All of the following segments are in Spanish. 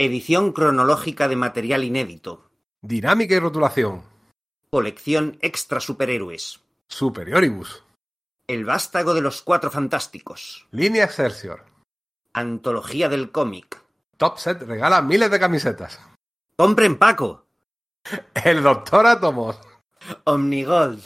Edición cronológica de material inédito. Dinámica y rotulación. Colección extra superhéroes. Superioribus. El vástago de los cuatro fantásticos. Línea Excelsior. Antología del cómic. Top Set regala miles de camisetas. Compren Paco. El Doctor Átomos. Omnigold.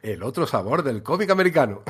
El otro sabor del cómic americano.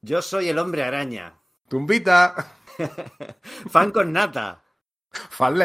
Yo soy el hombre araña. Tumbita. Fan con nata. Fan.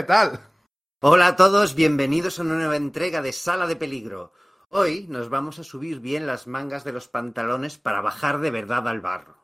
Hola a todos, bienvenidos a una nueva entrega de Sala de Peligro. Hoy nos vamos a subir bien las mangas de los pantalones para bajar de verdad al barro.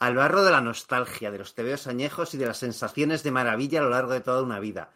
Al barro de la nostalgia, de los tebeos añejos y de las sensaciones de maravilla a lo largo de toda una vida.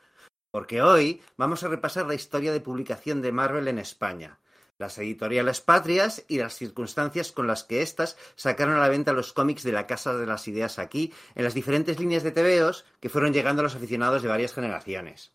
Porque hoy vamos a repasar la historia de publicación de Marvel en España, las editoriales patrias y las circunstancias con las que éstas sacaron a la venta los cómics de la Casa de las Ideas aquí, en las diferentes líneas de tebeos que fueron llegando a los aficionados de varias generaciones.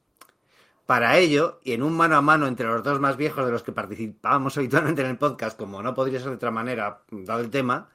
Para ello, y en un mano a mano entre los dos más viejos de los que participábamos habitualmente en el podcast, como no podría ser de otra manera, dado el tema,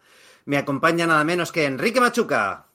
me acompaña nada menos que Enrique Machuca.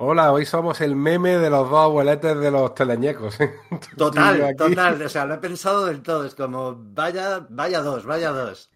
Hola, hoy somos el meme de los dos abueletes de los teleñecos. ¿eh? Total, total. O sea, lo he pensado del todo. Es como, vaya, vaya dos, vaya dos.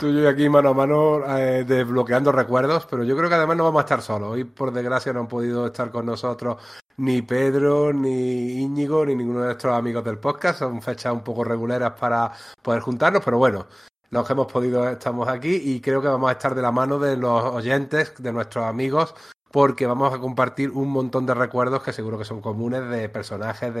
Tú y yo aquí mano a mano eh, desbloqueando recuerdos, pero yo creo que además no vamos a estar solos. Hoy, por desgracia, no han podido estar con nosotros ni Pedro, ni Íñigo, ni ninguno de nuestros amigos del podcast. Son fechas un poco regulares para poder juntarnos, pero bueno, los que hemos podido estamos aquí y creo que vamos a estar de la mano de los oyentes, de nuestros amigos, porque vamos a compartir un montón de recuerdos que seguro que son comunes de personajes, de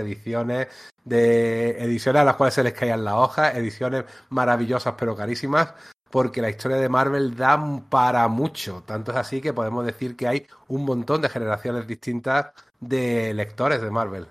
ediciones, de ediciones a las cuales se les caían las hojas, ediciones maravillosas pero carísimas, porque la historia de Marvel da para mucho. Tanto es así que podemos decir que hay un montón de generaciones distintas de lectores de Marvel.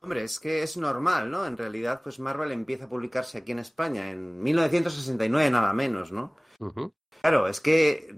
Hombre, es que es normal, ¿no? En realidad, pues Marvel empieza a publicarse aquí en España en 1969, nada menos, ¿no? Uh -huh. Claro, es que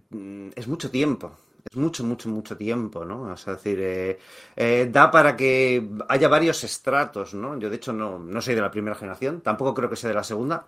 es mucho tiempo. Es mucho, mucho, mucho tiempo, ¿no? O sea, es decir, eh, eh, da para que haya varios estratos, ¿no? Yo, de hecho, no, no soy de la primera generación, tampoco creo que sea de la segunda.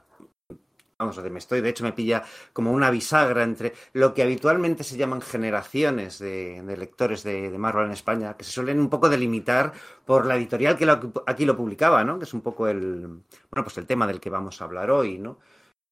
Vamos a decir, me estoy, de hecho, me pilla como una bisagra entre lo que habitualmente se llaman generaciones de, lectores de, de, Marvel en España, que se suelen un poco delimitar por la editorial que lo, aquí lo publicaba, ¿no? Que es un poco el, bueno, pues el tema del que vamos a hablar hoy, ¿no?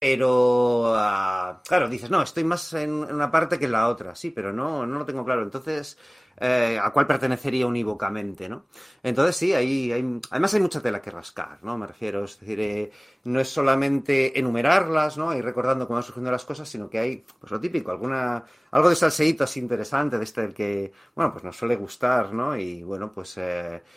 Pero, uh, claro, dices, no, estoy más en una parte que en la otra, sí, pero no, no lo tengo claro. Entonces, eh, ¿a cuál pertenecería unívocamente, no? Entonces, sí, hay, hay, además hay mucha tela que rascar, ¿no? Me refiero, es decir, eh, no es solamente enumerarlas, ¿no? Y recordando cómo van surgiendo las cosas, sino que hay, pues lo típico, alguna, algo de salseíto así interesante, de este del que, bueno, pues nos suele gustar, ¿no? Y bueno, pues... Eh,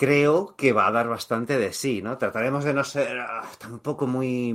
creo que va a dar bastante de sí, ¿no? Trataremos de no ser uh, tampoco muy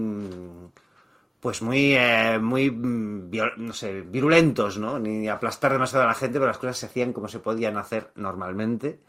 pues muy eh, muy no sé, virulentos, ¿no? Ni aplastar demasiado a la gente, pero las cosas se hacían como se podían hacer normalmente.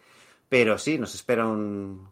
Pero sí, nos espera un,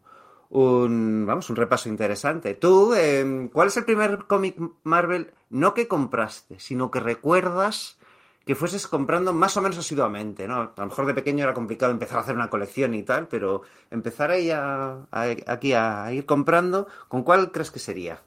un vamos, un repaso interesante. Tú, eh, ¿cuál es el primer cómic Marvel no que compraste, sino que recuerdas que fueses comprando más o menos asiduamente, ¿no? A lo mejor de pequeño era complicado empezar a hacer una colección y tal, pero empezar ahí a, a, aquí a ir comprando, ¿con cuál crees que sería?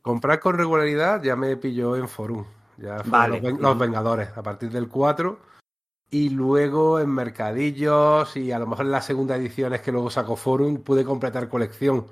Comprar con regularidad ya me pilló en Forum, ya vale. los, los, Vengadores, a partir del 4, y luego en mercadillos y a lo mejor en las segunda ediciones que luego sacó Forum pude completar colección.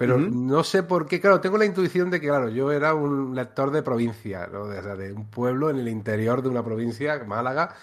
Pero uh -huh. no sé por qué, claro, tengo la intuición de que, claro, yo era un lector de provincia, ¿no? de, de, un pueblo en el interior de una provincia, Málaga,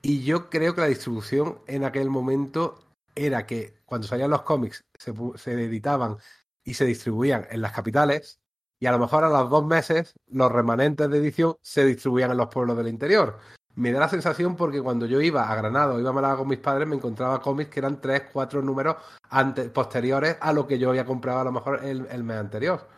y yo creo que la distribución en aquel momento era que cuando salían los cómics se, se editaban y se distribuían en las capitales, y a lo mejor a los dos meses los remanentes de edición se distribuían en los pueblos del interior me da la sensación porque cuando yo iba a Granada o iba a Málaga con mis padres me encontraba cómics que eran tres, cuatro números antes, posteriores a lo que yo había comprado a lo mejor el, el mes anterior.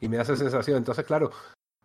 Y me da esa sensación. Entonces, claro,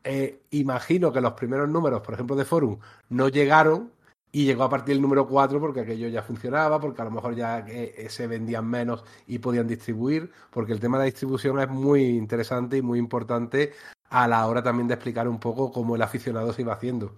eh, imagino que los primeros números, por ejemplo, de Forum, no llegaron y llegó a partir del número 4 porque aquello ya funcionaba, porque a lo mejor ya eh, se vendían menos y podían distribuir, porque el tema de la distribución es muy interesante y muy importante a la hora también de explicar un poco cómo el aficionado se iba haciendo.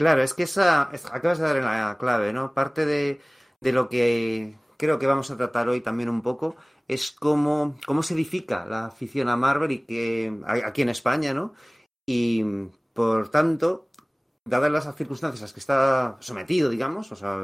Claro, es que esa. Acabas de dar en la clave, ¿no? Parte de, de, lo que creo que vamos a tratar hoy también un poco es cómo, cómo se edifica la afición a Marvel y que aquí en España, ¿no? Y por tanto, dadas las circunstancias a las que está sometido, digamos, o sea,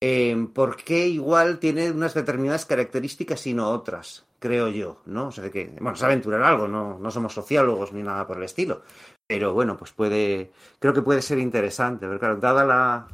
eh, por qué igual tiene unas determinadas características y no otras, creo yo, ¿no? O sea, que, bueno, es aventurar algo, no, no somos sociólogos ni nada por el estilo, pero bueno, pues puede, creo que puede ser interesante, pero claro, dada la,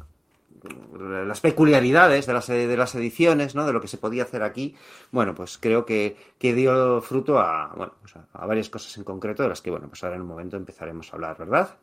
las peculiaridades de las, de las ediciones, ¿no? De lo que se podía hacer aquí, bueno, pues creo que, que dio fruto a, bueno, pues a, varias cosas en concreto de las que, bueno, pues ahora en un momento empezaremos a hablar, ¿verdad?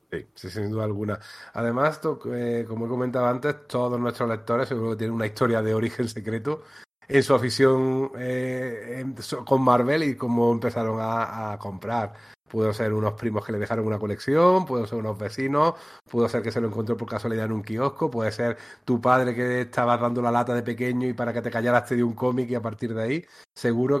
Sí, sin duda alguna. Además, eh, como he comentado antes, todos nuestros lectores seguro que tienen una historia de origen secreto en su afición eh, con Marvel y cómo empezaron a comprar Pudo ser unos primos que le dejaron una colección, pudo ser unos vecinos, pudo ser que se lo encontró por casualidad en un kiosco, puede ser tu padre que estaba dando la lata de pequeño y para que te callaras te dio un cómic y a partir de ahí seguro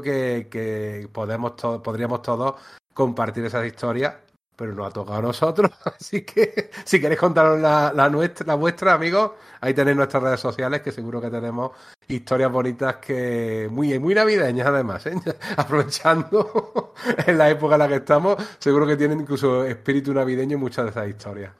que, podemos podríamos todos compartir esas historias pero no ha tocado a nosotros. Así que si queréis contarnos la, nuestra, la vuestra, amigos, ahí tenéis nuestras redes sociales, que seguro que tenemos historias bonitas que muy, muy navideñas además, ¿eh? aprovechando en la época en la que estamos, seguro que tienen incluso espíritu navideño muchas de esas historias.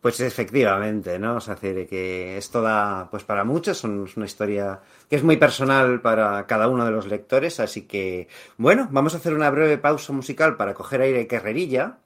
Pues efectivamente, ¿no? O sea, que es toda, pues para muchos son una historia que es muy personal para cada uno de los lectores, así que, bueno, vamos a hacer una breve pausa musical para coger aire y carrerilla,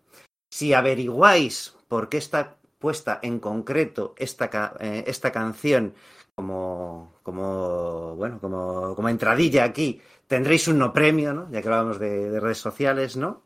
si averiguáis por qué está puesta en concreto esta, eh, esta canción como, como, bueno, como, como entradilla aquí, tendréis un no premio, ¿no? Ya que hablábamos de, de redes sociales, ¿no?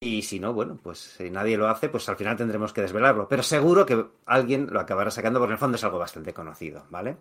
Y si no, bueno, pues si nadie lo hace, pues al final tendremos que desvelarlo. Pero seguro que alguien lo acabará sacando porque en el fondo es algo bastante conocido, ¿vale?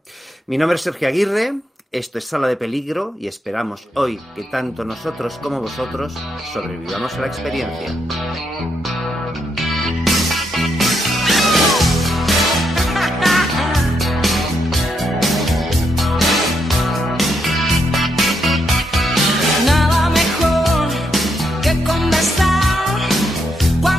Mi nombre es Sergio Aguirre, esto es Sala de Peligro y esperamos hoy que tanto nosotros como vosotros sobrevivamos a la experiencia.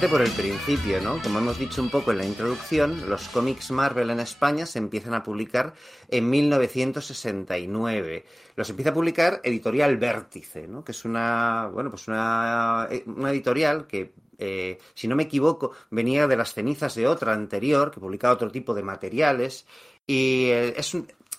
Por el principio, ¿no? Como hemos dicho un poco en la introducción, los cómics Marvel en España se empiezan a publicar en 1969. Los empieza a publicar Editorial Vértice, ¿no? Que es una, bueno, pues una, eh, editorial que eh, si no me equivoco, venía de las cenizas de otra anterior, que publicaba otro tipo de materiales, y eh, es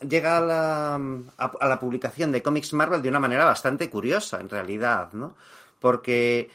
llega a la, a la, publicación de cómics Marvel de una manera bastante curiosa, en realidad, ¿no? Porque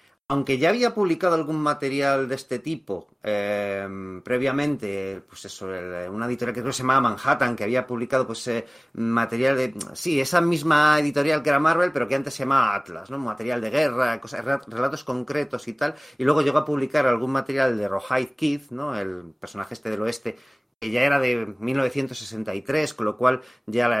aunque ya había publicado algún material de este tipo eh, previamente, pues eso, una editorial que se llamaba Manhattan, que había publicado pues eh, material de, sí, esa misma editorial que era Marvel, pero que antes se llamaba Atlas, ¿no? Material de guerra, relatos concretos y tal, y luego llegó a publicar algún material de Rohide Kid, ¿no? El personaje este del oeste, que ya era de 1963, con lo cual ya la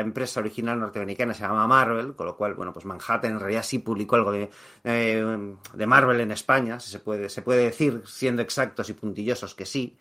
empresa original norteamericana se llama Marvel, con lo cual, bueno, pues Manhattan en realidad sí publicó algo de, eh, de Marvel en España, se puede, se puede decir, siendo exactos y puntillosos, que sí.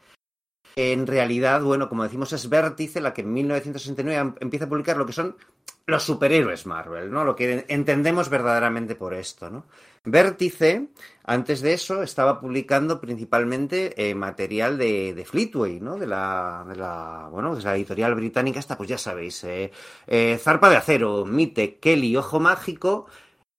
En realidad, bueno, como decimos, es Vértice la que en 1969 empieza a publicar lo que son los superhéroes Marvel, ¿no? Lo que entendemos verdaderamente por esto, ¿no? Vértice, antes de eso, estaba publicando principalmente eh, material de, de, Fleetway, ¿no? De la, de la, bueno, de la editorial británica esta, pues ya sabéis, eh, eh, Zarpa de Acero, Mite, Kelly, Ojo Mágico,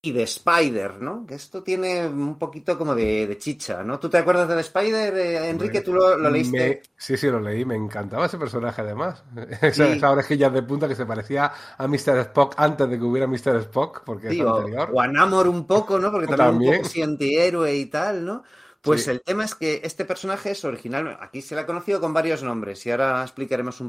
y de Spider, ¿no? Que esto tiene un poquito como de, chicha, ¿no? ¿Tú te acuerdas de Spider, eh, Enrique? ¿Tú lo, leíste? Sí, sí, lo leí. Me encantaba ese personaje, además. Esas orejillas de punta que se parecía a Mr. Spock antes de que hubiera Mr. Spock, porque es anterior. O, a Namor un poco, ¿no? Porque también, es un poco antihéroe y tal, ¿no? Pues el tema es que este personaje es original, aquí se le ha conocido con varios nombres y ahora explicaremos un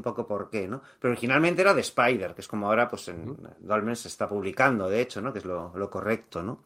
poco por qué, ¿no? Pero originalmente era de Spider, que es como ahora pues en Dolmen se está publicando, de hecho, ¿no? Que es lo, correcto, ¿no?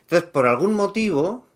Entonces, por algún motivo,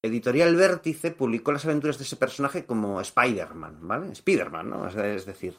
Editorial Vértice publicó las aventuras de ese personaje como Spider-Man, ¿vale? Spider-Man, ¿no? Es decir.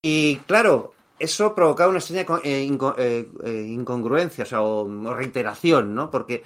Y claro, eso provocaba una extraña eh, eh, eh, incongruencia, o sea, o, reiteración, ¿no? Porque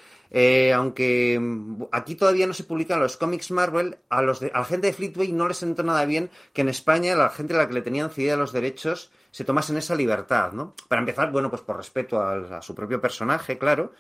aunque mm, aquí todavía no se publican los cómics Marvel, a, los a la gente de Fleetway no les sentó nada bien que en España la gente a la que le tenían cedida los derechos se tomasen esa libertad, ¿no? Para empezar, bueno, pues por respeto a, su propio personaje, claro,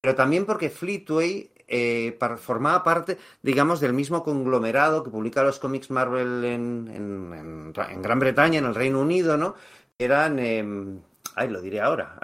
pero también porque Fleetway formaba parte, digamos, del mismo conglomerado que publica los cómics Marvel en, en, Gran Bretaña, en el Reino Unido, ¿no? eran. Eh, ay, lo diré ahora.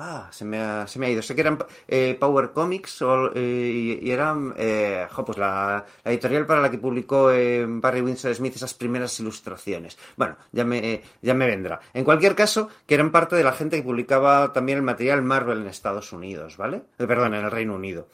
Ah, se me, ha, se me ha ido. Sé que eran eh, Power Comics eh, y, eran. Eh, pues la, editorial para la que publicó Barry Windsor Smith esas primeras ilustraciones. Bueno, ya me, ya me vendrá. En cualquier caso, que eran parte de la gente que publicaba también el material Marvel en Estados Unidos, ¿vale? perdón, en el Reino Unido.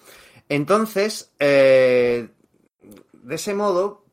Entonces, de ese modo,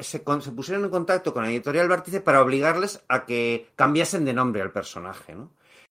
se, pusieron en contacto con la editorial Vértice para obligarles a que cambiasen de nombre al personaje, ¿no?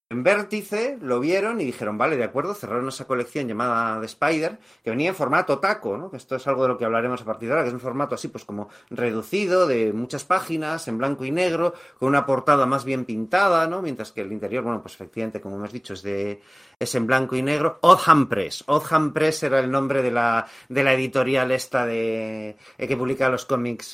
En Vértice lo vieron y dijeron, vale, de acuerdo, cerraron esa colección llamada The Spider, que venía en formato taco, ¿no? Que esto es algo de lo que hablaremos a partir de ahora, que es un formato así, pues como reducido, de muchas páginas, en blanco y negro, con una portada más bien pintada, ¿no? Mientras que el interior, bueno, pues efectivamente, como hemos dicho, es de, es en blanco y negro. Oldham Press. Oldham Press era el nombre de la, de la editorial esta de eh, que publica los cómics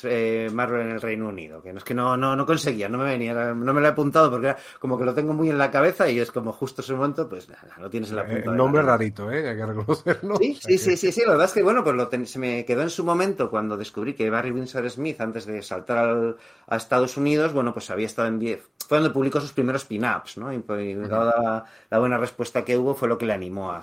eh, Marvel en el Reino Unido. Que no es que no, no, no conseguía, no me venía, no me lo he apuntado porque era como que lo tengo muy en la cabeza y es como justo ese momento, pues nada, lo tienes en la punta. El nombre rarito, ¿eh? Hay que reconocerlo. Sí, sí, sí, sí, sí, La verdad es que, bueno, pues lo se me quedó en su momento cuando descubrí que Barry Windsor Smith, antes de saltar a Estados Unidos, bueno, pues había estado en... Fue donde publicó sus primeros pin-ups, ¿no? Y, pues, la, la buena respuesta que hubo fue lo que le animó a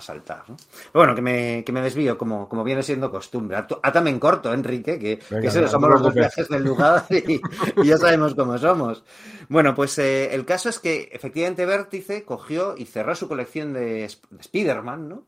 saltar. ¿no? bueno, que me, que me desvío, como, como viene siendo costumbre. Átame en corto, Enrique, que, somos los dos viajes del lugar y, ya sabemos cómo somos. Bueno, pues eh, el caso es que efectivamente Vértice cogió y cerró su colección de, de Spider-Man, ¿no?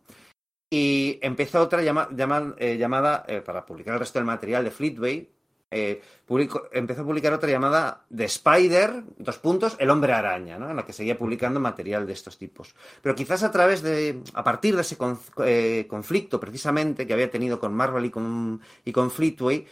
Y empezó otra eh, llamada eh, para publicar el resto del material de Fleetway, eh, empezó a publicar otra llamada The Spider, dos puntos, El Hombre Araña, ¿no? en la que seguía publicando material de estos tipos. Pero quizás a través de, a partir de ese eh, conflicto precisamente que había tenido con Marvel y con, y con Fleetway,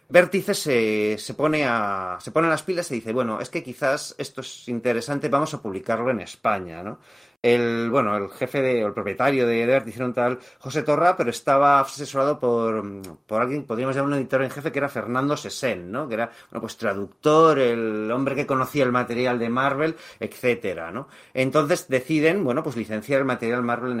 Vértice se, se, pone a, se pone las pilas y dice, bueno, es que quizás esto es interesante, vamos a publicarlo en España, ¿no? El, bueno, el jefe de, o el propietario de era un tal José Torra, pero estaba asesorado por, por alguien, podríamos llamar un editor en jefe, que era Fernando Sesen, ¿no? Que era, bueno, pues traductor, el hombre que conocía el material de Marvel, etcétera, ¿no? Entonces deciden, bueno, pues licenciar el material Marvel en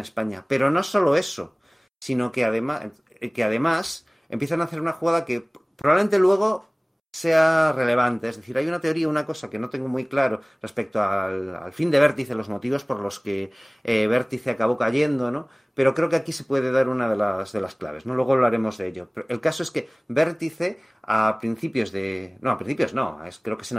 España. Pero no solo eso, sino que además, que además empiezan a hacer una jugada que probablemente luego sea relevante. Es decir, hay una teoría, una cosa que no tengo muy claro respecto al, fin de Vértice, los motivos por los que eh, Vértice acabó cayendo, ¿no? Pero creo que aquí se puede dar una de las, de las claves, ¿no? Luego hablaremos de ello. Pero el caso es que Vértice, a principios de... No, a principios no, creo que es en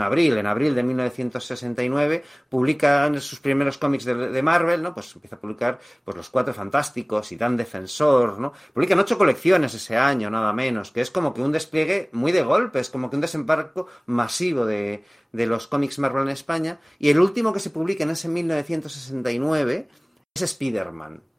abril, en abril de 1969, publica sus primeros cómics de, Marvel, ¿no? Pues empieza a publicar pues, Los Cuatro Fantásticos y Dan Defensor, ¿no? Publican ocho colecciones ese año, nada menos, que es como que un despliegue muy de golpe, es como que un desembarco masivo de, de los cómics Marvel en España. Y el último que se publica en ese 1969 es Spider-Man.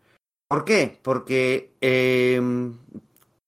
¿Por qué? Porque em,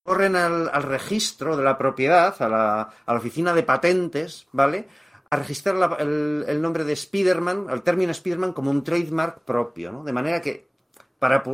corren al, registro de la propiedad, a la, oficina de patentes, ¿vale? A registrar el, nombre de Spider-Man, el término Spider-Man como un trademark propio, ¿no? De manera que para,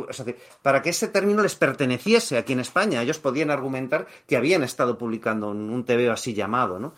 para, que ese término les perteneciese aquí en España. Ellos podían argumentar que habían estado publicando un, un así llamado, ¿no?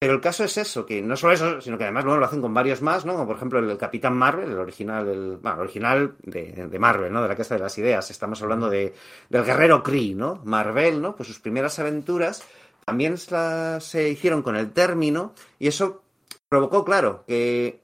Pero el caso es eso, que no solo eso, sino que además luego lo hacen con varios más, ¿no? Como por ejemplo el, Capitán Marvel, el original, el, bueno, original de, Marvel, ¿no? De la Casa de las Ideas. Estamos hablando de, del guerrero Kree, ¿no? Marvel, ¿no? Pues sus primeras aventuras también se hicieron con el término y eso provocó, claro, que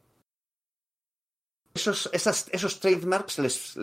esos, esos trademarks les,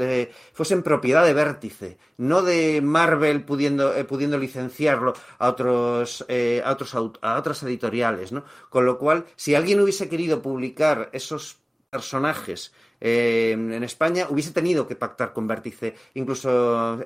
fuesen propiedad de Vértice, no de Marvel pudiendo, eh, pudiendo licenciarlo a otros, eh, a otros a otras editoriales, ¿no? Con lo cual, si alguien hubiese querido publicar esos personajes eh, en España, hubiese tenido que pactar con Vértice, incluso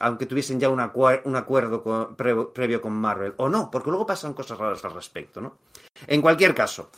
aunque tuviesen ya un, acuerdo previo con Marvel, o no, porque luego pasan cosas raras al respecto, ¿no? En cualquier caso,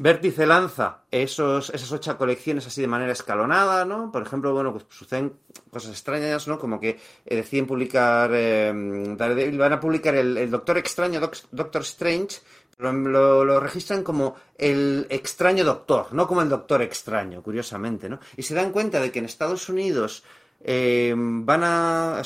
Vértice lanza esos, esas ocho colecciones así de manera escalonada, ¿no? Por ejemplo, bueno, pues suceden cosas extrañas, ¿no? Como que eh, deciden publicar, eh, van a publicar el, Doctor Extraño, Doctor Strange, pero lo, registran como el extraño doctor, no como el doctor extraño, curiosamente, ¿no? Y se dan cuenta de que en Estados Unidos eh, van a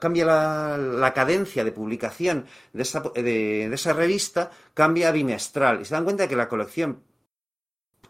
cambia la, cadencia de publicación de esa, de, esa, revista cambia a bimestral y se dan cuenta de que la colección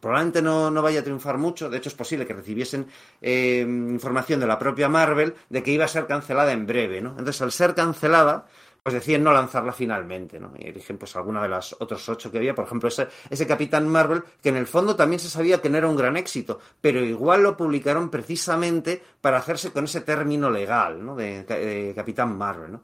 probablemente no, no, vaya a triunfar mucho. De hecho, es posible que recibiesen eh, información de la propia Marvel de que iba a ser cancelada en breve, ¿no? Entonces, al ser cancelada, pues deciden no lanzarla finalmente, ¿no? Y eligen pues alguna de las otros ocho que había, por ejemplo, ese, ese Capitán Marvel, que en el fondo también se sabía que no era un gran éxito, pero igual lo publicaron precisamente para hacerse con ese término legal, ¿no? De, Capitán Marvel, ¿no?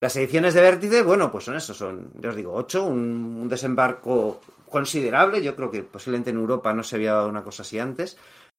Las ediciones de Vértice, bueno, pues son eso, son, ya os digo, ocho, un desembarco considerable. Yo creo que posiblemente en Europa no se había dado una cosa así antes,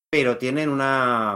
pero tienen una,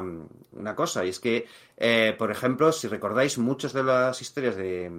una cosa, y es que, eh, por ejemplo, si recordáis, muchas de las historias de,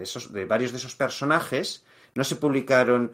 esos, de varios de esos personajes no se publicaron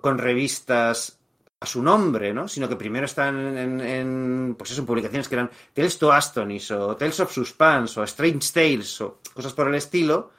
con revistas a su nombre, ¿no? Sino que primero están en, en pues eso, publicaciones que eran Tales to Astonis o Tales of Suspense o Strange Tales o cosas por el estilo,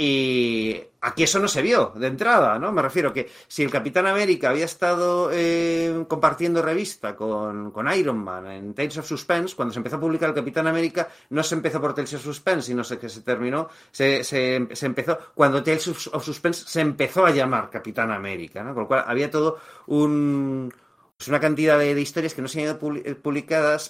y aquí eso no se vio de entrada, ¿no? Me refiero que si el Capitán América había estado eh, compartiendo revista con, con, Iron Man en Tales of Suspense, cuando se empezó a publicar el Capitán América, no se empezó por Tales of Suspense, sino que se terminó, se, se, empezó, cuando Tales of Suspense se empezó a llamar Capitán América, ¿no? Con lo cual había todo un pues una cantidad de, historias que no se han ido publicadas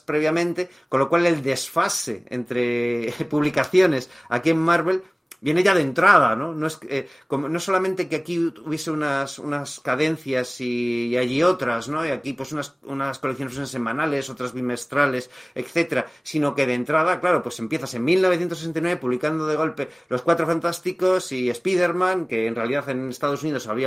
previamente, con lo cual el desfase entre publicaciones aquí en Marvel viene ya de entrada, ¿no? No, es, eh, como, no solamente que aquí hubiese unas, unas cadencias y, allí otras, ¿no? Y aquí pues unas, unas colecciones semanales, otras bimestrales, etcétera, sino que de entrada, claro, pues empiezas en 1969 publicando de golpe Los Cuatro Fantásticos y Spider-Man, que en realidad en Estados Unidos había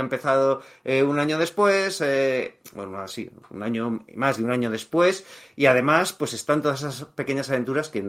empezado eh, un año después, eh, bueno, así, un año, más de un año después, y además, pues están todas esas pequeñas aventuras que,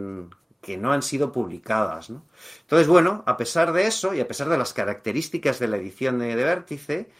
que no han sido publicadas. ¿no? Entonces, bueno, a pesar de eso y a pesar de las características de la edición de, Vértice,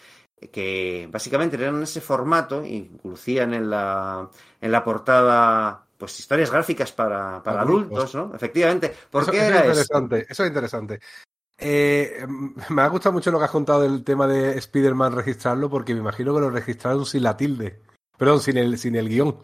que básicamente eran ese formato, incluían en la, en la portada pues historias gráficas para, para adultos, ¿no? Efectivamente. ¿Por qué era eso? Interesante, eso es interesante. Eh, me ha gustado mucho lo que has contado del tema de Spider-Man registrarlo, porque me imagino que lo registraron sin la tilde. Perdón, sin el, sin el guion.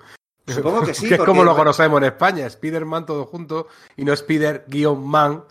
Supongo que sí. que es como lo conocemos en España, Spider-Man todo junto y no Spider-Man.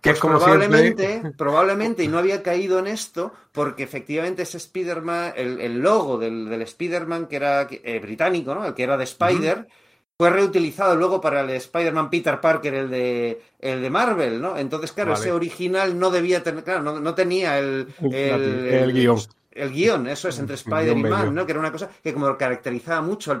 Que pues es como probablemente, probablemente, y no había caído en esto, porque efectivamente ese Spider-Man, el, logo del, del Spider-Man que era eh, británico, ¿no? El que era de Spider, fue reutilizado luego para el Spider-Man Peter Parker, el de, el de Marvel, ¿no? Entonces, claro, ese original no debía tener, claro, no, no tenía el, el, el guion el guion, eso es, entre Spider y Man, ¿no? Que era una cosa que como caracterizaba mucho al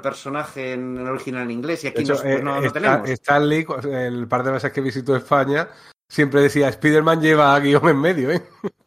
personaje en el original en inglés y aquí no, pues, no, eh, tenemos. Stanley, el par de veces que visitó España, siempre decía, Spider-Man lleva guion en medio, ¿eh?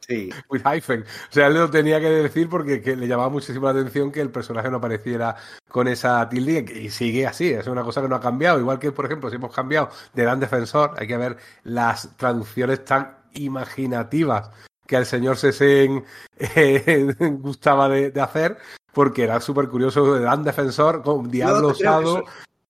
Sí. With hyphen. O sea, él lo tenía que decir porque le llamaba muchísimo la atención que el personaje no apareciera con esa tilde y sigue así. Es una cosa que no ha cambiado. Igual que, por ejemplo, si hemos cambiado de Dan Defensor, hay que ver las traducciones tan imaginativas que al señor Sesen eh, gustaba de, hacer, porque era súper curioso, Dan defensor, con diablo usado.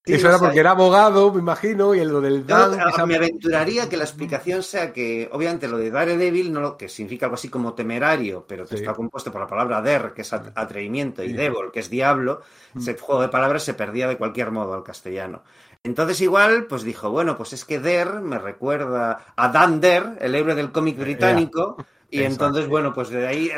Eso, era porque era abogado, me imagino, y lo del Dan. me aventuraría que la explicación sea que, obviamente, lo de Daredevil, no, que significa algo así como temerario, pero que está compuesto por la palabra der, que es atrevimiento, y devil, que es diablo, mm. ese juego de palabras se perdía de cualquier modo al castellano. Entonces igual, pues dijo, bueno, pues es que Der me recuerda a Dan Der, el héroe del cómic británico, y entonces, bueno, pues de ahí,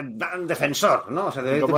defensor, ¿no? O sea, de, como,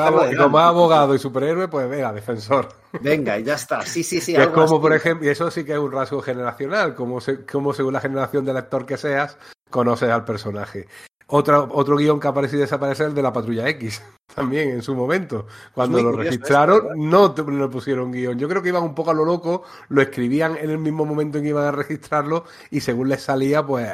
abogado y superhéroe, pues venga, defensor. Venga, y ya está. Sí, sí, sí. es como, por ejemplo, y eso sí que es un rasgo generacional, como, como según la generación de lector que seas, conoces al personaje. Otro, otro guion que aparece y desaparece es el de la Patrulla X, también en su momento. Cuando lo registraron, no le pusieron guion. Yo creo que iban un poco a lo loco, lo escribían en el mismo momento en que iban a registrarlo y según les salía, pues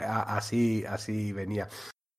así, así venía.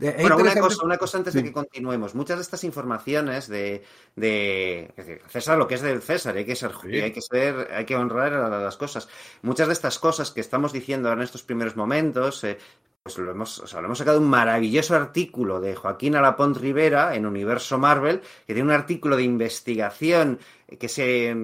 Eh, bueno, una cosa, una cosa antes de que continuemos. Muchas de estas informaciones de, de César, lo que es del César, hay que ser, hay que ser, hay que honrar a las cosas. Muchas de estas cosas que estamos diciendo en estos primeros momentos, eh, pues lo hemos, o sea, lo hemos sacado un maravilloso artículo de Joaquín Alapont Rivera en Universo Marvel, que tiene un artículo de investigación que se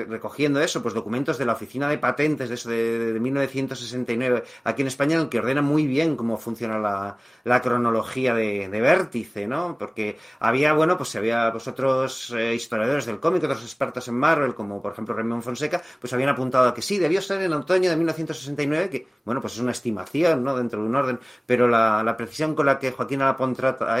recogiendo eso, pues documentos de la oficina de patentes de eso de, 1969 aquí en España, en que ordena muy bien cómo funciona la, cronología de, vértice, ¿no? Porque había, bueno, pues había pues otros eh, historiadores del cómic, otros expertos en Marvel, como por ejemplo Raymond Fonseca, pues habían apuntado a que sí, debió ser en otoño de 1969, que, bueno, pues es una estimación, ¿no? Dentro de un orden, pero la, precisión con la que Joaquín Alapont trata a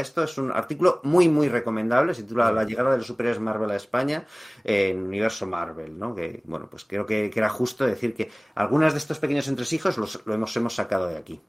esto es un artículo muy, muy recomendable, se titula La llegada de los superiores Marvel a España. Eh, en universo Marvel, ¿no? Que, bueno, pues creo que, era justo decir que algunas de estos pequeños entresijos los, lo hemos, hemos sacado de aquí.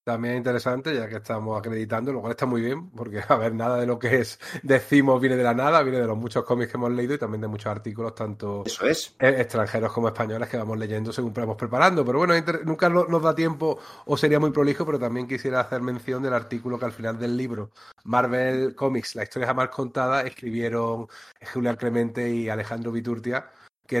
También interesante, ya que estamos acreditando, lo cual está muy bien, porque, a ver, nada de lo que es decimos viene de la nada, viene de los muchos cómics que hemos leído y también de muchos artículos, tanto Eso es. E, extranjeros como españoles, que vamos leyendo según vamos preparando. Pero bueno, nunca nos da tiempo o sería muy prolijo, pero también quisiera hacer mención del artículo que al final del libro, Marvel Comics, la historia jamás contada, escribieron Julián Clemente y Alejandro Viturtia, que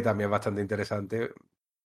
también es bastante interesante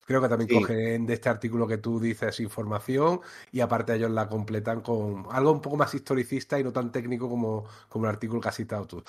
Creo que también cogen de este artículo que tú dices información y aparte ellos la completan con algo un poco más historicista y no tan técnico como, como el artículo que has citado tú.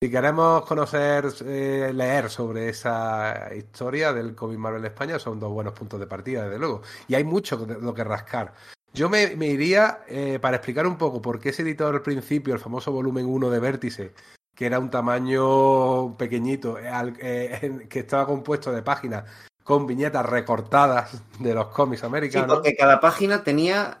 Si queremos conocer, eh, leer sobre esa historia del COVID Marvel España, son dos buenos puntos de partida, desde luego. Y hay mucho de lo que rascar. Yo me, iría, eh, para explicar un poco por qué se editó al principio el famoso volumen 1 de Vértice, que era un tamaño pequeñito, eh, que estaba compuesto de páginas con viñetas recortadas de los cómics americanos. Sí, porque cada página tenía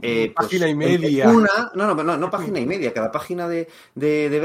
eh, pues, página y media. Una, no, no, no, página y media. Cada página de, de, de,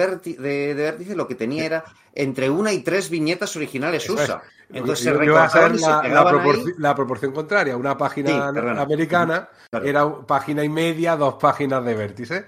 Vértice lo que tenía era entre una y tres viñetas originales USA. Entonces se recortaban la, la, proporción contraria. Una página americana era página y media, dos páginas de Vértice.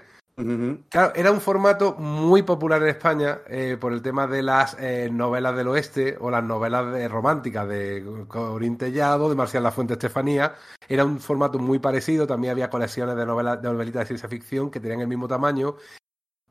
Claro, era un formato muy popular en España eh, por el tema de las eh, novelas del oeste o las novelas románticas de Corín Tellado, de Marcial La Fuente Estefanía. Era un formato muy parecido, también había colecciones de novelas de novelitas de ciencia ficción que tenían el mismo tamaño.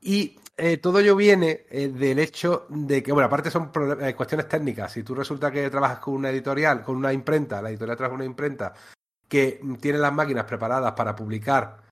Y eh, todo ello viene del hecho de que, bueno, aparte son cuestiones técnicas. Si tú resulta que trabajas con una editorial, con una imprenta, la editorial trabaja una imprenta que tiene las máquinas preparadas para publicar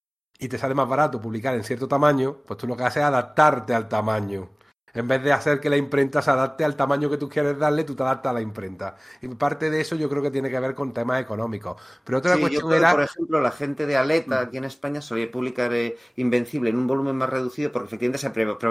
y te sale más barato publicar en cierto tamaño, pues tú lo que haces es adaptarte al tamaño. En vez de hacer que la imprenta se adapte al tamaño que tú quieres darle, tú te adaptas a la imprenta. Y parte de eso yo creo que tiene que ver con temas económicos. Pero otra cuestión era... Por ejemplo, la gente de Aleta aquí en España solía publicar eh, Invencible en un volumen más reducido porque efectivamente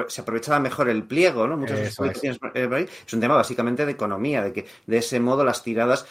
se, aprovechaba mejor el pliego, ¿no? Muchas es. Eh, es un tema básicamente de economía, de que de ese modo las tiradas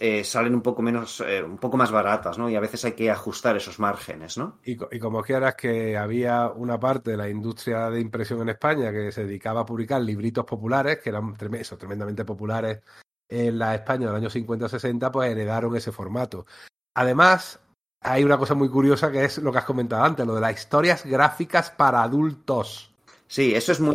eh, salen un poco menos, un poco más baratas, ¿no? Y a veces hay que ajustar esos márgenes, ¿no? Y, y como quieras que había una parte de la industria de impresión en España que se dedicaba a publicar libritos populares, que eran tremendamente populares en la España del año 50-60, pues heredaron ese formato. Además, hay una cosa muy curiosa que es lo que has comentado antes, lo de las historias gráficas para adultos. Sí, eso es muy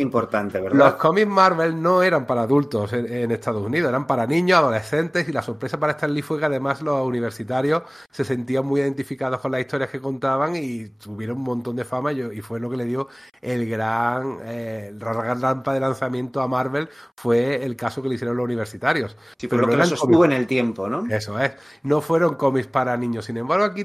importante, ¿verdad? Los cómics Marvel no eran para adultos en, Estados Unidos, eran para niños, adolescentes, y la sorpresa para Stan Lee fue que además los universitarios se sentían muy identificados con las historias que contaban y tuvieron un montón de fama y, fue lo que le dio el gran, eh, gran rampa de lanzamiento a Marvel, fue el caso que le hicieron los universitarios. Sí, pero, lo que eso estuvo en el tiempo, ¿no? Eso es, no fueron cómics para niños, sin embargo aquí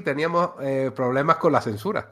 teníamos eh, problemas con la censura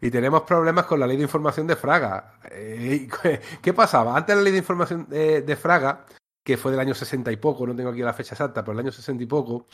y tenemos problemas con la ley de información de Fraga. Eh, ¿Qué pasaba? Antes la ley de información de, Fraga, que fue del año 60 y poco, no tengo aquí la fecha exacta, pero el año 60 y poco,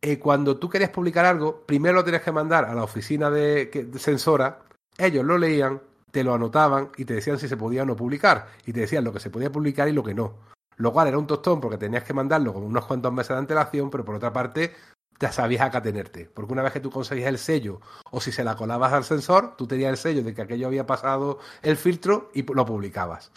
eh, cuando tú querías publicar algo, primero lo tenías que mandar a la oficina de, censora, ellos lo leían, te lo anotaban y te decían si se podía o no publicar, y te decían lo que se podía publicar y lo que no. Lo cual era un tostón porque tenías que mandarlo con unos cuantos meses de antelación, pero por otra parte ya sabías acá tenerte. Porque una vez que tú conseguías el sello, o si se la colabas al sensor, tú tenías el sello de que aquello había pasado el filtro y lo publicabas.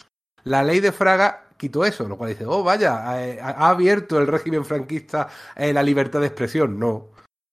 La ley de Fraga quitó eso, lo cual dice, oh, vaya, eh, ha, abierto el régimen franquista eh, la libertad de expresión. No.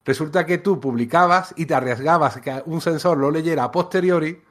Resulta que tú publicabas y te arriesgabas que un sensor lo leyera a posteriori,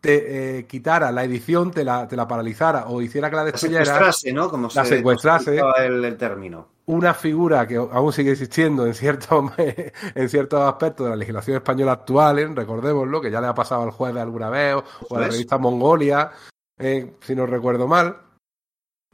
te eh, quitara la edición, te la, te la paralizara o hiciera que la destruyera. La secuestrase, ¿no? Como la secuestrase. el término una figura que aún sigue existiendo en ciertos, en ciertos aspectos de la legislación española actual, ¿eh? recordémoslo, que ya le ha pasado al juez de alguna vez, o, a la revista Mongolia, eh, si no recuerdo mal.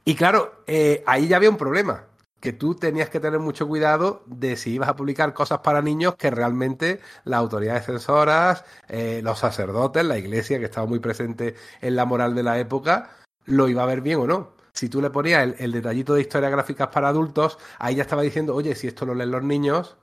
Y claro, eh, ahí ya había un problema, que tú tenías que tener mucho cuidado de si ibas a publicar cosas para niños que realmente las autoridades censoras, eh, los sacerdotes, la iglesia que estaba muy presente en la moral de la época, lo iba a ver bien o no. Si tú le ponías el, detallito de historias gráficas para adultos, ahí ya estaba diciendo, oye, si esto lo leen los niños,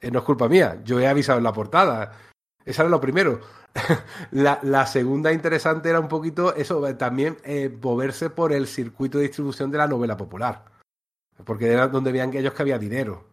eh, no es culpa mía, yo he avisado en la portada. Eso era lo primero. la, segunda interesante era un poquito eso, también eh, moverse por el circuito de distribución de la novela popular porque era donde veían que ellos que había dinero.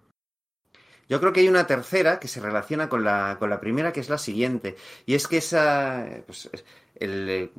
Yo creo que hay una tercera que se relaciona con la, con la primera, que es la siguiente. Y es que esa, pues, el,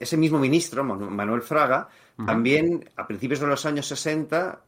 ese mismo ministro, Manuel Fraga, también a principios de los años 60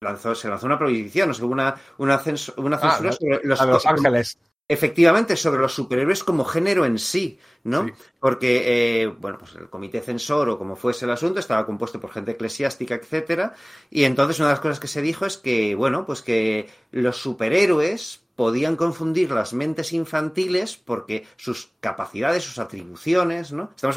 lanzó, se lanzó una prohibición, o sea, una, una, una ah, censura sobre los, Ángeles. Efectivamente, sobre los superhéroes como género en sí, ¿no? Porque, eh, bueno, pues el comité censor o como fuese el asunto estaba compuesto por gente eclesiástica, etcétera, y entonces una de las cosas que se dijo es que, bueno, pues que los superhéroes podían confundir las mentes infantiles porque sus capacidades, sus atribuciones, ¿no? Estamos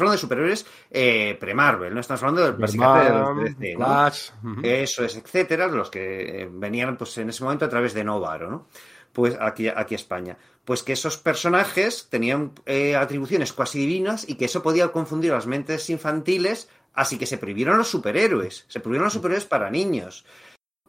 hablando de superhéroes eh, pre-Marvel, ¿no? Estamos hablando del de los Eso es, etcétera, los que eh, venían, pues, en ese momento a través de Novaro, ¿no? Pues aquí, aquí España pues que esos personajes tenían eh, atribuciones cuasi divinas y que eso podía confundir las mentes infantiles, así que se prohibieron los superhéroes, se prohibieron los superhéroes para niños.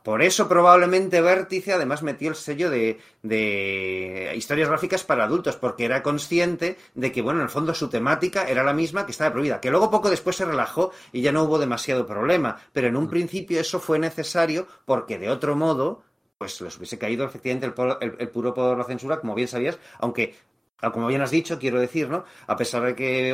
Por eso probablemente Vértice además metió el sello de, de, historias gráficas para adultos, porque era consciente de que, bueno, en el fondo su temática era la misma que estaba prohibida, que luego poco después se relajó y ya no hubo demasiado problema, pero en un mm. principio eso fue necesario porque de otro modo pues les hubiese caído efectivamente el, puro por la censura, como bien sabías, aunque como bien has dicho, quiero decir, ¿no? A pesar de que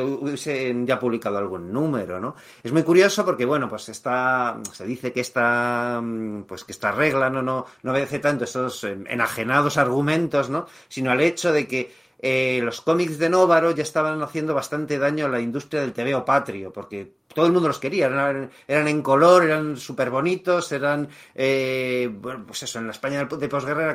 hubiesen ya publicado algún número, ¿no? Es muy curioso porque, bueno, pues está, se dice que esta, pues que esta regla no, no, no obedece tanto esos enajenados argumentos, ¿no? Sino al hecho de que eh, los cómics de Novaro ya estaban haciendo bastante daño a la industria del TVO patrio, porque todo el mundo los quería, eran, en color, eran súper bonitos, eran, eh, bueno, pues eso, en la España de posguerra era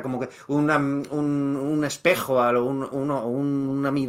como que una, un, espejo, un,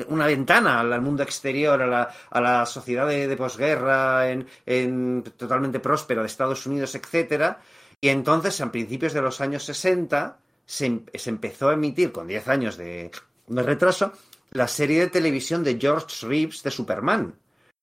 una, ventana al mundo exterior, a la, a la sociedad de, posguerra, en, totalmente próspera de Estados Unidos, etcétera. Y entonces, a principios de los años 60, se, se empezó a emitir, con 10 años de retraso, la serie de televisión de George Reeves de Superman.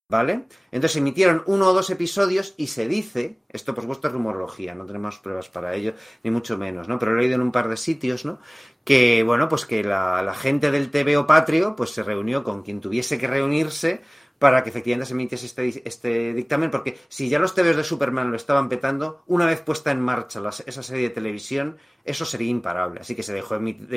¿Vale? Entonces emitieron uno o dos episodios y se dice, esto por supuesto es rumorología, no tenemos pruebas para ello, ni mucho menos, ¿no? Pero he leído en un par de sitios, ¿no? Que, bueno, pues que la, la gente del TVO Patrio, pues se reunió con quien tuviese que reunirse para que efectivamente se emitiese este, este, dictamen, porque si ya los TVs de Superman lo estaban petando, una vez puesta en marcha esa serie de televisión, eso sería imparable. Así que se dejó de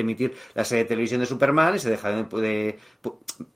emitir la serie de televisión de Superman y se dejó de, de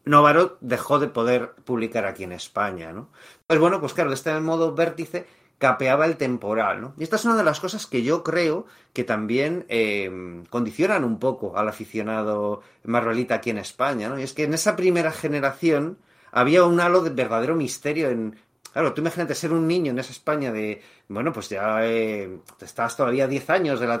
Novaro dejó de poder publicar aquí en España, ¿no? Pues bueno, pues claro, de este modo vértice capeaba el temporal, ¿no? Y esta es una de las cosas que yo creo que también eh, condicionan un poco al aficionado marvelita aquí en España, ¿no? Y es que en esa primera generación había un halo de verdadero misterio en... Claro, tú imagínate ser un niño en esa España de, bueno, pues ya eh, estás todavía 10 años de la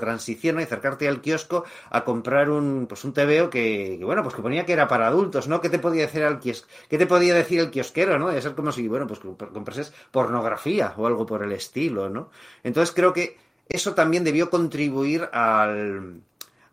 transición y acercarte al kiosco a comprar un, pues un TVO que, bueno, pues que ponía que era para adultos, ¿no? ¿Qué te podía decir el kios qué te podía decir el kiosquero, ¿no? De ser como si, bueno, pues comprases pornografía o algo por el estilo, ¿no? Entonces creo que eso también debió contribuir al,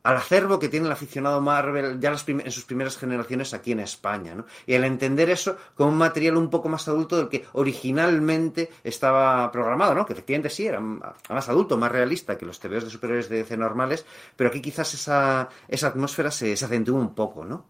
al acervo que tiene el aficionado Marvel ya en sus primeras generaciones aquí en España, ¿no? Y al entender eso como un material un poco más adulto del que originalmente estaba programado, ¿no? Que efectivamente sí, era más adulto, más realista que los TVOs de superiores de DC normales, pero aquí quizás esa, esa atmósfera se, se acentúa un poco, ¿no?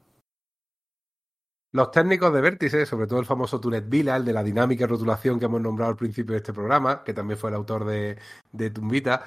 Los técnicos de Vértice, sobre todo el famoso Turet Vila, el de la dinámica y rotulación que hemos nombrado al principio de este programa, que también fue el autor de, de Tumbita,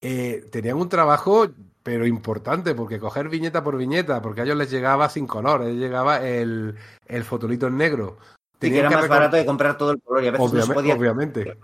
eh, tenían un trabajo pero importante, porque coger viñeta por viñeta, porque a ellos les llegaba sin color, les llegaba el, el fotolito en negro. y que era más barato de comprar todo el color y a veces obviamente, podía... obviamente.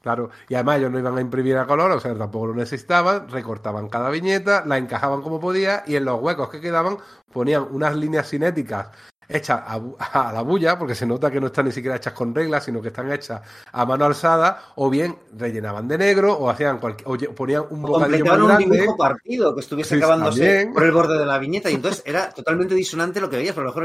Claro, y además ellos no iban a imprimir a color, o sea, tampoco lo necesitaban, recortaban cada viñeta, la encajaban como podía y en los huecos que quedaban ponían unas líneas cinéticas hechas a, la bulla, porque se nota que no están ni siquiera hechas con reglas, sino que están hechas a mano alzada, o bien rellenaban de negro, o hacían cualquier, o ponían un bocadillo más grande. un dibujo partido que estuviese acabándose por el borde de la viñeta, y entonces era totalmente disonante lo que veías, pero a lo mejor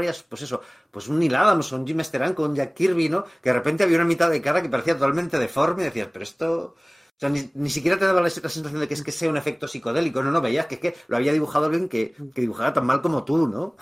veías, pues eso, pues un Neil Adams o un Jim Esteran con Jack Kirby, ¿no? Que de repente había una mitad de cara que parecía totalmente deforme, y decías, pero esto O sea, ni, siquiera te daba la, sensación de que es que sea un efecto psicodélico, no, no, veías que es que lo había dibujado alguien que, que dibujaba tan mal como tú, ¿no?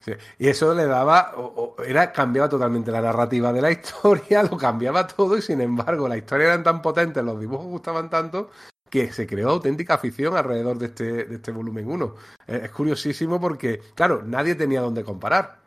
Sí. Y eso le daba, era, cambiaba totalmente la narrativa de la historia, lo cambiaba todo y sin embargo la historia eran tan potentes, los dibujos gustaban tanto que se creó auténtica afición alrededor de este, de este volumen 1. Es, curiosísimo porque, claro, nadie tenía dónde comparar.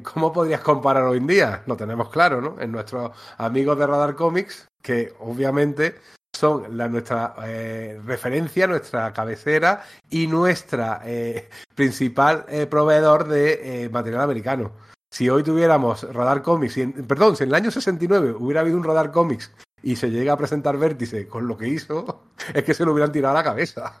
¿Cómo podrías comparar hoy en día? Lo tenemos claro, ¿no? En nuestros amigos de Radar Comics, que obviamente son la, nuestra eh, referencia, nuestra cabecera y nuestra eh, principal eh, proveedor de material americano. Si hoy tuviéramos Radar Comics, perdón, si en el año 69 hubiera habido un Radar Comics y se llega a presentar Vértice con lo que hizo, es que se lo hubieran tirado a la cabeza.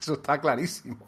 Eso está clarísimo.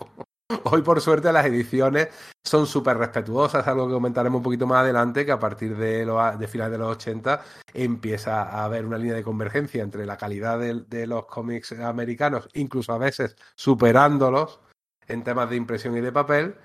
Hoy, por suerte, las ediciones son súper respetuosas, algo que comentaremos un poquito más adelante, que a partir de, de finales de los 80 empieza a haber una línea de convergencia entre la calidad de, los cómics americanos, incluso a veces superándolos en temas de impresión y de papel,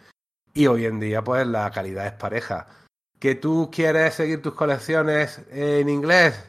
y hoy en día, pues la calidad es pareja. ¿Que tú quieres seguir tus colecciones en inglés?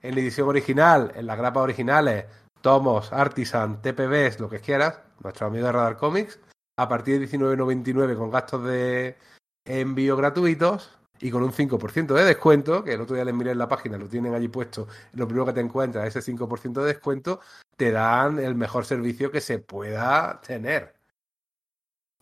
En la edición original, en las grapas originales, tomos, artisan, TPBs, lo que quieras, nuestro amigo de Radar Comics a partir de 19.99 con gastos de envío gratuitos y con un 5% de descuento, que el otro día les miré en la página, lo tienen allí puesto, lo primero que te encuentras, ese 5% de descuento, te dan el mejor servicio que se pueda tener.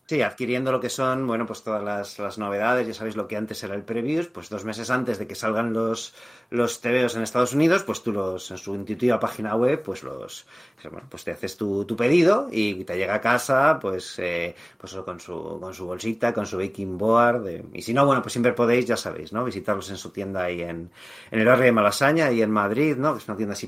Sí, adquiriendo lo que son, bueno, pues todas las, novedades, ya sabéis lo que antes era el previews, pues dos meses antes de que salgan los, los TVOs en Estados Unidos, pues tú los, en su intuitiva página web, pues los, bueno, pues te haces tu, tu pedido y te llega a casa, pues, eh, pues con su, con su bolsita, con su baking board, y si no, bueno, pues siempre podéis, ya sabéis, ¿no? Visitarlos en su tienda ahí en, en el barrio de Malasaña y en Madrid, ¿no? Que es una tienda así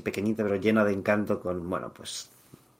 pequeñita pero llena de encanto con, bueno, pues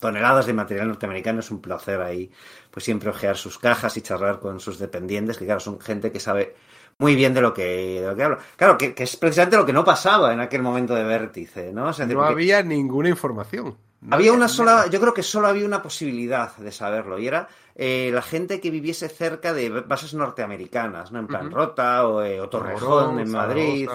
toneladas de material norteamericano. Es un placer ahí, pues siempre ojear sus cajas y charlar con sus dependientes, que claro, son gente que sabe muy bien de lo que, de lo que habla. Claro, que, es precisamente lo que no pasaba en aquel momento de vértice, ¿no? no había ninguna información. había una sola, yo creo que solo había una posibilidad de saberlo, y era eh, la gente que viviese cerca de bases norteamericanas, ¿no? En plan Rota o, eh, Torrejón en Madrid,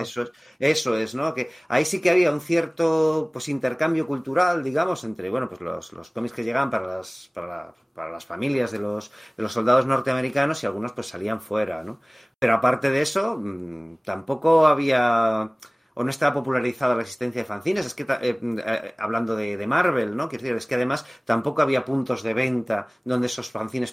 eso es, eso es, ¿no? Que ahí sí que había un cierto pues intercambio cultural, digamos, entre, bueno, pues los, los cómics que llegaban para las, para, para las familias de los, de los soldados norteamericanos y algunos pues salían fuera, ¿no? Pero aparte de eso, mm, tampoco había o no estaba popularizada la existencia de fanzines. Es que, eh, eh, hablando de, Marvel, ¿no? Quiero decir, es que además tampoco había puntos de venta donde esos fanzines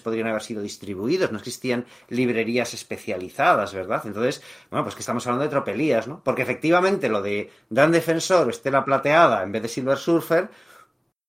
podrían haber sido distribuidos. No existían librerías especializadas, ¿verdad? Entonces, bueno, pues que estamos hablando de tropelías, ¿no? Porque efectivamente lo de Dan Defensor Estela Plateada en vez de Silver Surfer,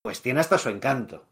pues tiene hasta su encanto.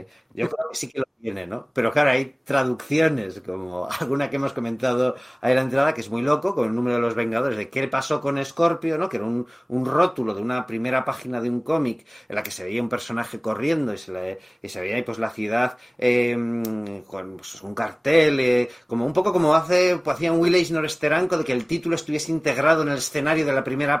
Yo creo que sí que lo tiene, ¿no? Pero claro, hay traducciones, como alguna que hemos comentado ahí en la entrada, que es muy loco, con el número de los Vengadores, de qué pasó con Scorpio, ¿no? Que era un, rótulo de una primera página de un cómic en la que se veía un personaje corriendo y se, le, y se veía ahí pues la ciudad em, con pues, un cartel, eh, como un poco como hace, pues, hacía un Will Eisner Esteranco de que el título estuviese integrado en el escenario de la primera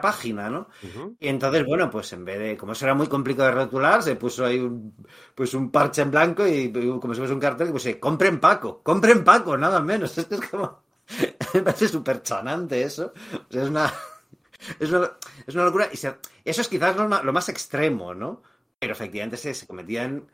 página, ¿no? Y entonces, bueno, pues en vez de, como eso era muy complicado de rotular, se puso ahí un, pues un parche en blanco y, como si fuese un cartel, pues eh, compren Paco, compren Paco, nada menos. Esto es como. me parece súper chanante eso. es una. Es una, locura. Y eso es quizás lo más, extremo, ¿no? Pero efectivamente se, se cometían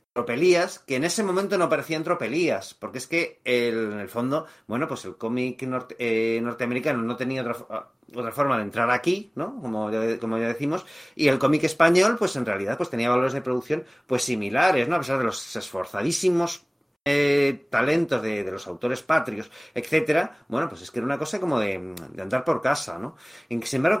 tropelías que en ese momento no parecían tropelías, porque es que en el fondo, bueno, pues el cómic eh, norteamericano no tenía otra, otra forma de entrar aquí, ¿no? Como ya, como ya decimos, y el cómic español, pues en realidad, pues tenía valores de producción, pues similares, ¿no? A pesar de los esforzadísimos eh, talentos de, los autores patrios, etcétera, bueno, pues es que era una cosa como de, andar por casa, ¿no? En que sin embargo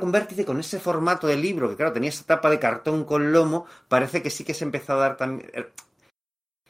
convertirse con ese formato de libro, que claro, tenía esa tapa de cartón con lomo, parece que sí que se empezó a dar también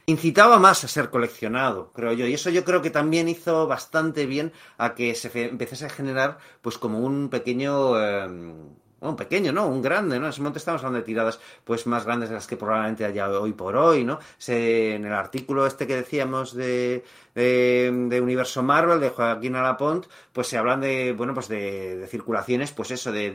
incitaba más a ser coleccionado, creo yo. Y eso yo creo que también hizo bastante bien a que se empezase a generar, pues, como un pequeño. Em, un pequeño, ¿no? Un grande, ¿no? En ese momento estamos hablando de tiradas pues más grandes de las que probablemente haya hoy por hoy, ¿no? Se, en el artículo este que decíamos de, de, Universo Marvel, de Joaquín Alapont, pues se hablan de, bueno, pues de, circulaciones, pues eso, de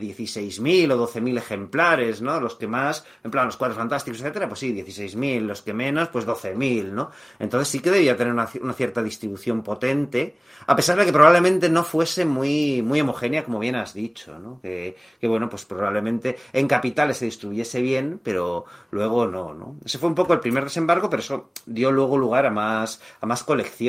16.000 o 12.000 ejemplares, ¿no? Los que más, en plan, los cuadros fantásticos, etcétera, pues sí, 16.000, los que menos, pues 12.000, ¿no? Entonces sí que debía tener una, cierta distribución potente, a pesar de que probablemente no fuese muy, muy homogénea, como bien has dicho, ¿no? Que, bueno, pues probablemente en capitales se distribuyese bien, pero luego no, ¿no? Ese fue un poco el primer desembarco, pero eso dio luego lugar a más, a más colecciones,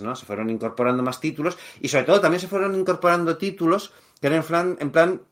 ¿no? Se fueron incorporando más títulos y sobre todo también se fueron incorporando títulos que eran en plan, en plan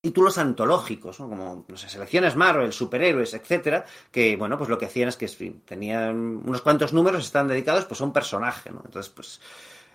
títulos antológicos, ¿no? como no sé, selecciones Marvel, superhéroes, etcétera, que bueno, pues lo que hacían es que tenían unos cuantos números, están dedicados pues a un personaje, ¿no? Entonces, pues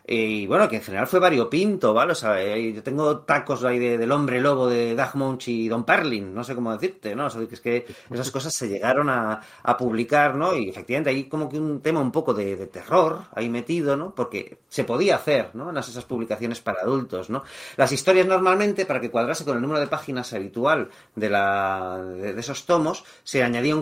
y bueno, que en general fue variopinto, ¿vale? O sea, eh, yo tengo tacos ahí del hombre lobo de Doug Munch y Don Perlin, no sé cómo decirte, ¿no? O sea, que es que esas cosas se llegaron a, publicar, ¿no? Y efectivamente hay como que un tema un poco de, terror ahí metido, ¿no? Porque se podía hacer, ¿no? En esas publicaciones para adultos, ¿no? Las historias normalmente, para que cuadrase con el número de páginas habitual de, la, de esos tomos, se añadía un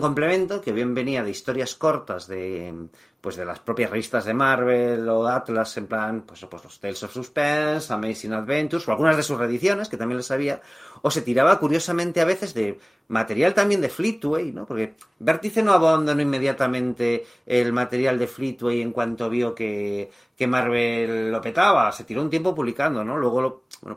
complemento que bien venía de historias cortas de pues de las propias revistas de Marvel o Atlas, en plan, pues, pues los Tales of Suspense, Amazing Adventures, o algunas de sus reediciones, que también les había, o se tiraba curiosamente a veces de material también de Fleetway, ¿no? Porque Vértice no abandonó inmediatamente el material de Fleetway en cuanto vio que, que Marvel lo petaba, se tiró un tiempo publicando, ¿no? Luego, lo, bueno,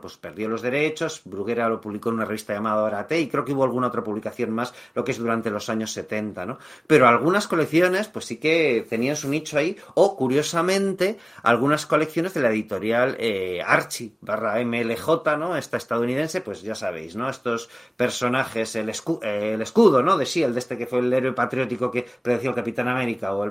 pues perdió los derechos, Bruguera lo publicó en una revista llamada Orate y creo que hubo alguna otra publicación más, lo que es durante los años 70, ¿no? Pero algunas colecciones, pues sí que tenían su nicho ahí, o curiosamente, algunas colecciones de la editorial eh, Archie barra MLJ, ¿no? Esta estadounidense, pues ya sabéis, ¿no? Estos personajes, el, el escudo, ¿no? De Shield, este que fue el héroe patriótico que predeció el Capitán América, o el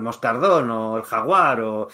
Moscardón, o el Jaguar, o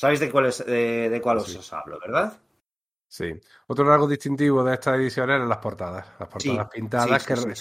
¿Sabéis de cuál, de, cuál os, hablo, verdad? Sí. Otro rasgo distintivo de esta edición eran las portadas. Las portadas pintadas que,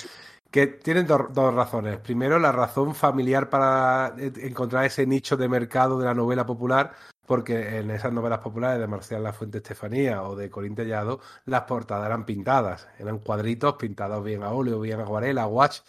que, tienen dos razones. Primero, la razón familiar para encontrar ese nicho de mercado de la novela popular, porque en esas novelas populares de Marcial La Fuente Estefanía o de Corín Tellado, las portadas eran pintadas. Eran cuadritos pintados bien a óleo, bien a acuarela, watch,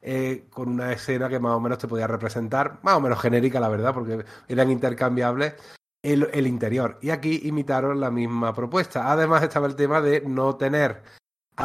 eh, con una escena que más o menos te podía representar, más o menos genérica, la verdad, porque eran intercambiables, el, interior. Y aquí imitaron la misma propuesta. Además estaba el tema de no tener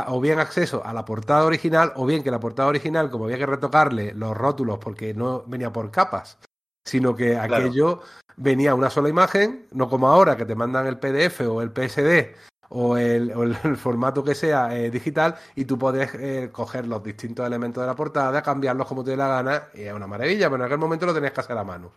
o bien acceso a la portada original o bien que la portada original, como había que retocarle los rótulos porque no venía por capas, sino que aquello venía una sola imagen, no como ahora que te mandan el PDF o el PSD o el, formato que sea eh, digital y tú puedes eh, coger los distintos elementos de la portada, cambiarlos como te dé la gana y es una maravilla, pero en aquel momento lo tenías que hacer a mano.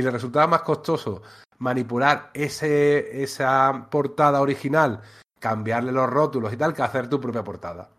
Y le resultaba más costoso manipular ese, esa portada original, cambiarle los rótulos y tal, que hacer tu propia portada.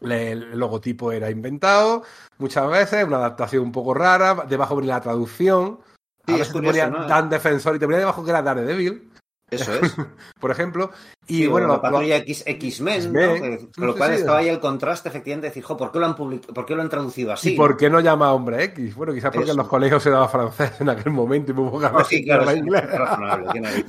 El logotipo era inventado muchas veces, una adaptación un poco rara, debajo venía la traducción. a veces te ponía Dan Defensor y te ponía debajo que era Daredevil. Eso es. Por ejemplo. Y, bueno, la patrulla X-Men, ¿no? con lo cual estaba ahí el contraste, efectivamente, de decir, ¿por qué lo han, ¿por qué lo han traducido así? ¿Y por qué no llama Hombre X? Bueno, quizás porque en los colegios se daba francés en aquel momento y muy poca más sí, claro, inglés.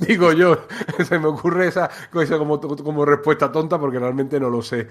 Digo yo, se me ocurre esa cosa como, como respuesta tonta porque realmente no lo sé.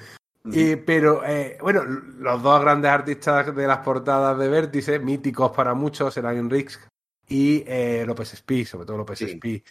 Y, pero eh, bueno, los dos grandes artistas de las portadas de Vértice, míticos para muchos, eran Rix y eh, López Espí, sobre todo López Espí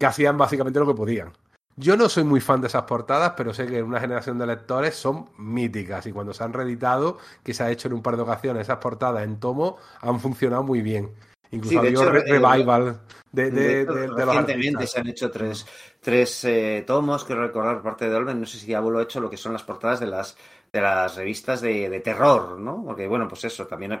que hacían básicamente lo que podían. Yo no soy muy fan de esas portadas, pero sé que una generación de lectores son míticas y cuando se han reeditado, que se ha hecho en un par de ocasiones esas portadas en tomo, han funcionado muy bien. Incluso ha habido revival de, de, de, Recientemente se han hecho tres, tres eh, tomos, quiero recordar, parte de Olmen, no sé si ya lo he hecho, lo que son las portadas de las de las revistas de, terror, ¿no? Porque, bueno, pues eso, también,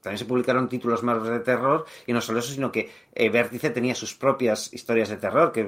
también se publicaron títulos más de terror y no solo eso, sino que eh, Vértice tenía sus propias historias de terror, que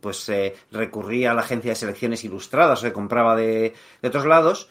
pues eh, recurría a la agencia de selecciones ilustradas o se compraba de, de otros lados.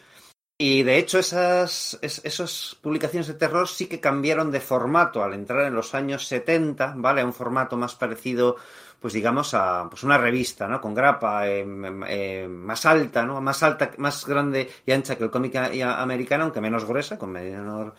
Y de hecho esas, esas publicaciones de terror sí que cambiaron de formato al entrar en los años 70, ¿vale? A un formato más parecido pues digamos, a pues una revista, ¿no? Con grapa eh, eh, más alta, ¿no? Más alta, más grande y ancha que el cómic americano, aunque menos gruesa, con menor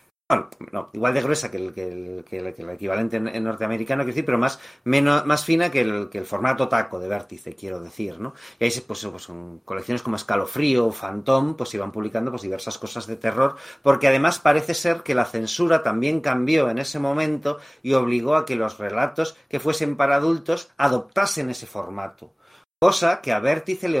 bueno, no, igual de gruesa que el, que el, equivalente en, norteamericano, quiero decir, pero más, menos, más fina que el, que el formato taco de vértice, quiero decir, ¿no? Y ahí pues, pues son colecciones como Escalofrío, Phantom, pues iban publicando pues diversas cosas de terror, porque además parece ser que la censura también cambió en ese momento y obligó a que los relatos que fuesen para adultos adoptasen ese formato. Cosa que a Vértice le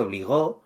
obligó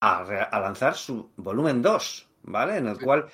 a, a lanzar su volumen 2, ¿vale? En el cual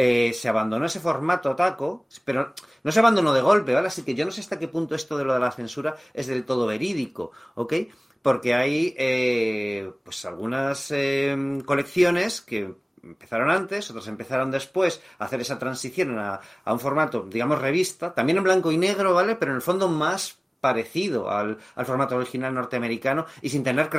eh, se abandonó ese formato taco, pero no se abandonó de golpe, ¿vale? Así que yo no sé hasta qué punto esto de lo de la censura es del todo verídico, ¿ok? Porque hay, eh, pues, algunas eh, colecciones que empezaron antes, otros empezaron después a hacer esa transición a, a, un formato, digamos, revista, también en blanco y negro, ¿vale? Pero en el fondo más parecido al, formato original norteamericano y sin tener que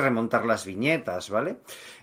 remontar las viñetas, ¿vale?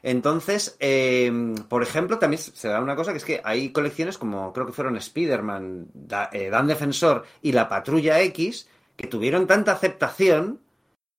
Entonces, eh, por ejemplo, también se da una cosa que es que hay colecciones como creo que fueron Spider-Man, eh, Dan Defensor y La Patrulla X que tuvieron tanta aceptación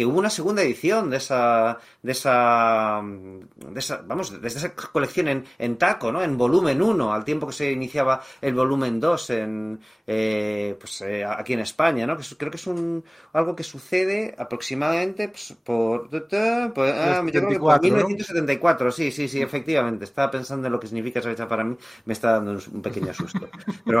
que hubo una segunda edición de esa, de esa, de esa vamos, de esa colección en, en, taco, ¿no? En volumen 1, al tiempo que se iniciaba el volumen 2 en, eh, pues, eh, aquí en España, ¿no? Que creo que es un, algo que sucede aproximadamente pues, por, ah, 1974, sí, sí, sí, efectivamente. Estaba pensando en lo que significa esa fecha para mí, me está dando un, pequeño susto. pero,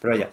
pero vaya.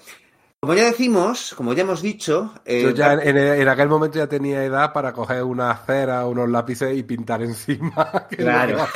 Como ya decimos, como ya hemos dicho. Eh, Yo ya en, aquel momento ya tenía edad para coger una cera, unos lápices y pintar encima. Claro.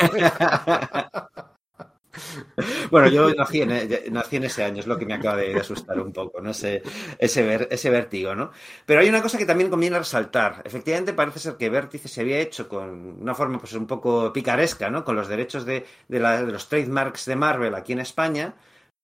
bueno, yo nací en, nací en, ese año, es lo que me acaba de, asustar un poco, ¿no? Ese, ese, ese vértigo, ¿no? Pero hay una cosa que también conviene resaltar. Efectivamente, parece ser que Vértice se había hecho con una forma pues un poco picaresca, ¿no? Con los derechos de, de los trademarks de Marvel aquí en España,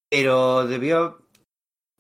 pero debió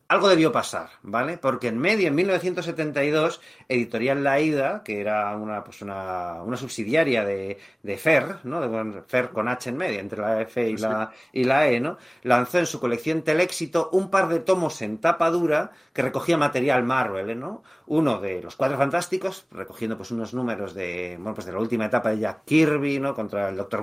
algo debió pasar, ¿vale? Porque en medio, en 1972, Editorial La Ida, que era una, pues una, una subsidiaria de, de, FER, ¿no? De, FER con H en medio, entre la F y la, y la E, ¿no? Lanzó en su colección Teléxito un par de tomos en tapa dura que recogía material Marvel, ¿no? Uno de los Cuatro Fantásticos, recogiendo pues unos números de, bueno, pues de la última etapa de Jack Kirby, ¿no? Contra el Doctor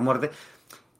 Muerte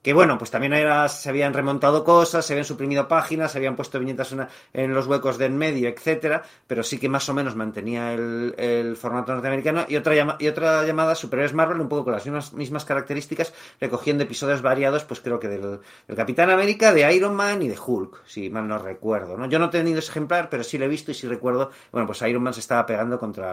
que bueno, pues también se habían remontado cosas, se habían suprimido páginas, se habían puesto viñetas en los huecos de en medio, etcétera, pero sí que más o menos mantenía el, formato norteamericano y otra, y otra llamada Superiores Marvel, un poco con las mismas, características, recogiendo episodios variados, pues creo que del, Capitán América, de Iron Man y de Hulk, si mal no recuerdo, ¿no? Yo no he tenido ese ejemplar, pero sí lo he visto y sí recuerdo, bueno, pues Iron Man se estaba pegando contra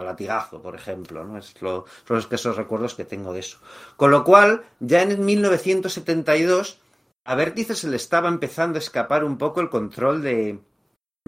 Latigazo, por ejemplo, ¿no? Es lo, los, esos recuerdos que tengo de eso. Con lo cual, ya en 1970 a Vértice se le estaba empezando a escapar un poco el control de,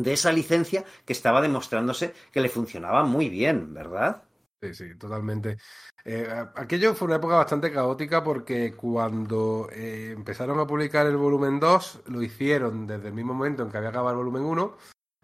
esa licencia que estaba demostrándose que le funcionaba muy bien, ¿verdad? Sí, sí, totalmente. Eh, aquello fue una época bastante caótica porque cuando eh, empezaron a publicar el volumen 2, lo hicieron desde el mismo momento en que había acabado el volumen 1,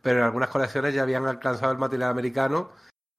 pero en algunas colecciones ya habían alcanzado el material americano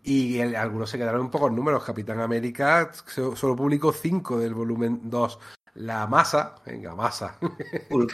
y algunos se quedaron un poco en números. Capitán América solo publicó 5 del volumen 2 la masa, venga, masa.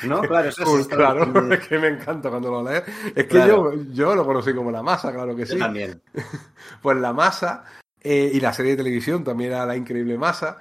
¿no? Claro, eso claro, es que me encanta cuando lo lees. Es que yo, yo lo conocí como la masa, claro que sí. también. pues la masa, eh, y la serie de televisión también era la increíble masa,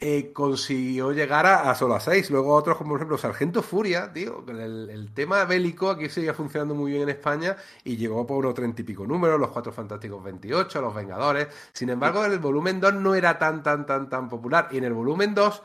eh, consiguió llegar a, solo a seis. Luego otros, como por ejemplo Sargento Furia, tío, el, el tema bélico aquí seguía funcionando muy bien en España y llegó por unos treinta y pico números, los Cuatro Fantásticos 28, los Vengadores. Sin embargo, en el volumen 2 no era tan, tan, tan, tan popular. Y en el volumen 2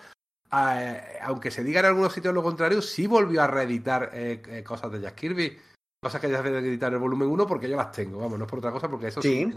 aunque se diga en algunos sitios lo contrario, sí volvió a reeditar eh, eh, cosas de Jack Kirby. Cosas que ya se editar en el volumen 1 porque yo las tengo, vamos, no es por otra cosa, porque eso sí.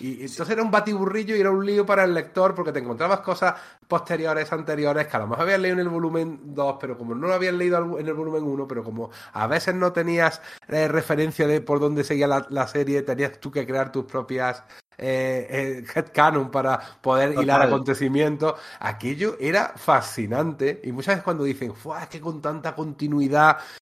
Y entonces era un batiburrillo y era un lío para el lector porque te encontrabas cosas posteriores, anteriores, que a lo mejor habías leído en el volumen 2, pero como no lo habías leído en el volumen 1, pero como a veces no tenías eh, referencia de por dónde seguía la, serie, tenías tú que crear tus propias eh, eh canon para poder hilar acontecimientos. Aquello era fascinante. Y muchas veces cuando dicen, es que con tanta continuidad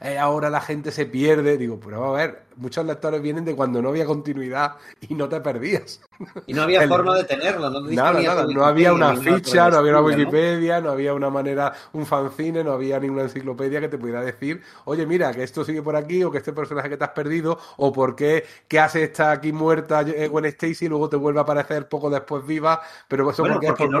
eh, ahora la gente se pierde, digo, pero a ver, muchos lectores vienen de cuando no había continuidad y no te perdías. Y no había forma de tenerlo, no Nada, nada, no había una ficha, no había una Wikipedia, ¿no? había una manera, un fanzine, no había ninguna enciclopedia que te pudiera decir, oye, mira, que esto sigue por aquí, o que este personaje que te has perdido, o por qué, qué hace esta aquí muerta eh, Gwen Stacy y luego te vuelve a aparecer poco después viva, pero eso porque, no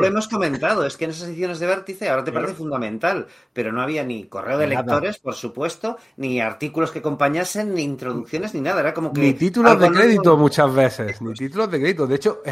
lo hemos comentado, es que en esas ediciones de Vértice ahora te parece fundamental, pero no había ni correo de lectores, por supuesto, ni artículos que acompañasen, ni introducciones, ni nada, era como que... Ni títulos de crédito muchas veces, ni títulos de crédito, de hecho,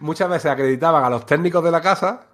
muchas veces acreditaban a los técnicos de la casa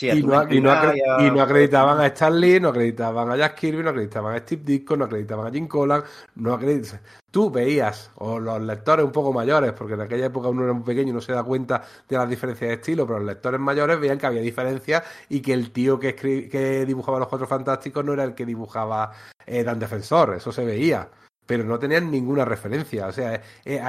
y, no, acreditaban a Stan Lee, no acreditaban a Jack Kirby, no acreditaban a Steve Ditko, no acreditaban a Jim Collan, no acreditaban. Tú veías, o los lectores un poco mayores, porque en aquella época uno era muy pequeño y no se da cuenta de las diferencias de estilo, pero los lectores mayores veían que había diferencias y que el tío que, que dibujaba los Cuatro Fantásticos no era el que dibujaba eh, Dan Defensor, eso se veía pero no tenían ninguna referencia. O sea, eh,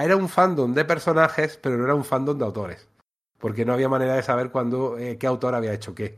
era un fandom de personajes, pero no era un fandom de autores. Porque no había manera de saber cuándo, eh, qué autor había hecho qué.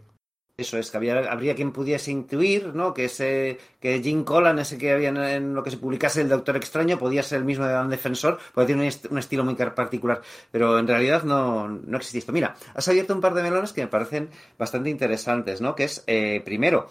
Eso es, que había, habría quien pudiese intuir, ¿no? Que ese, que Jim Collan, ese que había en, lo que se publicase el Doctor Extraño, podía ser el mismo de Dan Defensor, porque tiene un, estilo muy particular. Pero en realidad no, no existe esto. Mira, has abierto un par de melones que me parecen bastante interesantes, ¿no? Que es, eh, primero,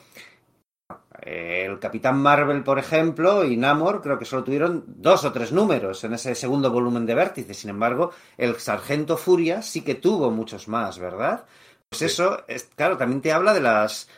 el Capitán Marvel, por ejemplo, y Namor, creo que solo tuvieron dos o tres números en ese segundo volumen de Vértice. Sin embargo, el Sargento Furia sí que tuvo muchos más, ¿verdad? Pues eso, es, claro, también te habla de las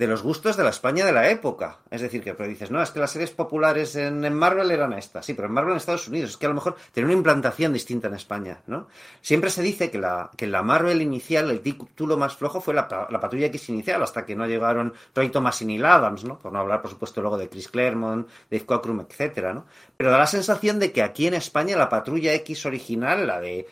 de los gustos de la España de la época. Es decir, que pero dices, no, es que las series populares en, Marvel eran estas. Sí, pero en Marvel en Estados Unidos. Es que a lo mejor tiene una implantación distinta en España, ¿no? Siempre se dice que la, que la Marvel inicial, el título más flojo fue la, Patrulla X inicial, hasta que no llegaron Roy Thomas y Neil Adams, ¿no? Por no hablar, por supuesto, luego de Chris Claremont, Dave Cockrum, etcétera, ¿no? Pero da la sensación de que aquí en España la Patrulla X original, la de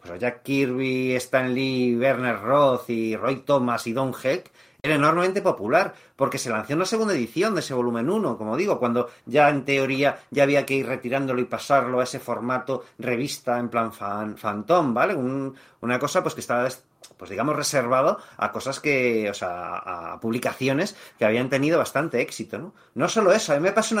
pues, Jack Kirby, Stan Lee, Werner Roth y Roy Thomas y Don Heck, era enormemente popular, porque se lanzó una segunda edición de ese volumen 1, como digo, cuando ya en teoría ya había que ir retirándolo y pasarlo a ese formato revista en plan fan, Phantom, ¿vale? una cosa pues que estaba pues digamos reservado a cosas que, o sea, a publicaciones que habían tenido bastante éxito, ¿no? No solo eso, a mí me pasado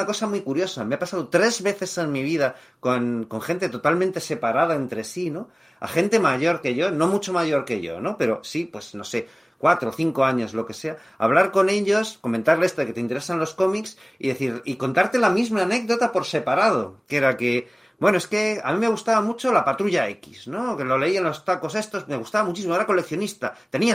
una cosa muy curiosa, me ha pasado tres veces en mi vida con gente totalmente separada entre sí, ¿no? A gente mayor que yo, no mucho mayor que yo, ¿no? Pero sí, pues no sé, cuatro, cinco años, lo que sea, hablar con ellos, comentarles de que te interesan los cómics y decir, y contarte la misma anécdota por separado, que era que, bueno, es que a mí me gustaba mucho la Patrulla X, ¿no? Que lo leía en los tacos estos, me gustaba muchísimo, era coleccionista, tenía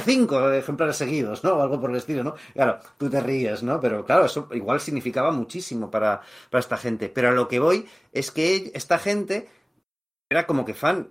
cinco ejemplares seguidos, ¿no? Algo por el estilo, ¿no? Claro, tú te ríes, ¿no? Pero claro, eso igual significaba muchísimo para, para esta gente. Pero a lo que voy es que esta gente era como que fan,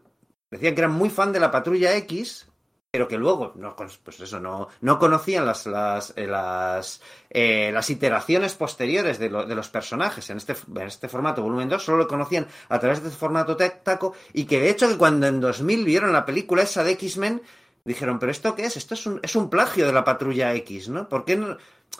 decían que eran muy fan de la Patrulla X, pero que luego no, pues eso, no, no conocían las, las, eh, las, eh, las iteraciones posteriores de, de, los personajes en este, en este formato volumen 2, solo lo conocían a través de este formato taco y que de hecho que cuando en 2000 vieron la película esa de X-Men, dijeron, pero ¿esto qué es? Esto es un, es un plagio de la patrulla X, ¿no? ¿Por qué no,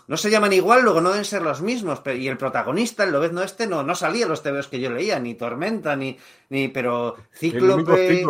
no se llaman igual, luego no deben ser los mismos. y el protagonista, el no este, no, no salía los TVOs que yo leía, ni Tormenta, ni. ni pero Cíclope.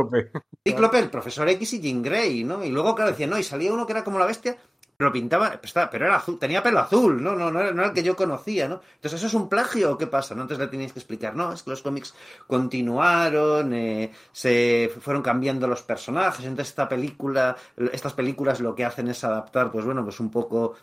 Cíclope. el profesor X y Jean Grey, ¿no? Y luego, claro, decía, no, y salía uno que era como la bestia, pero pintaba, pero era azul, tenía pelo azul, ¿no? No, no, era, el que yo conocía, ¿no? Entonces, ¿eso es un plagio o qué pasa? ¿no? Entonces le tenéis que explicar, no, es que los cómics continuaron, eh, se fueron cambiando los personajes, entonces esta película, estas películas lo que hacen es adaptar, pues bueno, pues un poco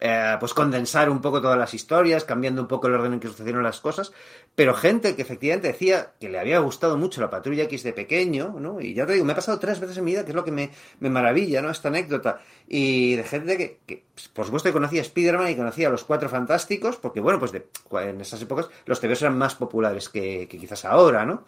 eh, pues condensar un poco todas las historias, cambiando un poco el orden en que sucedieron las cosas, pero gente que efectivamente decía que le había gustado mucho la Patrulla X de pequeño, ¿no? Y ya te digo, me ha pasado tres veces en mi vida, que es lo que me, maravilla, ¿no? Esta anécdota. Y de gente que, pues, por supuesto, conocía a Spider-Man y conocía a los Cuatro Fantásticos, porque, bueno, pues en esas épocas los TVs eran más populares que, que quizás ahora, ¿no?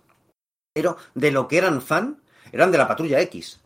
Pero de lo que eran fan, eran de la Patrulla X.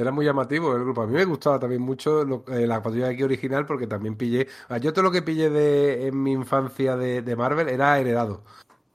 Era muy llamativo el grupo. A mí me gustaba también mucho eh, la patrulla de aquí original porque también pillé. Yo todo lo que pillé de, en mi infancia de, Marvel era heredado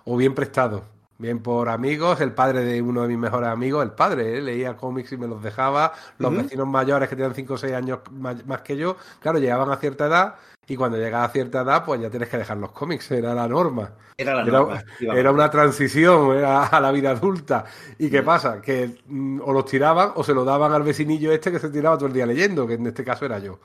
o bien prestado. Bien por amigos, el padre de uno de mis mejores amigos, el padre, ¿eh? leía cómics y me los dejaba. Los vecinos mayores que tenían 5 o 6 años más, más, que yo, claro, llegaban a cierta edad y cuando llega a cierta edad, pues ya tienes que dejar los cómics, era la norma. Era la norma. Era, una transición a la vida adulta. ¿Y qué pasa? Que mm, o los tiraban o se lo daban al vecinillo este que se tiraba todo el día leyendo, que en este caso era yo.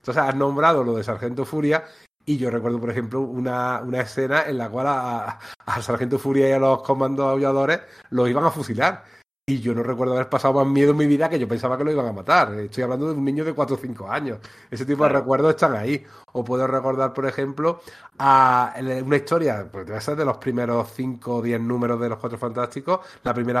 Entonces has nombrado lo de Sargento Furia y yo recuerdo, por ejemplo, una, una escena en la cual a, a, Sargento Furia y a los comandos aulladores los iban a fusilar. Y yo no recuerdo haber pasado más miedo en mi vida que yo pensaba que lo iban a matar. Estoy hablando de un niño de 4 o 5 años. Ese tipo de recuerdos están ahí. O puedo recordar, por ejemplo, a una historia, pues debe ser de los primeros 5 o 10 números de los Cuatro Fantásticos, la primera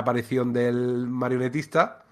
aparición del marionetista.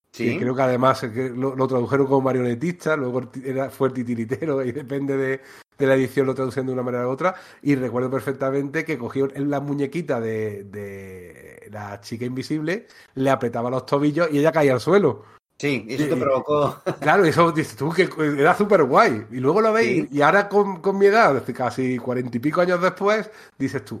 Sí. creo que además lo, lo, tradujeron como marionetista, luego era, fue el titiritero y depende de, de la edición lo traducen de una manera u otra. Y recuerdo perfectamente que cogió la muñequita de, de la chica invisible, le apretaba los tobillos y ella caía al suelo. Sí, y eso te provocó. Claro, eso dices tú que era súper guay. Y luego lo veis, y ahora con, con mi edad, casi cuarenta y pico años después, dices tú,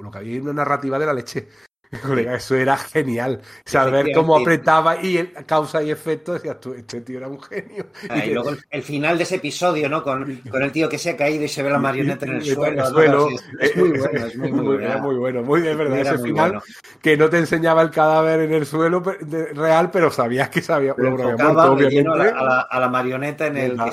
lo que había una narrativa de la leche. eso era genial. Saber cómo apretaba y el, causa y efecto, decías tú, este tío era un genio. Ah, y, luego el, final de ese episodio, ¿no? Con, con, el tío que se ha caído y se ve la marioneta en el suelo. es, muy bueno, es muy, muy, bueno. muy bueno. Muy bien, verdad. Ese final que no te enseñaba el cadáver en el suelo real, pero sabías que sabía lo, había muerto, obviamente. A la, a la, marioneta en el que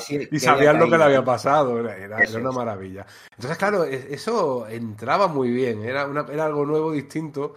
sí, Y sabías lo que le había pasado. Era, era una maravilla. Entonces, claro, eso entraba muy bien. Era, una, era algo nuevo, distinto.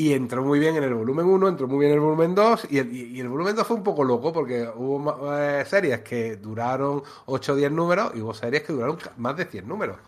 Y entró muy bien en el volumen 1, entró muy bien en el volumen 2 y el, y el volumen 2 fue un poco loco porque hubo eh, series que duraron 8 o 10 números y hubo series que duraron más de 100 números.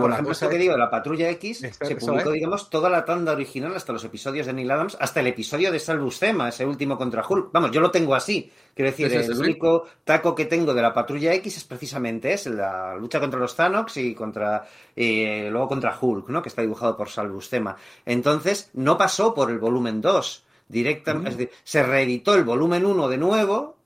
Por ejemplo, esto que digo, la Patrulla X se publicó, digamos, toda la tanda original hasta los episodios de Neil Adams, hasta el episodio de Salvus Thema, ese último contra Hulk. Vamos, yo lo tengo así. Quiero decir, el único taco que tengo de la Patrulla X es precisamente es la lucha contra los Thanox y contra eh, luego contra Hulk, ¿no? Que está dibujado por Salvus Thema. Entonces, no pasó por el volumen 2. Directamente, es decir, se reeditó el volumen 1 de nuevo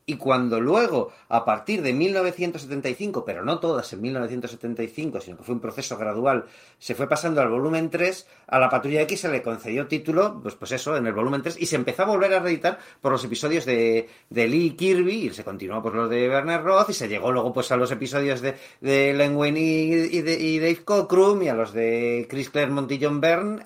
y cuando luego, a partir de 1975, pero no todas en 1975, sino que fue un proceso gradual, se fue pasando al volumen 3, a la Patrulla X se le concedió título, pues, pues eso, en el volumen 3, y se empezó a volver a reeditar por los episodios de, de Lee Kirby, y se continuó por los de Werner Roth, y se llegó luego pues a los episodios de, de Len Wein y, y, Dave Cockrum, y a los de Chris Claremont y John Byrne,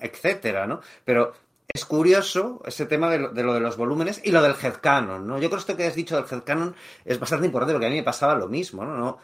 etcétera, ¿no? Pero es curioso ese tema de lo, de los volúmenes y lo del headcanon, ¿no? Yo creo que esto que has dicho del headcanon es bastante importante porque a mí me pasaba lo mismo, ¿no? no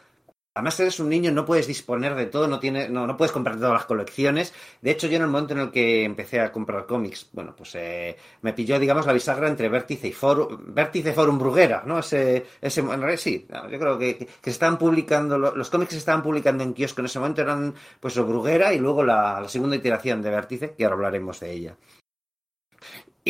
Además eres un niño, no puedes disponer de todo, no, tiene, no, no puedes comprar todas las colecciones. De hecho, yo en el momento en el que empecé a comprar cómics, bueno, pues eh, me pilló, digamos, la bisagra entre Vértice y Forum, Vértice Forum Bruguera, ¿no? Ese, ese, en realidad sí, yo creo que, que, se estaban publicando, los cómics que se estaban publicando en kiosco en ese momento eran, pues, o Bruguera y luego la, la segunda iteración de Vértice, que ahora hablaremos de ella.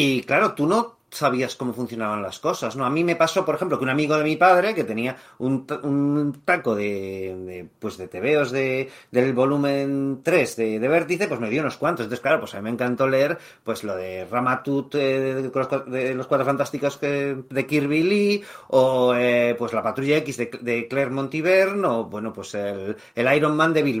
Y claro, tú no sabías cómo funcionaban las cosas, ¿no? A mí me pasó, por ejemplo, que un amigo de mi padre que tenía un, un taco de, pues de tebeos de, del volumen 3 de, de, Vértice, pues me dio unos cuantos. Entonces, claro, pues a mí me encantó leer pues lo de Ramatut eh, de, los Cuatro Fantásticos que, de Kirby Lee, o eh, pues la Patrulla X de, Claire Montiverne, o bueno, pues el, el, Iron Man de Bill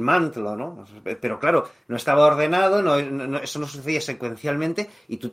Mantlo, ¿no? Pero claro, no estaba ordenado, no, no, eso no sucedía secuencialmente, y tú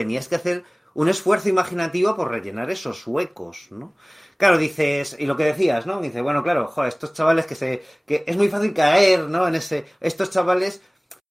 tenías que hacer un esfuerzo imaginativo por rellenar esos huecos, ¿no? Claro, dices, y lo que decías, ¿no? Dice, bueno, claro, joder, estos chavales que se. que es muy fácil caer, ¿no? En ese. Estos chavales.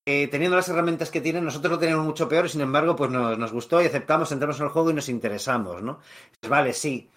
Eh, teniendo las herramientas que tienen, nosotros lo tenemos mucho peor y sin embargo, pues nos, gustó y aceptamos, entramos en el juego y nos interesamos, ¿no? Vale, sí.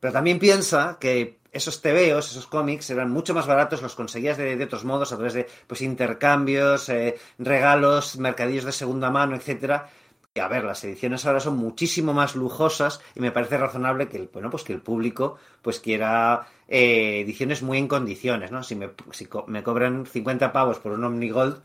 Pero también piensa que esos tebeos, esos cómics, eran mucho más baratos, los conseguías de, de otros modos, a través de pues intercambios, eh, regalos, mercadillos de segunda mano, etcétera a ver, las ediciones ahora son muchísimo más lujosas y me parece razonable que el, bueno, pues que el público pues quiera eh, ediciones muy en condiciones, ¿no? Si me, si co me cobran 50 pavos por un Omnigold,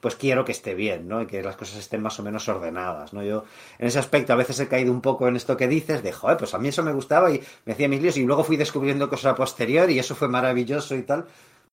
pues quiero que esté bien, ¿no? Y que las cosas estén más o menos ordenadas, ¿no? Yo, en ese aspecto, a veces he caído un poco en esto que dices, de, joder, pues a mí eso me gustaba y me hacía mis líos y luego fui descubriendo cosas a posterior y eso fue maravilloso y tal,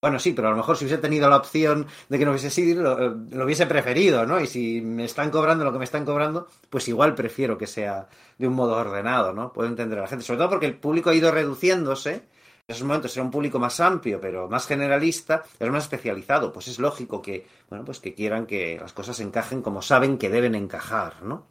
bueno, sí, pero a lo mejor si hubiese tenido la opción de que no hubiese sido, lo, lo, hubiese preferido, ¿no? Y si me están cobrando lo que me están cobrando, pues igual prefiero que sea de un modo ordenado, ¿no? Puedo entender a la gente, sobre todo porque el público ha ido reduciéndose. En esos momentos era un público más amplio, pero más generalista, pero más especializado. Pues es lógico que, bueno, pues que quieran que las cosas encajen como saben que deben encajar, ¿no?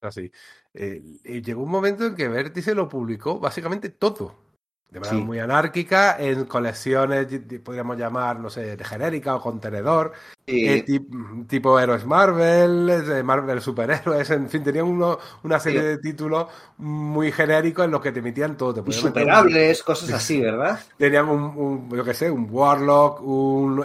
Así. Eh, llegó un momento en que Vértice lo publicó básicamente todo de manera sí. muy anárquica, en colecciones, podríamos llamar, no sé, de genérica o contenedor, eh, tip, tipo héroes Marvel, Marvel superhéroes, en fin, tenían uno, una serie de títulos muy genéricos en los que te emitían todo. Te Superables, un... cosas así, ¿verdad? Tenían un, un, yo qué sé, un Warlock, un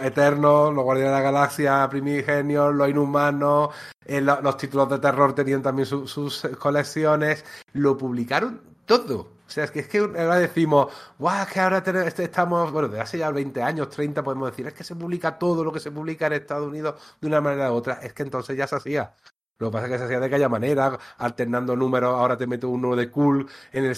Eterno, los Guardianes de la Galaxia, Primigenios, los Inhumanos, eh, los títulos de terror tenían también su, sus colecciones, lo publicaron todo sea, es que, es que ahora decimos, guau, que ahora tenemos, este, estamos, bueno, desde hace ya 20 años, 30 podemos decir, es que se publica todo lo que se publica en Estados Unidos de una manera u otra. Es que entonces ya se hacía. Lo que pasa es que se hacía de aquella manera, alternando números, ahora te meto uno de cool en el,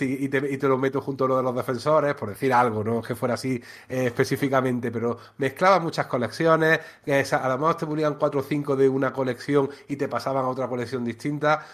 y, te, y te lo meto junto a lo de los defensores, por decir algo, no que fuera así eh, específicamente, pero mezclaba muchas colecciones, que a lo mejor te publican cuatro o cinco de una colección y te pasaban a otra colección distinta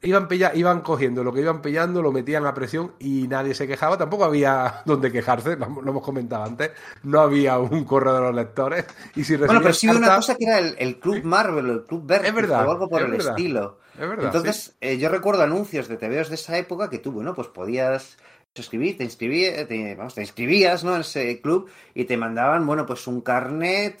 iban, iban cogiendo lo que iban pillando, lo metían a presión y nadie se quejaba. Tampoco había donde quejarse, lo, hemos comentado antes. No había un correo de los lectores. Y si bueno, pero sí una cosa que era el, Club Marvel, el Club Verde, o algo por el estilo. Es verdad, Entonces, eh, yo recuerdo anuncios de TVOs de esa época que tú, bueno, pues podías suscribir, te inscribías, te, vamos, te inscribías ¿no? en ese club y te mandaban, bueno, pues un carnet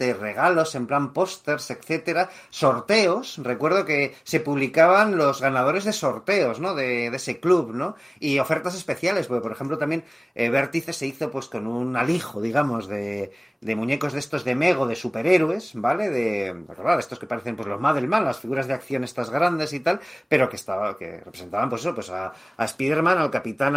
regalos en plan pósters, etcétera, sorteos. Recuerdo que se publicaban los ganadores de sorteos, ¿no? De, de ese club, ¿no? Y ofertas especiales, porque por ejemplo también eh, Vértice se hizo pues con un alijo, digamos, de, de muñecos de estos de Mego, de superhéroes, ¿vale? De, claro, estos que parecen pues los Madelman, las figuras de acción estas grandes y tal, pero que estaba, que representaban pues eso, pues a, a Spider-Man, al Capitán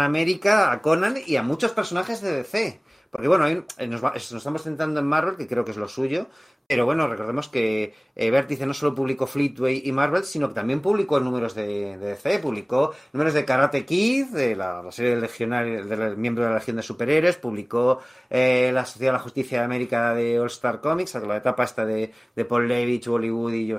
América, a Conan y a muchos personajes de DC. Porque bueno, nos, nos, estamos centrando en Marvel, que creo que es lo suyo, pero bueno, recordemos que eh, Vértice no solo publicó Fleetway y Marvel, sino que también publicó números de, DC, publicó números de Karate Kid, de la, serie del legionario, del miembro de la Legión de Superhéroes, publicó eh, la Sociedad de la Justicia de América de All Star Comics, la etapa esta de, Paul Levitch, Bollywood y Joe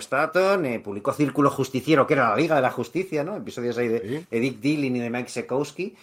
Staton, eh, publicó Círculo Justiciero, que era la Liga de la Justicia, ¿no? Episodios ahí de, Dick Dillon y de Mike Sekowski.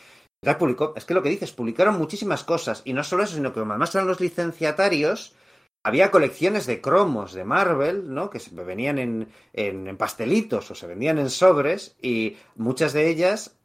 publicó, es que lo que dices, publicaron muchísimas cosas, y no solo eso, sino que además eran los licenciatarios, había colecciones de cromos de Marvel, ¿no? Que se venían en, en, pastelitos o se vendían en sobres y muchas de ellas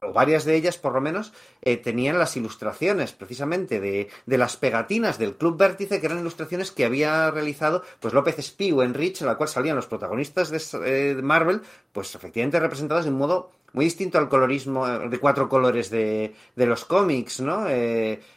o varias de ellas por lo menos, eh, tenían las ilustraciones precisamente de, de, las pegatinas del Club Vértice, que eran ilustraciones que había realizado pues López Spiu en Rich, en la cual salían los protagonistas de, eh, Marvel, pues efectivamente representados de un modo muy distinto al colorismo eh, de cuatro colores de, de los cómics, ¿no?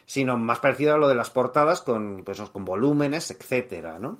sino más parecido a lo de las portadas con, pues, con volúmenes, etcétera, ¿no?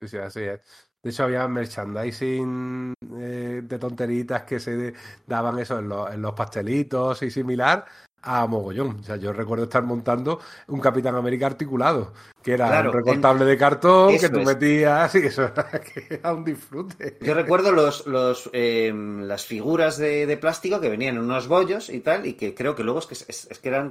Sí, sí, así es. De hecho, había merchandising eh, de tonteritas que se daban eso en los, en los pastelitos y similar a mogollón. O sea, yo recuerdo estar montando un Capitán América articulado que era un recortable de cartón que tú metías y eso era, un disfrute. Yo recuerdo los, los em, las figuras de, plástico que venían en unos bollos y tal, y que creo que luego es que, es, que eran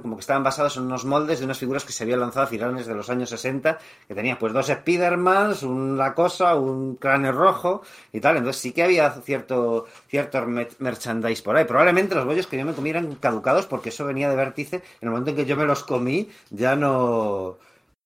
como que estaban basados en unos moldes de unas figuras que se habían lanzado a finales de los años 60, que tenía pues dos Spidermans, una cosa, un cráneo rojo y tal. Entonces sí que había cierto, cierto merchandise por ahí. Probablemente los bollos que yo me comí eran caducados porque eso venía de vértice. En el momento en que yo me los comí, ya no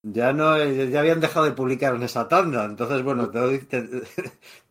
ya no, ya habían dejado de publicar en esa tanda. Entonces, bueno, te, te,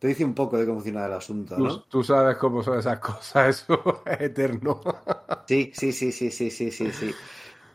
dice un poco de cómo funciona el asunto, ¿no? Tú, sabes cómo son esas cosas, eso es eterno. Sí, sí, sí, sí, sí, sí, sí, sí.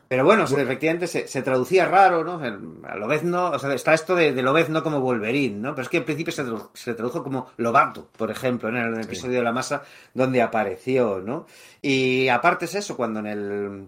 Pero bueno, efectivamente se, traducía raro, ¿no? A Lobezno, o sea, está esto de, de Lobezno como Wolverine, ¿no? Pero es que en principio se, tradujo como Lobato, por ejemplo, en el, episodio de la masa donde apareció, ¿no? Y aparte es eso, cuando en el...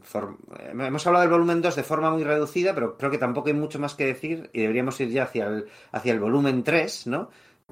hemos hablado del volumen 2 de forma muy reducida, pero creo que tampoco hay mucho más que decir y deberíamos ir ya hacia el, hacia el volumen 3, ¿no?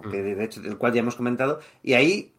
Que de hecho, del cual ya hemos comentado. Y ahí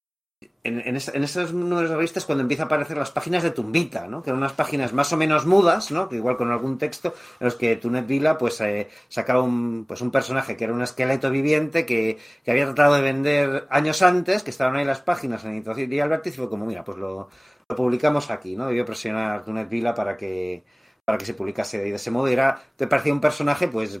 en, esos números de revistas cuando empieza a aparecer las páginas de Tumbita, ¿no? Que eran unas páginas más o menos mudas, ¿no? Que igual con algún texto, en los que Tunet Vila, pues, eh, sacaba un, pues, un personaje que era un esqueleto viviente que, que, había tratado de vender años antes, que estaban ahí las páginas en Editorial Vértice, y fue como, mira, pues lo, lo publicamos aquí, ¿no? Debió presionar Tunet Vila para que, para que se publicase de ese modo. Era, te parecía un personaje, pues,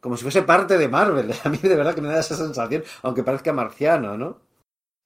como si fuese parte de Marvel. A mí de verdad que me da esa sensación, aunque parezca marciano, ¿no?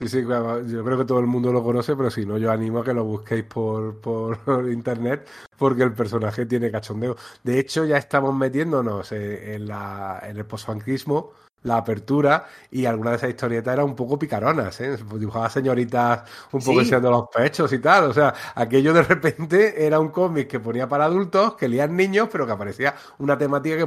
Sí, sí, yo creo que todo el mundo lo conoce, pero si no, yo animo a que lo busquéis por, por internet, porque el personaje tiene cachondeo. De hecho, ya estamos metiéndonos en, la, en el postfanquismo, la apertura, y alguna de esas historietas eran un poco picaronas, ¿eh? Dibujaba señoritas un poco enseñando los pechos y tal. O sea, aquello de repente era un cómic que ponía para adultos, que leían niños, pero que aparecía una temática que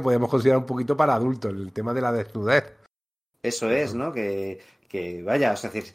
podíamos considerar un poquito para adultos, el tema de la desnudez. Eso es, ¿no? Que, que vaya, es decir,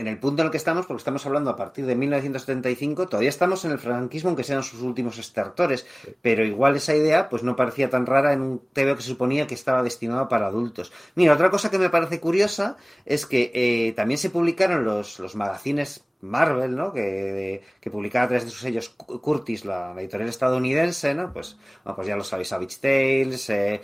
en el punto en el que estamos, porque estamos hablando a partir de 1975, todavía estamos en el franquismo, aunque sean sus últimos estertores, pero igual esa idea pues no parecía tan rara en un TV que se suponía que estaba destinado para adultos. Mira, otra cosa que me parece curiosa es que eh, también se publicaron los, los magazines Marvel, ¿no? Que, que, publicaba a través de sus sellos Curtis, la, editorial estadounidense, ¿no? Pues, pues ya lo sabéis, Savage Tales, eh,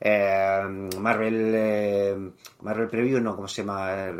eh, Marvel, Marvel Preview, no, ¿cómo se llama?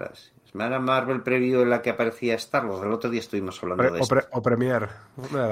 Era Marvel Preview en la que aparecía Star Wars. El otro día estuvimos hablando de esto. o Premiere.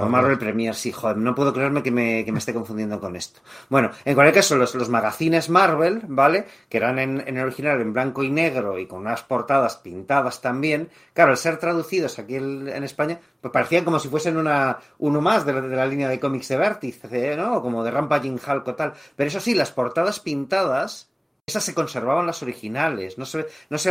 O Marvel Premiere, sí, joder. No puedo creerme que me, que me esté confundiendo con esto. Bueno, en cualquier caso, los, los magazines Marvel, ¿vale? Que eran en, en, original en blanco y negro y con unas portadas pintadas también. Claro, al ser traducidos aquí en, en España, pues parecían como si fuesen una, uno más de la, de la línea de cómics de Vértice, ¿no? Como de Rampaging Hulk o tal. Pero eso sí, las portadas pintadas esas se conservaban las originales, no se, no se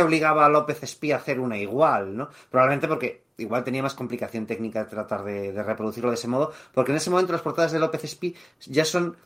obligaba a López Espía a hacer una igual, ¿no? Probablemente porque igual tenía más complicación técnica tratar de, de, reproducirlo de ese modo, porque en ese momento las portadas de López Espía ya son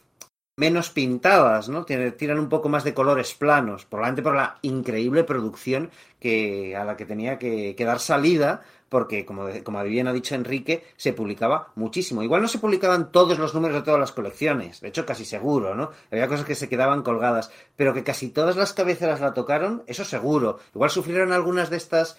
menos pintadas, ¿no? Tiran un poco más de colores planos, probablemente por la increíble producción que, a la que tenía que, que dar salida porque, como, como bien ha dicho Enrique, se publicaba muchísimo. Igual no se publicaban todos los números de todas las colecciones, de hecho casi seguro, ¿no? Había cosas que se quedaban colgadas, pero que casi todas las cabeceras la tocaron, eso seguro. Igual sufrieron algunas de estas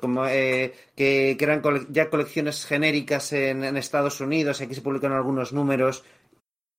como eh, que, que, eran ya colecciones genéricas en, Estados Unidos, aquí se publicaron algunos números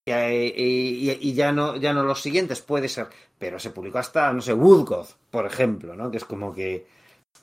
y, y, y, ya no ya no los siguientes, puede ser, pero se publicó hasta, no sé, Woodcock, por ejemplo, ¿no? Que es como que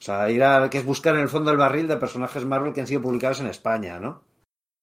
o sea, ir a que es buscar en el fondo del barril de personajes Marvel que han sido publicados en España, ¿no?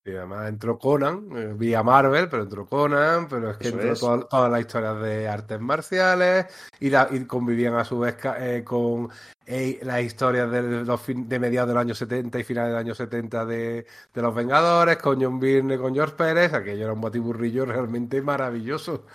Y además entró Conan, eh, vía Marvel, pero entró Conan, pero es que Eso entró es. toda, todas las historias de artes marciales y, la, y convivían a su vez eh, con eh, las historias de, los fin, de mediados del año 70 y finales del año 70 de, de Los Vengadores, con John Byrne, con George Pérez, aquello era un batiburrillo realmente maravilloso.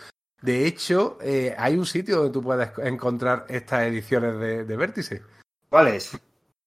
De hecho, hay un sitio donde tú puedes encontrar estas ediciones de, de Vértice. ¿Cuál es?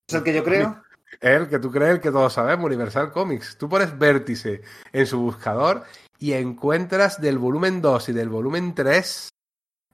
¿Es el que yo creo? El que tú crees, el que todos sabemos, Universal Comics. Tú pones Vértice en su buscador y encuentras del volumen 2 y del volumen 3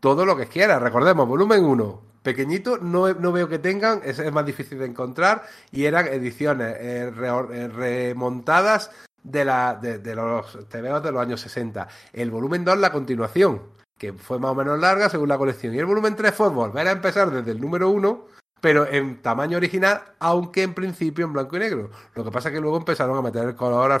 todo lo que quieras. Recordemos, volumen 1, pequeñito, no, no, veo que tengan, es, es, más difícil de encontrar y eran ediciones eh, eh, remontadas de, la, de, los de los años 60. El volumen 2, la continuación, que fue más o menos larga según la colección. Y el volumen 3 fue volver a empezar desde el número 1 pero en tamaño original, aunque en principio en blanco y negro. Lo que pasa es que luego empezaron a meter el color al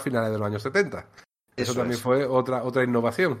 finales de los años 70. Eso, Eso también es. fue otra, otra innovación.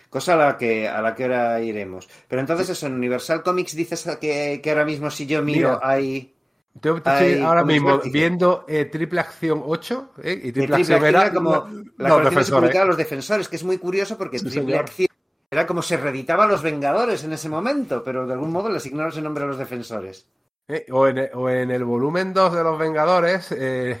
Cosa a la que a la que ahora iremos. Pero entonces eso, en Universal Comics dices que, que ahora mismo si yo miro Mira, hay... Yo estoy ahora mismo viendo eh, Triple Acción 8 eh, y Triple, triple Acción era como la los defensores. Se los defensores, que es muy curioso porque sí, Triple señor. Acción era como se reeditaba a los Vengadores en ese momento, pero de algún modo le asignaron ese nombre a los defensores. Eh, o, en, o, en, el volumen 2 de los Vengadores, eh,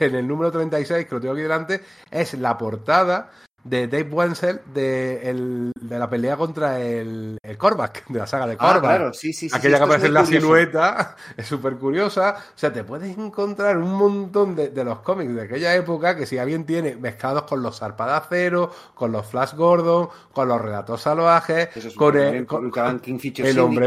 en el número 36, que lo tengo aquí delante, es la portada de Dave Wenzel de, el, de la pelea contra el, el Korvac, de la saga de Korvac. Ah, claro, sí, sí, sí. Aquella sí, que aparece en la curioso. silueta es súper curiosa. O sea, te puedes encontrar un montón de, de, los cómics de aquella época que si alguien tiene mezclados con los Zarpadacero, con los Flash Gordon, con los Relatos Salvajes, con el, con, con el Hombre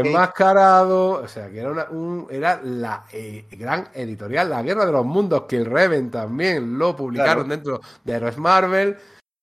Enmascarado. O sea, que era, una, un, era la eh, gran editorial, La Guerra de los Mundos, que el Reven también lo publicaron claro. dentro de Héroes Marvel.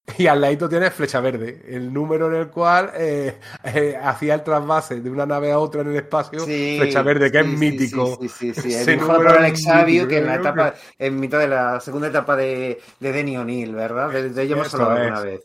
Y al ladito tienes Flecha Verde, el número en el cual eh, eh, hacía el trasvase de una nave a otra en el espacio. Sí, Flecha Verde, que sí, es mítico. Sí, sí, sí. sí. El número por Alex Sabio, que en la etapa, en mitad de la segunda etapa de, de Denny O'Neill, ¿verdad? De, de ello hemos hablado alguna vez.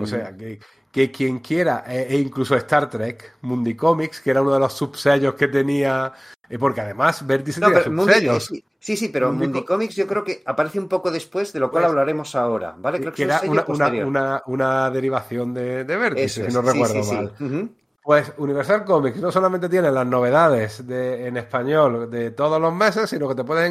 O sea, que, que quien quiera, eh, e incluso Star Trek, Mundi Comics, que era uno de los subsellos que tenía porque además Vértice no, subsellos. Sí, sí, sí, pero Mundi, Mundi Comics yo creo que aparece un poco después, de lo cual pues, hablaremos ahora, ¿vale? Creo que, que era una, una, una, una, derivación de, de Vértice, si no recuerdo sí, mal. Uh -huh. Pues Universal Comics no solamente tiene las novedades de, en español de todos los meses, sino que te puedes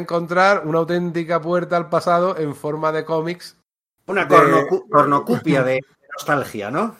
encontrar una auténtica puerta al pasado en forma de cómics. Una de... cornocupia de nostalgia, ¿no?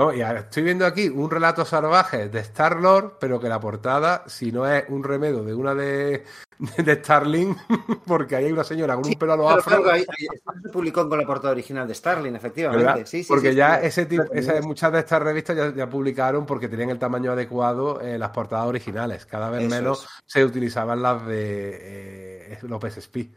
Oh, y estoy viendo aquí un relato salvaje de Star-Lord, pero que la portada, si no es un remedio de una de, de Starling, porque ahí hay una señora con un pelo a los afro. Claro, ahí, ahí, se publicó con la portada original de Starling, efectivamente. Sí, sí, porque ya ese tipo, muchas de estas revistas ya, ya, publicaron porque tenían el tamaño adecuado eh, las portadas originales. Cada vez Eso menos es. se utilizaban las de eh, López Spí.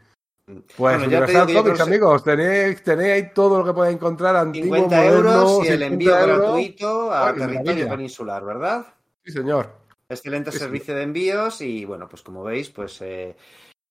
Pues bueno, Universal Comics, amigos, tenéis, tenéis ahí todo lo que podéis encontrar antiguo, 50 moderno, euros y el envío euros. gratuito a Ay, territorio peninsular, ¿verdad? Sí, señor. Excelente sí, servicio sí. de envíos y bueno, pues como veis, pues eh,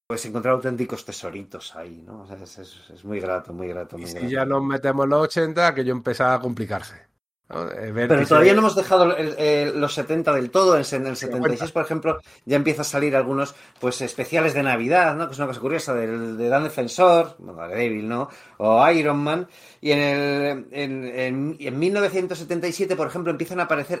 pues encontrar auténticos tesoritos ahí, ¿no? O sea, es, es, es, muy grato, muy grato. Muy y si grato. ya nos metemos los 80, que yo empezaba a complicarse. Pero todavía no hemos dejado los 70 del todo. En el 76, por ejemplo, ya empieza a salir algunos pues especiales de Navidad, ¿no? Que es una cosa curiosa, de, de Dan Defensor, bueno, de ¿no? O Iron Man. Y en, el, en, en, 1977, por ejemplo, empiezan a aparecer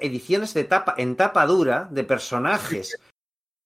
ediciones de tapa, en tapa dura de personajes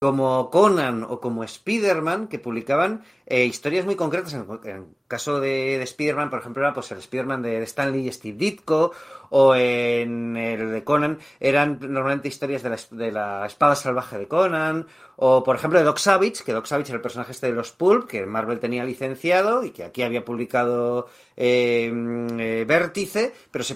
como Conan o como Spider-Man, que publicaban eh, historias muy concretas. En el caso de, de Spider-Man, por ejemplo, era pues, el Spider-Man de Stanley y Steve Ditko, o en el de Conan eran normalmente historias de la, de la espada salvaje de Conan, o por ejemplo de Doc Savage, que Doc Savage era el personaje este de los Pulp, que Marvel tenía licenciado y que aquí había publicado eh, eh, Vértice, pero se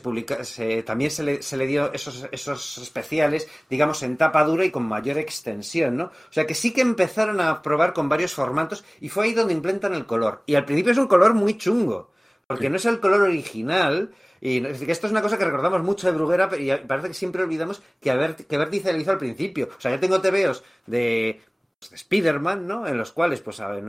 publica, también se le, se le dio esos, esos especiales, digamos, en tapa dura y con mayor extensión, ¿no? O sea que sí que empezaron a probar con varios formatos y fue ahí donde implementan el color. Y al principio es un color muy chungo, porque no es el color original, y esto es una cosa que recordamos mucho de Bruguera, y parece que siempre olvidamos que, a que Vértice lo hizo al principio. O sea, yo tengo TVOs de, pues, de Spider-Man, ¿no? En los cuales, pues, en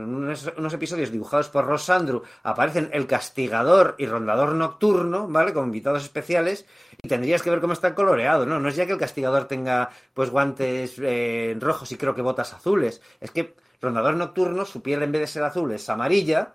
unos, episodios dibujados por Ross Andrew aparecen el castigador y rondador nocturno, ¿vale? Con invitados especiales. Y tendrías que ver cómo está coloreado, ¿no? No es ya que el castigador tenga, pues, guantes eh, rojos y creo que botas azules. Es que rondador nocturno, su piel en vez de ser azul es amarilla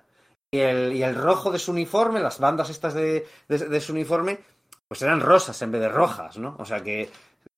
y el, y el rojo de su uniforme, las bandas estas de, de, su uniforme, pues eran rosas en vez de rojas, ¿no? O sea que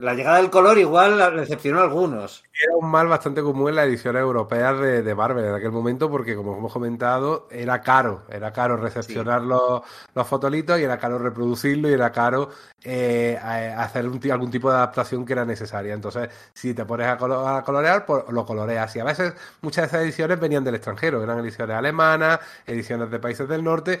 la llegada del color igual decepcionó a algunos. Era un mal bastante común en las ediciones europeas de, de, Marvel en aquel momento porque, como hemos comentado, era caro. Era caro recepcionar los, los, fotolitos y era caro reproducirlo y era caro eh, hacer algún tipo de adaptación que era necesaria. Entonces, si te pones a, colorear, pues lo coloreas. Y a veces muchas de esas ediciones venían del extranjero. Eran ediciones alemanas, ediciones de países del norte,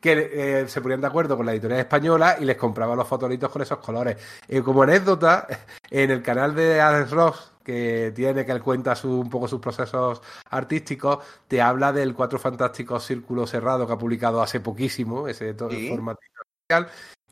que eh, se ponían de acuerdo con la editorial española y les compraban los fotolitos con esos colores. Eh, como anécdota, en el canal de Alex Ross, que tiene, que él cuenta su, un poco sus procesos artísticos, te habla del Cuatro Fantásticos Círculo Cerrado que ha publicado hace poquísimo, ese ¿Sí? formato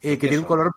eh, que tiene un color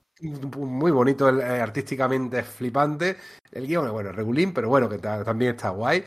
muy bonito, eh, artísticamente flipante. El guion, bueno, regulín, pero bueno, que también está guay.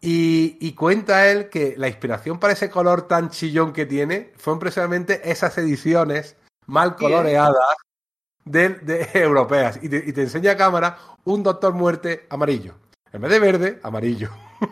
Y, y, cuenta él que la inspiración para ese color tan chillón que tiene fueron precisamente esas ediciones mal coloreadas de, europeas y te, enseña a cámara un Doctor Muerte amarillo. En vez de verde, amarillo.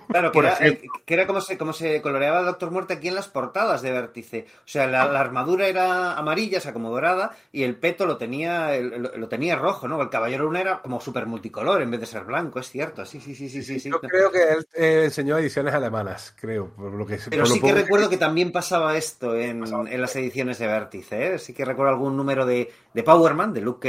Claro, que, era, eh, que era, como se, como se coloreaba el Doctor Muerte aquí en las portadas de Vértice. O sea, la, armadura era amarilla, o sea, como dorada, y el peto lo tenía, lo, tenía rojo, ¿no? El Caballero Luna era como súper multicolor en vez de ser blanco, es cierto. Sí, sí, sí, sí, sí. sí Yo creo que él eh, enseñó ediciones alemanas, creo. Por lo que, Pero sí que recuerdo que también pasaba esto en, en las ediciones de Vértice, ¿eh? Sí que recuerdo algún número de, de Powerman, de Luke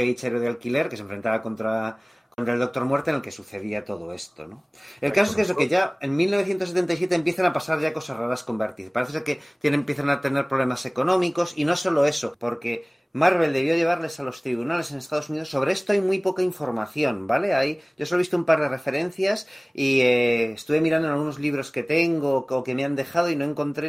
Cage, héroe de alquiler, que se enfrentaba contra el Doctor Muerte en el que sucedía todo esto, ¿no? El caso es que eso, que ya en 1977 empiezan a pasar ya cosas raras con Vértice. Parece ser que tienen, empiezan a tener problemas económicos y no solo eso, porque Marvel debió llevarles a los tribunales en Estados Unidos. Sobre esto hay muy poca información, ¿vale? Hay, yo solo he visto un par de referencias y eh, estuve mirando en algunos libros que tengo o que me han dejado y no encontré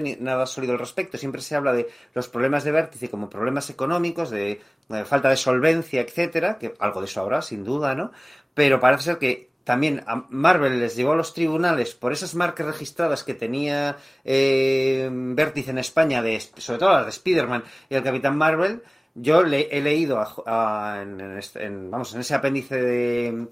ni, nada sólido al respecto. Siempre se habla de los problemas de vértice como problemas económicos, de, de falta de solvencia, etcétera, que algo de eso habrá, sin duda, ¿no? Pero parece ser que también a Marvel les llevó a los tribunales por esas marcas registradas que tenía eh, Vértice en España, de, sobre todo las de Spider-Man y el Capitán Marvel, yo le, he leído en, vamos, en ese apéndice de,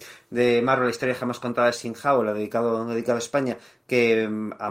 de, Marvel, la historia jamás contada de Sin lo dedicado, dedicado a España, que, mm, a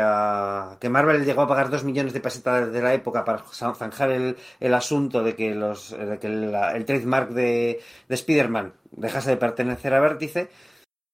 a, que Marvel llegó a pagar dos millones de pesetas de la época para zanjar el, el asunto de que, los, de que el trademark de, de Spider-Man dejase de pertenecer a Vértice.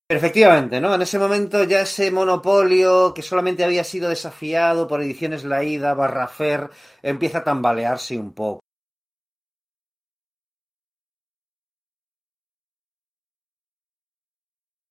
efectivamente, ¿no? En ese momento ya ese monopolio que solamente había sido desafiado por ediciones La Ida, Barrafer, empieza a tambalearse un poco.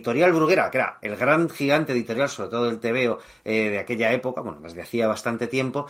Editorial Bruguera, que era el gran gigante editorial, sobre todo del TVO eh, de aquella época, bueno, desde hacía bastante tiempo,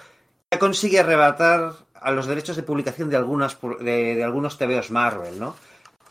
ya consigue arrebatar a los derechos de publicación de, algunas, de, de algunos TVOs Marvel, ¿no?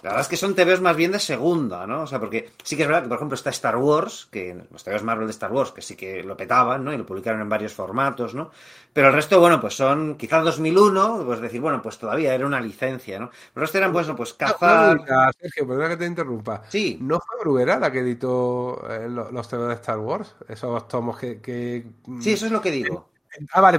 La verdad es que son TVOs más bien de segunda, ¿no? O sea, porque sí que es verdad que, por ejemplo, está Star Wars, que los TVOs Marvel de Star Wars, que sí que lo petaban, ¿no? Y lo publicaron en varios formatos, ¿no? Pero el resto, bueno, pues son quizás 2001, pues decir, bueno, pues todavía era una licencia, ¿no? El resto eran, pues, pues cazar... Sergio, perdona que te interrumpa. Sí. ¿No fue Bruguera la que editó eh, los TVOs de Star Wars? Esos tomos que, Sí, eso es lo que digo Ah, vale,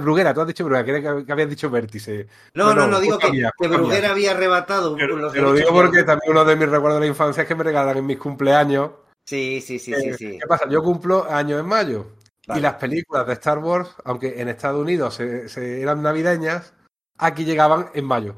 Bruguera, tú has dicho Bruguera, que, que habías dicho Vértice. No, no, no, digo que, Bruguera había arrebatado Te lo digo porque también uno de mis recuerdos de la infancia es que me regalan en mis cumpleaños. Sí, sí, sí, sí, sí. ¿Qué pasa? Yo cumplo años en mayo. Y las películas de Star Wars, aunque en Estados Unidos se, eran navideñas, aquí llegaban en mayo.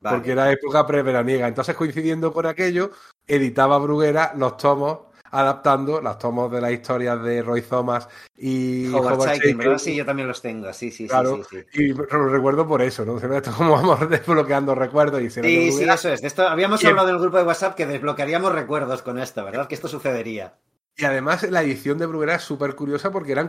Porque era época preveraniega. Entonces, coincidiendo con aquello, editaba Bruguera los tomos adaptando las tomos de las historias de Roy Thomas y Howard, Sí, yo también los tengo, sí, sí, sí, sí, Y lo recuerdo por eso, ¿no? Esto como vamos desbloqueando recuerdos y Sí, sí, eso es. esto, habíamos hablado en el grupo de WhatsApp que desbloquearíamos recuerdos con esto, ¿verdad? Que esto sucedería. Y además la edición de Bruguera es súper curiosa porque eran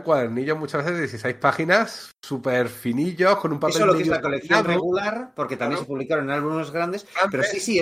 cuadernillos muchas veces de 16 páginas, súper finillos, con un papel Eso lo que es la colección regular, porque también se publicaron en álbumes grandes, pero sí, sí,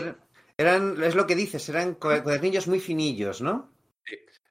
eran, es lo que dices, eran cuadernillos muy finillos, ¿no?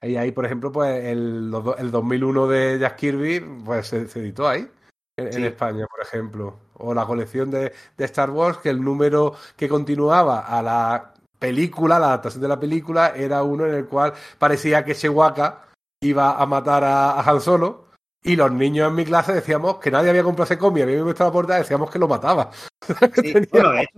Y ahí, por ejemplo, pues el, el 2001 de Jack Kirby, pues se, editó ahí, en, España, por ejemplo. O la colección de, de, Star Wars, que el número que continuaba a la película, la adaptación de la película, era uno en el cual parecía que Chewbacca iba a matar a, Han Solo. Y los niños en mi clase decíamos que nadie había comprado ese cómic, había visto la portada y decíamos que lo mataba. bueno, de hecho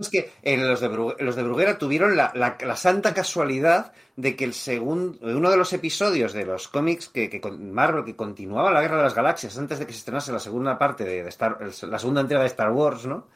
es que los, de los de Bruguera tuvieron la, la, santa casualidad de que el segundo, uno de los episodios de los cómics que, que Marvel que continuaba la Guerra de las Galaxias antes de que se estrenase la segunda parte de, Star, la segunda entrega de Star Wars, ¿no?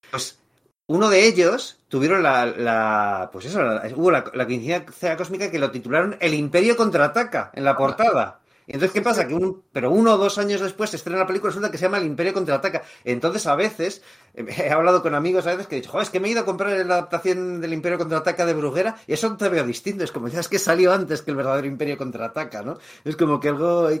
Pues uno de ellos tuvieron la, la pues eso, hubo la, la, coincidencia cósmica que lo titularon El Imperio contraataca en la portada. Entonces, ¿qué pasa? Que un, pero uno o dos años después se estrena la película, resulta que se llama El Imperio Contraataca. Entonces, a veces, he hablado con amigos a veces que he dicho, joder, es que me he ido a comprar la adaptación del Imperio Contraataca de Bruguera y eso te veo distinto. Es como, es que salió antes que el verdadero Imperio Contraataca, ¿no? Es como que algo ahí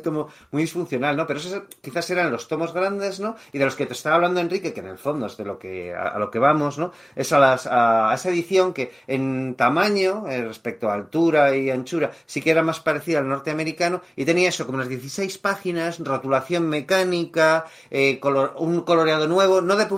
como muy disfuncional, ¿no? Pero esos quizás eran los tomos grandes, ¿no? Y de los que te estaba hablando Enrique, que en el fondo es de lo que, a, lo que vamos, ¿no? Es a, las, a, esa edición que en tamaño, eh, respecto a altura y anchura, sí que era más parecida al norteamericano y tenía eso, como unas 16 páginas, rotulación mecánica, eh, un coloreado nuevo, no de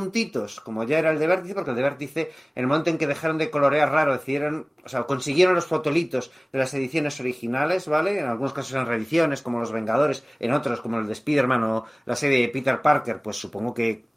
como ya era el de Vértice, porque el de Vértice, en el momento en que dejaron de colorear raro, decidieron, o sea, consiguieron los fotolitos de las ediciones originales, ¿vale? En algunos casos eran reediciones, como Los Vengadores, en otros, como el de Spider-Man o la serie de Peter Parker, pues supongo que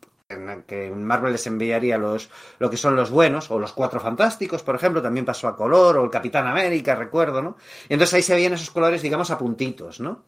que Marvel les enviaría los, lo que son los buenos, o los cuatro fantásticos, por ejemplo, también pasó a color, o el Capitán América, recuerdo, ¿no? Y entonces ahí se veían esos colores, digamos, a puntitos, ¿no?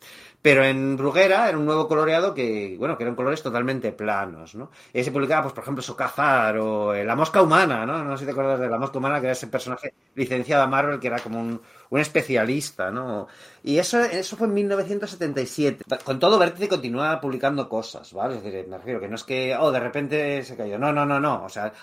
Pero en Bruguera era un nuevo coloreado que, bueno, que eran colores totalmente planos, ¿no? Y se publicaba, pues, por ejemplo, Socazar o eh, La Mosca Humana, ¿no? No sé si te acuerdas de La Mosca Humana, que era ese personaje licenciado a Marvel, que era como un, un especialista, ¿no? Y eso, eso fue en 1977. Con todo, Vértice continúa publicando cosas, ¿vale? Es decir, me refiero que no es que, oh, de repente se cayó. No, no, no, no. O sea,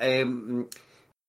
eh,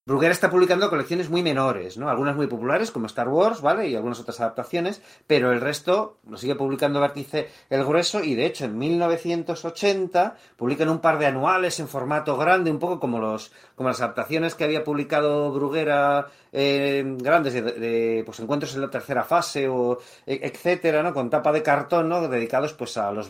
Bruguera está publicando colecciones muy menores, ¿no? Algunas muy populares, como Star Wars, ¿vale? Y algunas otras adaptaciones, pero el resto lo sigue publicando Vértice el grueso y, de hecho, en 1980 publican un par de anuales en formato grande, un poco como, los, como las adaptaciones que había publicado Bruguera eh, grandes de, pues, encuentros en la tercera fase o e, etcétera, ¿no? Con tapa de cartón, ¿no? Dedicados pues a los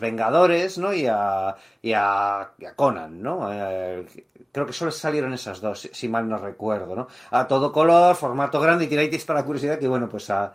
Vengadores, ¿no? Y a, y a, Conan, ¿no? Eh, creo que solo salieron esas dos, si mal no recuerdo, ¿no? A todo color, formato grande y tiráis para la curiosidad que, bueno, pues a...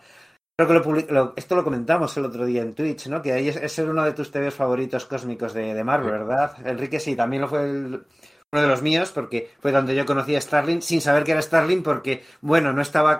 Creo que lo, esto lo comentamos el otro día en Twitch, ¿no? Que ahí es, es uno de tus TVs favoritos cósmicos de, de Marvel, ¿verdad? Enrique sí, también lo fue el, uno de los míos, porque fue donde yo conocí a Starling, sin saber que era Starling, porque, bueno, no estaba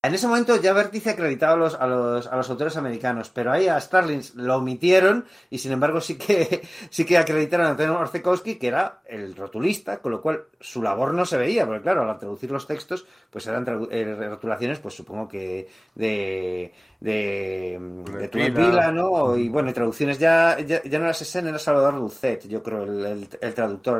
en ese momento ya Vértice acreditaba a los, a los, a los autores americanos, pero ahí a Starling lo omitieron y sin embargo sí que, sí que acreditaron a Antonio Orzekowski, que era el rotulista, con lo cual su labor no se veía, porque claro, al traducir los textos, pues eran eh, rotulaciones, pues supongo que de, de, de, pila, ¿no? Y bueno, y traducciones ya, ya, no era Sesen, era Salvador Ducet, yo creo, el, el, traductor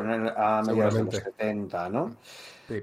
a mediados de los 70, ¿no? Sí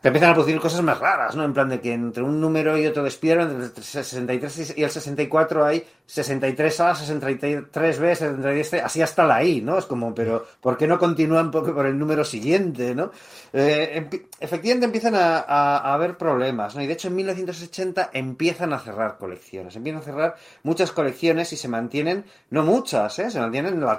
te empiezan a producir cosas más raras, ¿no? En plan de que entre un número y otro de entre el 63 y el 64 hay 63A, 63B, 63C, así hasta la I, ¿no? Es como, pero ¿por qué no continúan por, por el número siguiente, ¿no? Eh, efectivamente empiezan a, a, haber problemas, ¿no? Y de hecho en 1980 empiezan a cerrar colecciones, empiezan a cerrar muchas colecciones y se mantienen, no muchas, ¿eh? Se mantienen la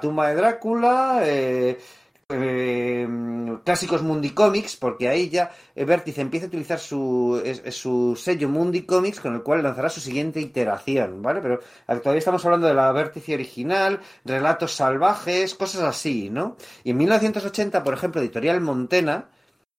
tumba de Drácula, eh, eh, clásicos Mundi Comics, porque ahí ya Vértice empieza a utilizar su, su sello Mundi Comics con el cual lanzará su siguiente iteración, ¿vale? Pero todavía estamos hablando de la Vértice original, relatos salvajes, cosas así, ¿no? Y en 1980, por ejemplo, Editorial Montena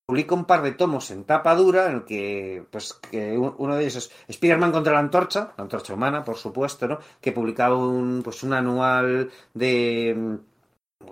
publica un par de tomos en tapa dura en el que, pues, que uno de ellos es Spider-Man contra la antorcha, la antorcha humana, por supuesto, ¿no? Que publicaba un, pues, un anual de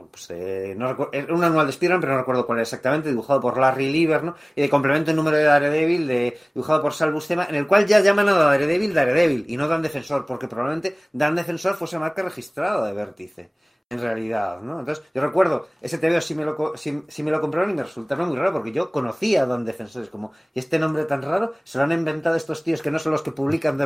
pues, eh, no un anual de Spider-Man, pero no recuerdo cuál era exactamente, dibujado por Larry Lieber, ¿no? Y de complemento el número de Daredevil, de, dibujado por Sal Buscema, en el cual ya llaman a Daredevil Daredevil y no Dan Defensor, porque probablemente Dan Defensor fuese marca registrada de Vértice en realidad, ¿no? Entonces, yo recuerdo, ese TVO sí me lo, me lo compraron y me resultaron muy raro, porque yo conocía a Don Defensores, como, y este nombre tan raro, se lo han inventado estos tíos que no son los que publican de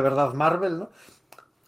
verdad Marvel, ¿no?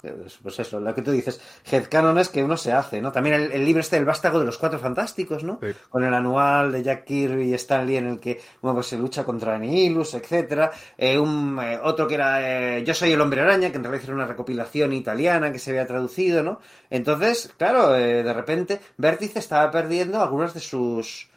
Pues eso, lo que tú dices, headcanon es que uno se hace, ¿no? También el, libro este, El vástago de los cuatro fantásticos, ¿no? Con el anual de Jack Kirby y Stan Lee en el que, bueno, pues se lucha contra Anihilus, etcétera. Eh, un, eh, otro que era eh, Yo soy el hombre araña, que en realidad era una recopilación italiana que se había traducido, ¿no? Entonces, claro, de repente, Vértice estaba perdiendo algunas de sus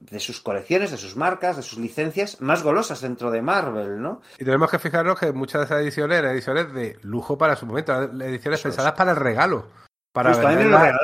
de sus colecciones, de sus marcas, de sus licencias más golosas dentro de Marvel, ¿no? Y tenemos que fijarnos que muchas de esas ediciones eran ediciones de lujo para su momento, ediciones pensadas para el regalo. Para venderla,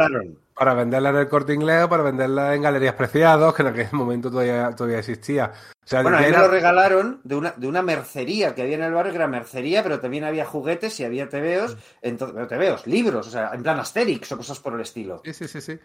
para venderla en el corte inglés o para venderla en galerías preciados, que en aquel momento todavía, todavía existía. bueno, a mí me lo regalaron de una, de una mercería que había en el barrio, que era mercería, pero también había juguetes y había tebeos, entonces, tebeos, libros, o sea, en plan Asterix o cosas por el estilo. Sí, sí, sí, sí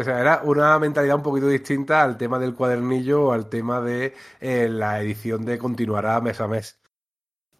era una mentalidad un poquito distinta al tema del cuadernillo o al tema de eh, la edición de continuará mes a mes.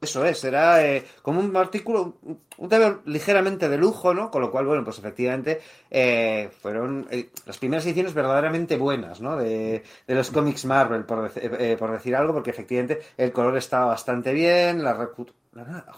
Eso es, era eh, como un artículo, un tema ligeramente de lujo, ¿no? Con lo cual, bueno, pues efectivamente eh, fueron las primeras ediciones verdaderamente buenas, ¿no? De, los cómics Marvel, por, por, decir algo, porque efectivamente el color estaba bastante bien, la,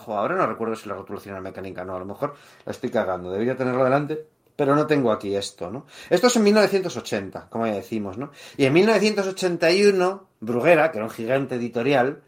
ahora no recuerdo si la rotulación era mecánica, no, a lo mejor la estoy cagando, debería tenerlo delante pero no tengo aquí esto, ¿no? Esto es en 1980, como ya decimos, ¿no? Y en 1981, Bruguera, que era un gigante editorial,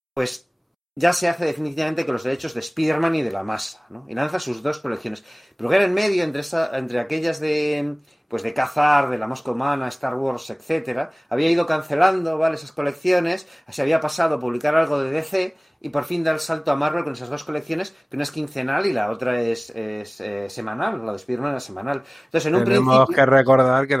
pues ya se hace definitivamente con los derechos de Spider-Man y de la masa, ¿no? Y lanza sus dos colecciones. Bruguera en medio, entre, entre aquellas de, pues de cazar, de la mosca humana, Star Wars, etcétera, había ido cancelando, ¿vale? Esas colecciones, se había pasado a publicar algo de DC y por fin da el salto a Marvel con esas dos colecciones, que una es quincenal y la otra es, eh, semanal, la de Spider-Man era semanal. Entonces, en un Tenemos que recordar que en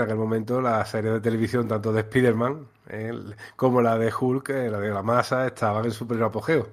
aquel momento la serie de televisión, tanto de Spider-Man como la de Hulk, eh, la de la masa, estaban en su pleno apogeo.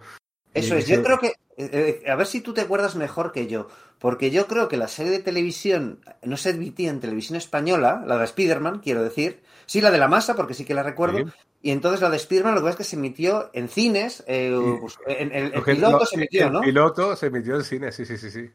Eso es, yo creo que, eh, a ver si tú te acuerdas mejor que yo, porque yo creo que la serie de televisión no se emitía en televisión española, la de Spider-Man, quiero decir, sí, la de la masa, porque sí que la recuerdo, y entonces la de Spider-Man lo que pasa es que se emitió en cines. Eh, pues, en, el, piloto se emitió, ¿no? El piloto se emitió en cines, sí, sí, sí, sí.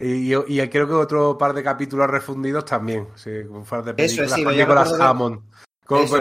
Y, y, creo que otro par de capítulos refundidos también. Sí, un par de películas Eso, con Nicolas Hammond.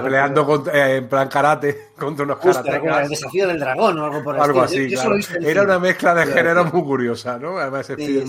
peleando eh, en plan karate contra unos Justo, El desafío del dragón o algo por el Algo así, claro. Era una mezcla de género muy curiosa, ¿no? Además, ese sí,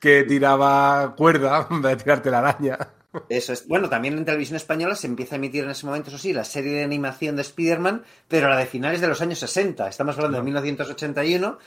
que tiraba cuerda en vez de tirarte la araña. Eso es. Bueno, también en televisión española se empieza a emitir en ese momento, eso sí, la serie de animación de Spider-Man, pero la de finales de los años 60. Estamos hablando de 1981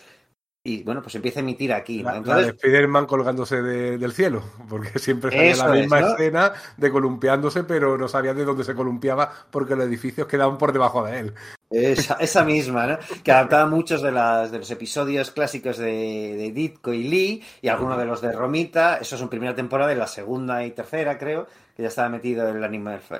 y bueno, pues empieza a emitir aquí. ¿no? La, de Spider-Man colgándose del cielo, porque siempre salía la misma escena de columpiándose, pero no sabía de dónde se columpiaba porque los edificios quedaban por debajo de él. Esa, esa misma, ¿no? Que adaptaba muchos de, las, de los episodios clásicos de, de Ditko y Lee y algunos de los de Romita. Eso es en primera temporada y la segunda y tercera, creo que ya estaba metido el,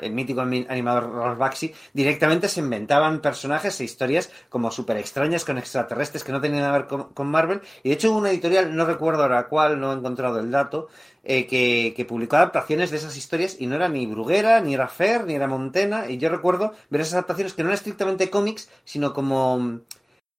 el mítico animador Rolf Baxi, directamente se inventaban personajes e historias como súper extrañas con extraterrestres que no tenían nada que ver con, Marvel. Y de hecho hubo una editorial, no recuerdo ahora cuál, no he encontrado el dato, eh, que, que, publicó adaptaciones de esas historias y no era ni Bruguera, ni era Fer, ni era Montena. Y yo recuerdo ver esas adaptaciones que no eran estrictamente cómics, sino como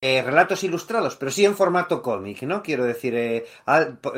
eh, relatos ilustrados, pero sí en formato cómic, ¿no? Quiero decir, eh,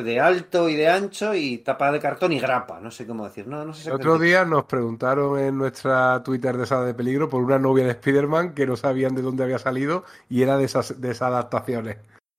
de alto y de ancho y tapa de cartón y grapa, no sé cómo decir, no, no sé otro día nos preguntaron en nuestra Twitter de Sala de Peligro por una novia de Spider-Man que no sabían de dónde había salido y era de esas, de esas adaptaciones.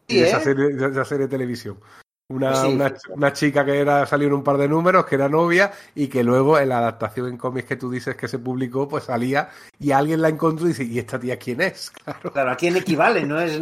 de, esa serie, de esa serie de televisión. Una, una, chica que era salió en un par de números, que era novia, y que luego en la adaptación en cómics que tú dices que se publicó, pues salía y alguien la encontró y dice, ¿y esta tía quién es? Claro, ¿a quién equivale? No es,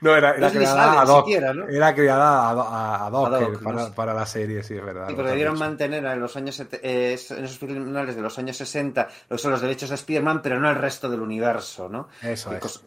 No, era, creada a Doc. Era creada a, Doc, para, la serie, sí, es verdad. Sí, pero debieron mantener en los años eh, en esos finales de los años 60 lo son los derechos de Spider-Man, pero no el resto del universo, ¿no? Eso es.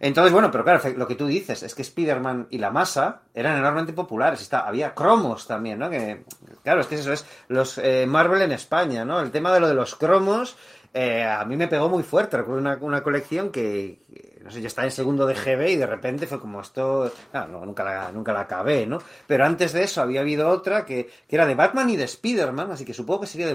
Entonces, bueno, pero claro, lo que tú dices es que Spider-Man y la masa eran enormemente populares. Está, había cromos también, ¿no? Que, claro, es que eso es los eh, Marvel en España, ¿no? El tema de lo de los cromos eh, a mí me pegó muy fuerte. Recuerdo una, una colección que, no sé, yo estaba en segundo de GB y de repente fue como esto. no, nunca, la, nunca la acabé, ¿no? Pero antes de eso había habido otra que, que era de Batman y de Spider-Man, así que supongo que sería de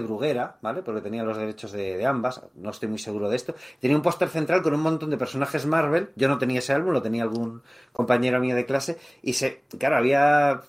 Bruguera, ¿vale? Porque tenía los derechos de, de ambas, no estoy muy seguro de esto. Tenía un póster central con un montón de personajes Marvel. Yo no tenía ese álbum, lo tenía algún compañero mío de clase. Y se, claro, había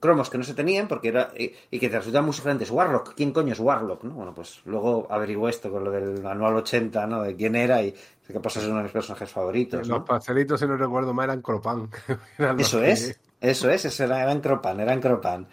cromos que no se tenían porque era y, que te resultaban muy diferentes. Warlock, ¿quién coño es Warlock? ¿no? Bueno, pues luego averigué esto con lo del anual 80, ¿no? De quién era y qué pasa es uno de mis personajes favoritos. Los pastelitos, si no recuerdo mal, eran Cropan. eso es, eso es, eso era, eran Cropan, eran Cropan.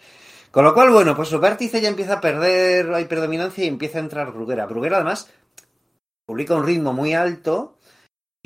Con lo cual, bueno, pues su vértice ya empieza a perder, hay predominancia y empieza a entrar Bruguera. Bruguera, además, publica un ritmo muy alto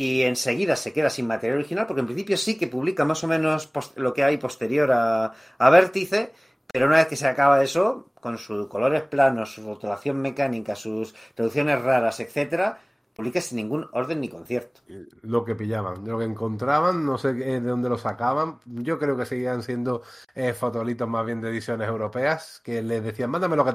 y enseguida se queda sin material original, porque en principio sí que publica más o menos lo que hay posterior a, Vértice, pero una vez que se acaba eso, con sus colores planos, su rotulación mecánica, sus traducciones raras, etcétera, publica sin ningún orden ni concierto. Lo que pillaban, lo que encontraban, no sé de dónde lo sacaban. Yo creo que seguían siendo eh, fotolitos más bien de ediciones europeas, que les decían, mándame lo que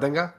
tengas.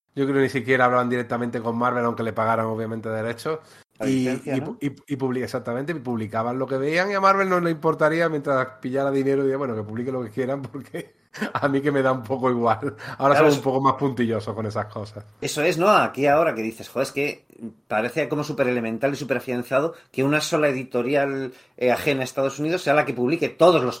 Yo creo que ni siquiera hablaban directamente con Marvel, aunque le pagaran obviamente derechos. Y, y, exactamente, publicaban lo que veían y a Marvel no le importaría mientras pillara dinero y bueno, que publique lo que quieran porque a mí que me da un poco igual. Ahora soy un poco más puntilloso con esas cosas. Eso es, ¿no? Aquí ahora que dices, joder, es que parece como súper elemental y súper afianzado que una sola editorial eh, ajena a Estados Unidos sea la que publique todos los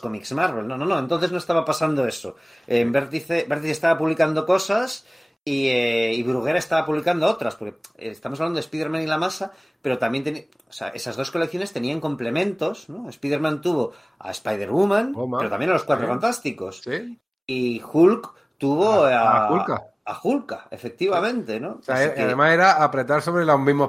cómics Marvel. No, no, no, entonces no estaba pasando eso. En Vértice, Vértice estaba publicando cosas y, eh, y, Bruguera estaba publicando otras, porque eh, estamos hablando de Spider-Man y la masa, pero también tenía, o sea, esas dos colecciones tenían complementos, ¿no? Spider-Man tuvo a Spider-Woman, pero también a los Cuatro Fantásticos. ¿Sí? Y Hulk tuvo a, a, a Hulka, efectivamente, ¿no? Además era apretar sobre los mismos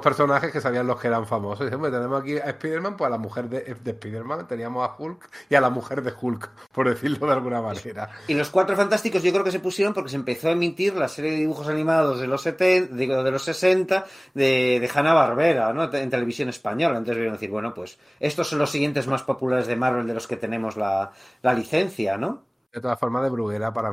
personajes que sabían los que eran famosos. Y tenemos aquí a Spider-Man, pues a la mujer de, de Spider-Man, teníamos a Hulk y a la mujer de Hulk, por decirlo de alguna manera. Y los cuatro fantásticos yo creo que se pusieron porque se empezó a emitir la serie de dibujos animados de los 70, digo, de los 60, de, de Hanna-Barbera, ¿no? En televisión española. Entonces vieron decir, bueno, pues estos son los siguientes más populares de Marvel de los que tenemos la, la licencia, ¿no? De todas formas, de Bruguera para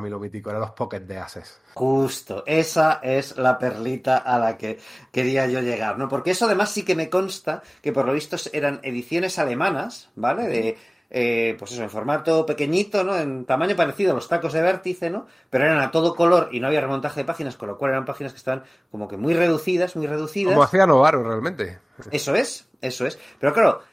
mí lo mítico era los Pocket de Ases. Justo, esa es la perlita a la que quería yo llegar, ¿no? Porque eso además sí que me consta que por lo visto eran ediciones alemanas, ¿vale? De eh, pues eso, en formato pequeñito, ¿no? En tamaño parecido a los tacos de vértice, ¿no? Pero eran a todo color y no había remontaje de páginas, con lo cual eran páginas que estaban como que muy reducidas, muy reducidas. Como hacía Novaro realmente. Eso es, eso es. Pero claro,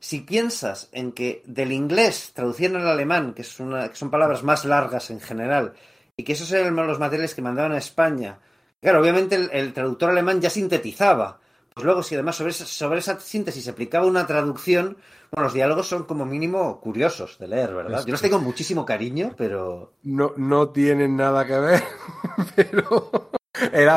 si piensas en que del inglés traduciendo al alemán, que, es una, que son palabras más largas en general, y que esos eran los materiales que mandaban a España, claro, obviamente el traductor alemán ya sintetizaba. Pues luego, si además sobre esa, sobre esa síntesis se aplicaba una traducción, bueno, los diálogos son como mínimo curiosos de leer, ¿verdad? Yo los tengo muchísimo cariño, pero... No, no tienen nada que ver, pero era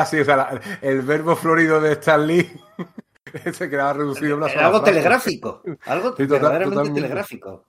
así, o sea, el verbo florido de Stan Lee se quedaba reducido a una sola Algo telegráfico, algo verdaderamente telegráfico.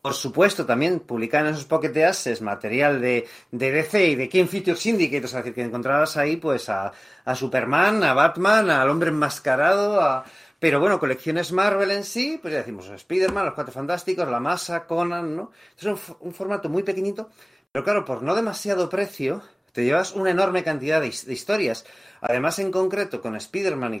Por supuesto, también publicaban esos Pocket Asses material de, de DC y de King Feature Syndicate, es decir, que encontrabas ahí pues a, a Superman, a Batman, al hombre enmascarado, a... pero bueno, colecciones Marvel en sí, pues ya decimos Spider-Man, los Cuatro Fantásticos, La Masa, Conan, ¿no? Es un, un, formato muy pequeñito, pero claro, por no demasiado precio, te llevas una enorme cantidad de historias. Además, en concreto, con Spider-Man y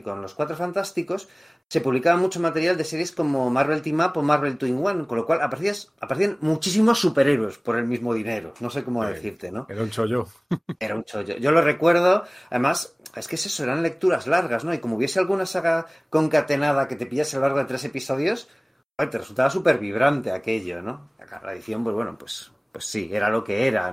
con los Cuatro Fantásticos, se publicaba mucho material de series como Marvel Team Up o Marvel Twin One, con lo cual aparecían muchísimos superhéroes por el mismo dinero. No sé cómo decirte, ¿no? Era un chollo. Era un chollo. Yo lo recuerdo, además, es que es eso, eran lecturas largas, ¿no? Y como hubiese alguna saga concatenada que te pillase a lo largo de tres episodios, te resultaba súper vibrante aquello, ¿no? La edición, pues bueno, pues pues sí, era lo que era,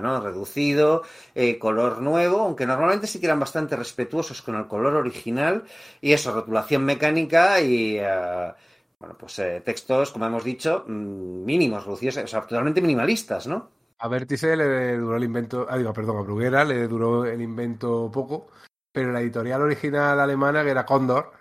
¿no? Reducido, eh, color nuevo, aunque normalmente sí que eran bastante respetuosos con el color original, y eso, rotulación mecánica y, eh, bueno, pues eh, textos, como hemos dicho, mm, mínimos, reducidos, o sea, totalmente minimalistas, ¿no? A Vértice le duró el invento, ah, digo, perdón, a Bruguera le duró el invento poco, pero la editorial original alemana, que era Condor,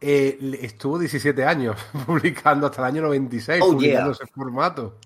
eh, estuvo 17 años publicando hasta el año 96, publicando ese formato.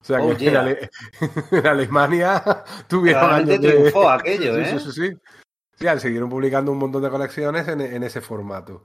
O sea oh, que en, Alemania tuvieron años de... aquello, ¿eh? Sí, sí, sí. Sí, siguieron publicando un montón de colecciones en, en ese formato.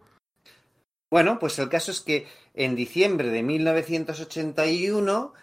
Bueno, pues el caso es que en diciembre de 1981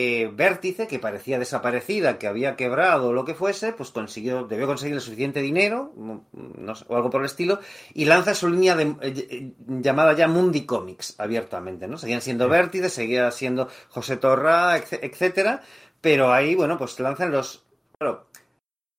eh, Vértice, que parecía desaparecida, que había quebrado o lo que fuese, pues consiguió, debió conseguir el suficiente dinero, o algo por el estilo, y lanza su línea de, eh, eh, llamada ya Mundi Comics, abiertamente, ¿no? Seguían siendo Vértice, seguía siendo José Torra, etcétera, pero ahí, bueno, pues lanzan los,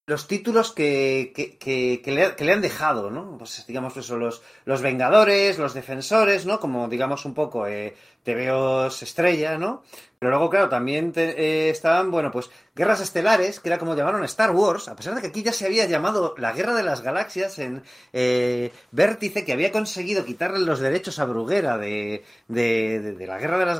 los títulos que, que, que, le, han dejado, ¿no? Pues digamos eso, los, los Vengadores, los Defensores, ¿no? Como digamos un poco eh, TVOs estrella, ¿no? Pero luego, claro, también eh, estaban, bueno, pues Guerras Estelares, que era como llamaron Star Wars, a pesar de que aquí ya se había llamado la Guerra de las Galaxias en eh, Vértice, que había conseguido quitarle los derechos a Bruguera de, de, de, la Guerra de las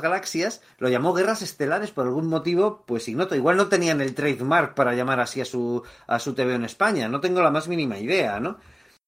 Galaxias, lo llamó Guerras Estelares por algún motivo, pues ignoto. Igual no tenían el trademark para llamar así a su, a su TV en España, no tengo la más mínima idea, ¿no?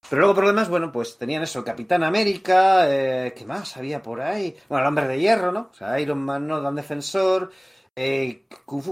Pero luego problemas, bueno, pues tenían eso, Capitán América, eh, ¿qué más había por ahí? Bueno, el Hombre de Hierro, ¿no? O sea, Iron Man, ¿no? Dan Defensor, eh,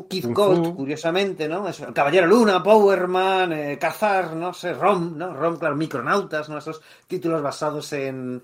Keith Gold, curiosamente, ¿no? el Caballero Luna, Powerman, eh, Cazar, no sé, Rom, ¿no? Rom, claro, Micronautas, ¿no? Esos títulos basados en,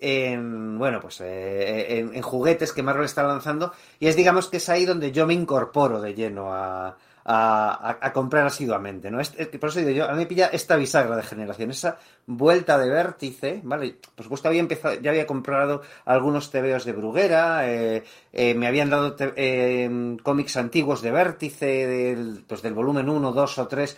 en bueno, pues eh, en, en, juguetes que Marvel está lanzando. Y es, digamos, que es ahí donde yo me incorporo de lleno a, a, comprar asiduamente, ¿no? por eso digo yo, a mí me pilla esta bisagra de generación, esa vuelta de vértice, ¿vale? Por supuesto, había empezado, ya había comprado algunos tebeos de Bruguera, eh, eh, me habían dado eh, cómics antiguos de vértice, del, pues del volumen 1, 2 o 3,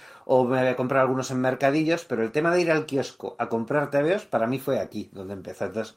o me había comprado algunos en mercadillos, pero el tema de ir al kiosco a comprar tebeos, para mí fue aquí donde empezó. Entonces,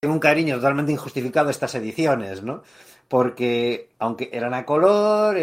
tengo un cariño totalmente injustificado a estas ediciones, ¿no? Porque, aunque eran a color,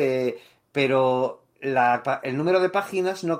pero el número de páginas no,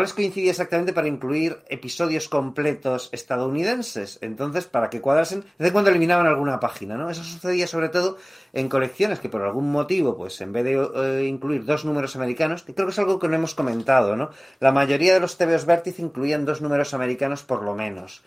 les coincidía exactamente para incluir episodios completos estadounidenses. Entonces, para que cuadrasen, desde cuando eliminaban alguna página, ¿no? Eso sucedía sobre todo en colecciones que por algún motivo, pues en vez de eh, incluir dos números americanos, que creo que es algo que no hemos comentado, ¿no? La mayoría de los TVOs Vértice incluían dos números americanos por lo menos.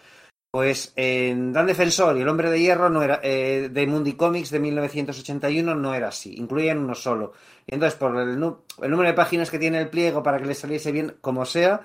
Pues en Dan Defensor y El Hombre de Hierro no era, eh, de Mundi Comics de 1981 no era así, incluían uno solo. Y entonces, por el, número de páginas que tiene el pliego para que le saliese bien, como sea,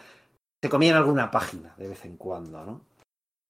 se comían alguna página de vez en cuando, ¿no?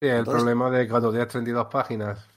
Sí, el problema de cuando tienes 32 páginas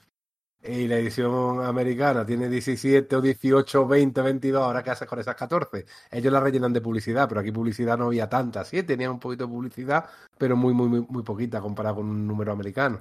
y la edición americana tiene 17 o 18 20 22, ahora qué haces con esas 14. Ellos la rellenan de publicidad, pero aquí publicidad no había tanta. Sí, tenían un poquito de publicidad, pero muy, muy, muy, muy poquita comparado con un número americano.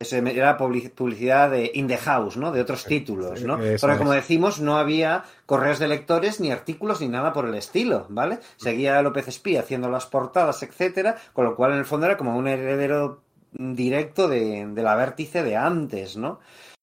Eso era publicidad de in the house, ¿no? De otros títulos, ¿no? Porque como decimos, no había correos de lectores, ni artículos, ni nada por el estilo, ¿vale? Seguía López Espía haciendo las portadas, etcétera, con lo cual en el fondo era como un heredero directo de, la vértice de antes, ¿no?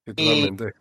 Totalmente.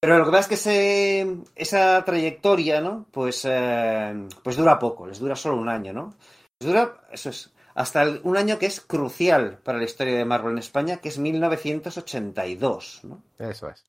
pero lo que pasa es que esa trayectoria, ¿no? Pues, eh, pues dura poco, les dura solo un año, ¿no? Les dura, eso es, hasta un año que es crucial para la historia de Marvel en España, que es 1982. ¿no? Eso es.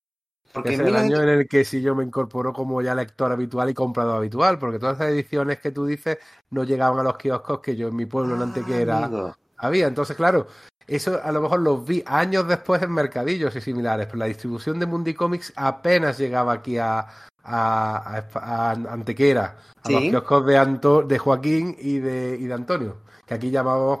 Porque es el año en el que sí yo me incorporo como ya lector habitual y comprador habitual, porque todas esas ediciones que tú dices no llegaban a los kioscos que yo en mi pueblo, en Antequera, había. Entonces, claro, eso a lo mejor los vi años después en mercadillos y similares, pero la distribución de Mundi Comics apenas llegaba aquí a, a, Antequera, a los kioscos de, Anto, de Joaquín y de, y de Antonio que aquí llamamos,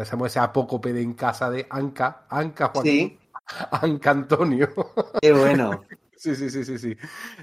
hacemos ese apócope de en casa de Anca, Anca Joaquín, Anca Antonio. Qué bueno. Sí, sí, sí, sí, sí.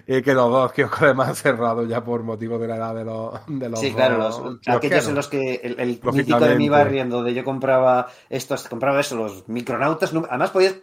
Eh, que los dos kioscos además han cerrado ya por motivo de la edad de los, de los Sí, claro, los, aquellos en los que el, el mítico de mi barrio, donde yo compraba estos, compraba eso, los micronautas, además podías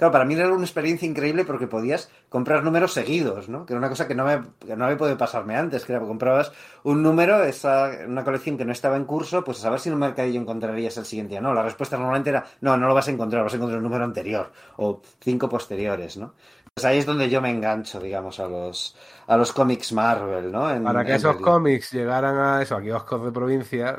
Claro, para mí era una experiencia increíble porque podías comprar números seguidos, ¿no? Que era una cosa que no me, que no me puede pasarme antes, que era comprabas un número, esa, una colección que no estaba en curso, pues a saber si en un mercadillo encontrarías el siguiente día. No, la respuesta normalmente era, no, no lo vas a encontrar, vas a encontrar el número anterior o cinco posteriores, ¿no? Pues ahí es donde yo me engancho, digamos, a los, a los cómics Marvel, ¿no? Para que esos cómics llegaran a eso, a kioscos de provincia,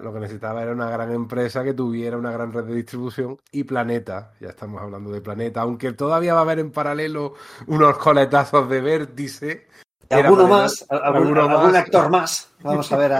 lo que necesitaba era una gran empresa que tuviera una gran red de distribución y Planeta, ya estamos hablando de Planeta, aunque todavía va a haber en paralelo unos coletazos de vértice, alguno más, algún, actor más, vamos a ver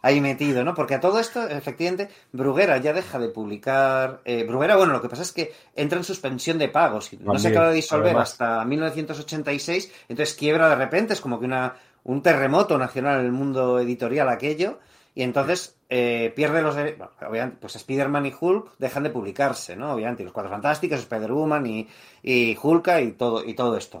ahí metido, ¿no? Porque a todo esto, efectivamente, Bruguera ya deja de publicar. Eh, Bruguera, bueno, lo que pasa es que entra en suspensión de pagos. No se acaba de disolver hasta 1986, entonces quiebra de repente, es como que una, un terremoto nacional en el mundo editorial aquello. Y entonces eh, pierde los derechos. obviamente, pues Spider-Man y Hulk dejan de publicarse, ¿no? Obviamente, los Cuatro Fantásticos, Spider-Woman y, y Hulka y todo, y todo esto,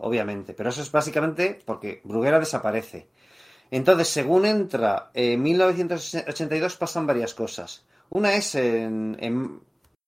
obviamente. Pero eso es básicamente porque Bruguera desaparece. Entonces, según entra en 1982, pasan varias cosas. Una es en.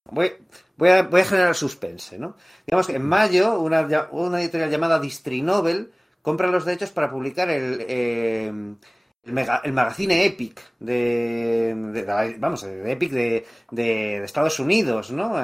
voy, voy, a, voy, a, generar suspense, ¿no? Digamos que en mayo, una, una editorial llamada Distri-Novel compra los derechos para publicar el. Eh, el, el magazine Epic de, vamos de Epic de, de, Estados Unidos no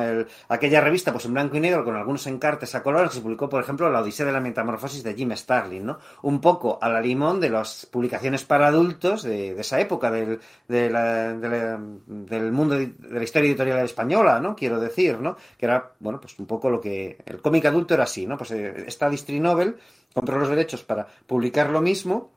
aquella revista pues en blanco y negro con algunos encartes a color que se publicó por ejemplo la Odisea de la Metamorfosis de Jim Starlin no un poco a la limón de las publicaciones para adultos de, esa época del, del mundo de la historia editorial española no quiero decir no que era bueno pues un poco lo que el cómic adulto era así no pues eh, esta Distri Novel compró los derechos para publicar lo mismo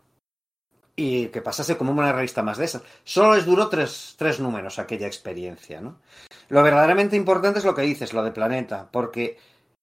y que pasase como una revista más de esas. Solo les duró tres, tres números aquella experiencia, ¿no? Lo verdaderamente importante es lo que dices, lo de Planeta, porque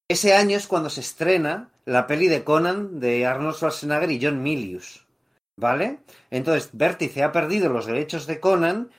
ese año es cuando se estrena la peli de Conan de Arnold Schwarzenegger y John Milius, ¿vale? Entonces, Vértice ha perdido los derechos de Conan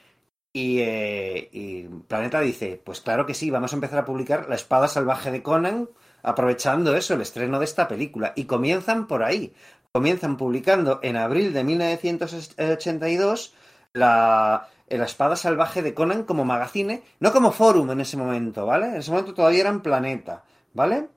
y, eh, y, Planeta dice, pues claro que sí, vamos a empezar a publicar La espada salvaje de Conan, aprovechando eso, el estreno de esta película. Y comienzan por ahí comienzan publicando en abril de 1982 la, la espada salvaje de Conan como magazine, no como forum en ese momento, ¿vale? En ese momento todavía eran Planeta, ¿vale?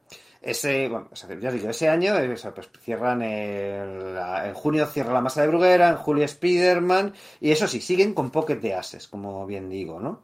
Ese, bueno, ya digo, ese año, eh, pues cierran el, en junio cierra la masa de Bruguera, en julio Spiderman, y eso sí, siguen con Pocket de Ases, como bien digo, ¿no?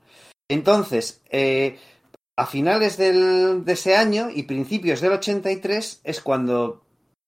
Entonces, eh, a finales de ese año y principios del 83 es cuando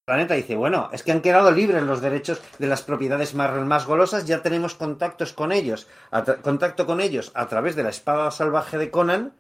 Planeta dice, bueno, es que han quedado libres los derechos de las propiedades Marvel más golosas, ya tenemos contactos con ellos, contacto con ellos a través de la espada salvaje de Conan,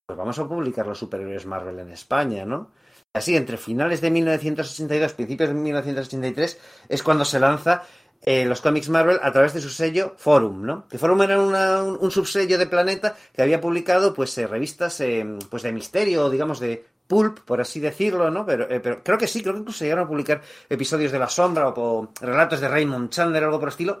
pues vamos a publicar los superhéroes Marvel en España, ¿no? Así, entre finales de 1962, principios de 1983, es cuando se lanza eh, los cómics Marvel a través de su sello Forum, ¿no? Que Forum era un, subsello de Planeta que había publicado, pues, eh, revistas, eh, pues, de misterio, digamos, de pulp, por así decirlo, ¿no? Pero, eh, pero, creo que sí, creo que incluso llegaron a publicar episodios de La Sombra o, relatos de Raymond Chandler, algo por el estilo,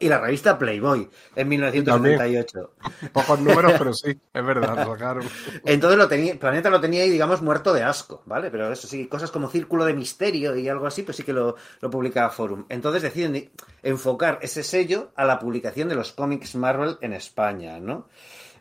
y la revista Playboy en 1978. Pocos números, pero sí, es verdad, sacaron. Entonces lo tenía, Planeta lo tenía ahí, digamos, muerto de asco, ¿vale? Pero eso sí, cosas como Círculo de Misterio y algo así, pues sí que lo, lo publicaba Forum. Entonces deciden enfocar ese sello a la publicación de los cómics Marvel en España, ¿no?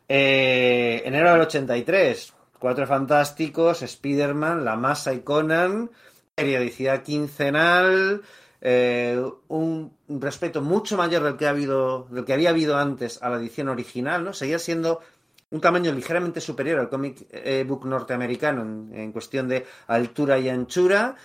Eh, enero del 83, Cuatro Fantásticos, Spider-Man, La Masa y Conan, periodicidad quincenal, eh, un respeto mucho mayor del que, ha habido, del que había habido antes a la edición original, ¿no? Seguía siendo un tamaño ligeramente superior al cómic eh, book norteamericano en, cuestión de altura y anchura,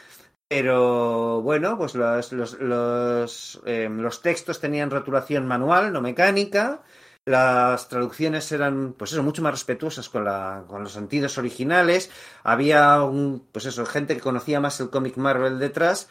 pero bueno, pues los, los, eh, los textos tenían rotulación manual, no mecánica, las traducciones eran, pues eso, mucho más respetuosas con, la, con los sentidos originales. Había un, pues eso, gente que conocía más el cómic Marvel detrás.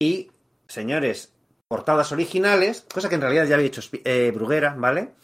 Y, señores, portadas originales, cosa que en realidad ya había hecho eh, Bruguera, ¿vale?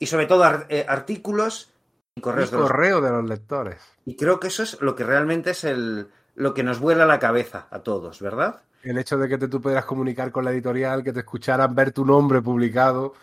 Y sobre todo eh, artículos y correos. de correo de los lectores. Y creo que eso es lo que realmente es el, lo que nos vuela la cabeza a todos, ¿verdad? El hecho de que te, tú pudieras comunicar con la editorial, que te escucharan ver tu nombre publicado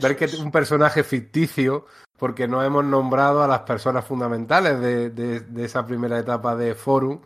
ver que es un personaje ficticio, porque no hemos nombrado a las personas fundamentales de, de, esa primera etapa de Forum.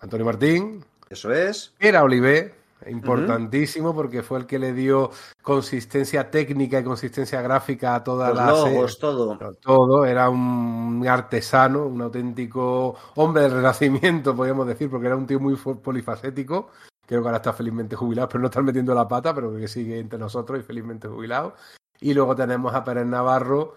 Antonio Martín. Eso es. Era Olivé, importantísimo, porque fue el que le dio consistencia técnica y consistencia gráfica a toda la logos, todo. Todo. Era un artesano, un auténtico hombre del renacimiento, podríamos decir, porque era un tío muy polifacético. Creo que ahora está felizmente jubilado, pero no está metiendo la pata, pero que sigue entre nosotros y felizmente jubilado. Y luego tenemos a Pérez Navarro,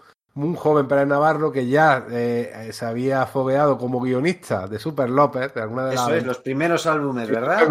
un joven Pérez Navarro que ya eh, se había fogueado como guionista de Super López, de alguna de Eso es, los primeros álbumes, ¿verdad?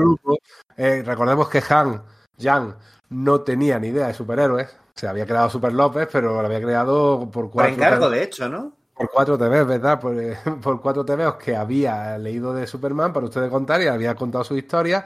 Eh, recordemos que Han, Jan, no tenía ni idea de superhéroes. Se había creado Super López, pero lo había creado por cuatro. Por encargo, de hecho, ¿no? Por cuatro TV, ¿verdad? Por, eh, por cuatro TVs que había leído de Superman para ustedes contar y había contado su historia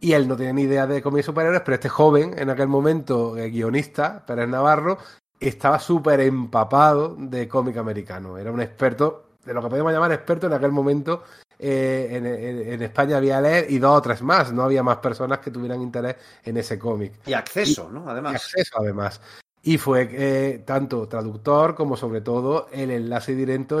y él no tenía ni idea de cómics superhéroes, pero este joven, en aquel momento, eh, guionista, Pérez Navarro, estaba súper empapado de cómic americano. Era un experto, de lo que podemos llamar experto en aquel momento. Eh, en, España había leer y dos o tres más. No había más personas que tuvieran interés en ese cómic. Y acceso, ¿no? Además. Y acceso, además. Y fue eh, tanto traductor como, sobre todo, el enlace directo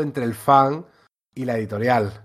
entre el fan y la editorial.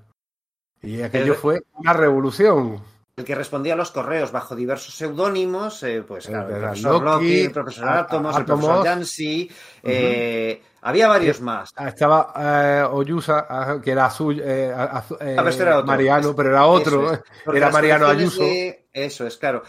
Y aquello fue una revolución el que respondía a los correos bajo diversos seudónimos, eh, pues claro, el profesor Loki, el profesor Atomos, el profesor Jansi, eh, había varios más. Ah, estaba eh, Oyusa, ah, que era ah, Mariano, pero era otro, era Mariano Ayuso. eso es, claro.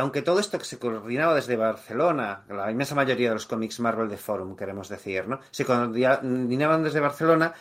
aunque todo esto que se coordinaba desde Barcelona, la inmensa mayoría de los cómics Marvel de Forum, queremos decir, ¿no? Se coordinaban desde Barcelona,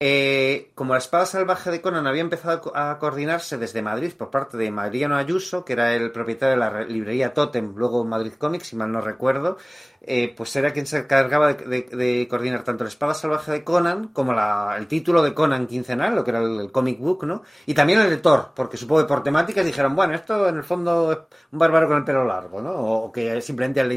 eh, como la espada salvaje de Conan había empezado a coordinarse desde Madrid por parte de Mariano Ayuso, que era el propietario de la librería Totem, luego Madrid Comics, si mal no recuerdo, eh, pues era quien se encargaba de, coordinar tanto la espada salvaje de Conan como el título de Conan quincenal, lo que era el, comic book, ¿no? Y también el de Thor, porque supongo que por temáticas dijeron, bueno, esto en el fondo es un bárbaro con el pelo largo, ¿no? O, que simplemente a él le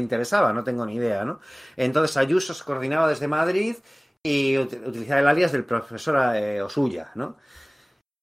interesaba, no tengo ni idea, ¿no? Entonces Ayuso se coordinaba desde Madrid y utilizar el alias del profesor eh, Osuya, ¿no?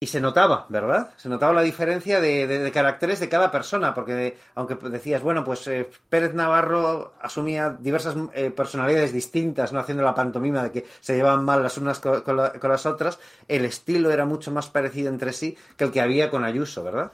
Y se notaba, ¿verdad? Se notaba la diferencia de, caracteres de cada persona, porque aunque decías, bueno, pues eh, Pérez Navarro asumía diversas eh, personalidades distintas, ¿no? Haciendo la pantomima de que se llevaban mal las unas con, las otras, el estilo era mucho más parecido entre sí que el que había con Ayuso, ¿verdad?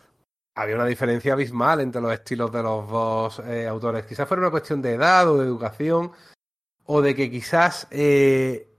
Había una diferencia abismal entre los estilos de los dos autores. Quizás fuera una cuestión de edad o de educación, o de que quizás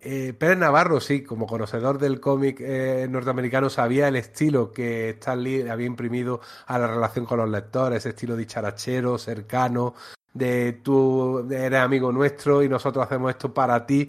eh, Pérez Navarro, sí, como conocedor del cómic eh, norteamericano, sabía el estilo que Stan Lee había imprimido a la relación con los lectores, estilo dicharachero, cercano, de tú eres amigo nuestro y nosotros hacemos esto para ti,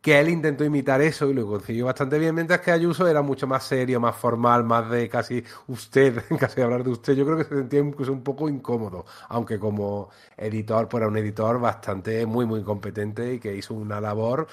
que él intentó imitar eso y lo consiguió bastante bien, mientras que Ayuso era mucho más serio, más formal, más de casi usted, casi hablar de usted. Yo creo que se sentía un poco incómodo, aunque como editor, pues era un editor bastante, muy, muy competente y que hizo una labor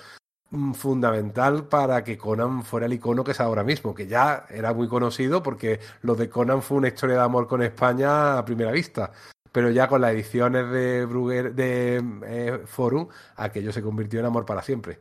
fundamental para que Conan fuera el icono que es ahora mismo, que ya era muy conocido porque lo de Conan fue una historia de amor con España a primera vista pero ya con las ediciones de Bruguer, de eh, Forum, aquello se convirtió en amor para siempre.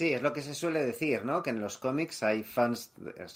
Sí, es lo que se suele decir, ¿no? Que en los cómics hay fans,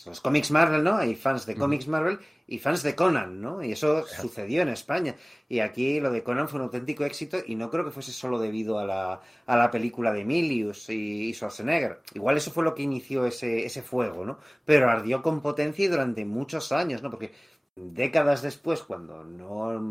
los cómics Marvel, ¿no? Hay fans de cómics Marvel y fans de Conan, ¿no? Y eso sucedió en España. Y aquí lo de Conan fue un auténtico éxito y no creo que fuese solo debido a la, a la película de Emilius y, y, Schwarzenegger. Igual eso fue lo que inició ese, ese fuego, ¿no? Pero ardió con potencia y durante muchos años, ¿no? Porque décadas después, cuando no,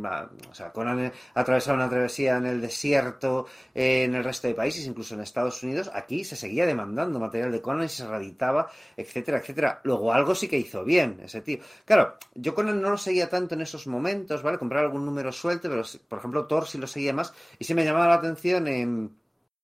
o sea, Conan atravesaba una travesía en el desierto, eh, en el resto de países, incluso en Estados Unidos, aquí se seguía demandando material de Conan y se reeditaba, etcétera, etcétera. Luego algo sí que hizo bien ese tío. Claro, yo Conan no lo seguía tanto en esos momentos, ¿vale? Comprar algún número suelto, pero por ejemplo Thor sí lo seguía más y sí me llamaba la atención en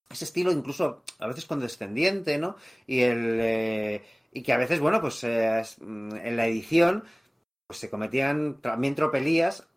ese estilo incluso a veces condescendiente, ¿no? Y el... Eh, y que a veces, bueno, pues eh, en la edición pues se cometían también tropelías,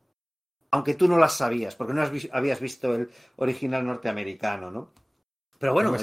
aunque tú no las sabías, porque no habías visto el original norteamericano, ¿no? Pero bueno,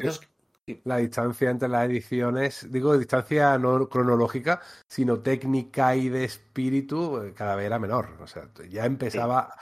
la distancia entre las ediciones, digo distancia no cronológica, sino técnica y de espíritu, eh, cada vez era menor. O sea, ya empezaba.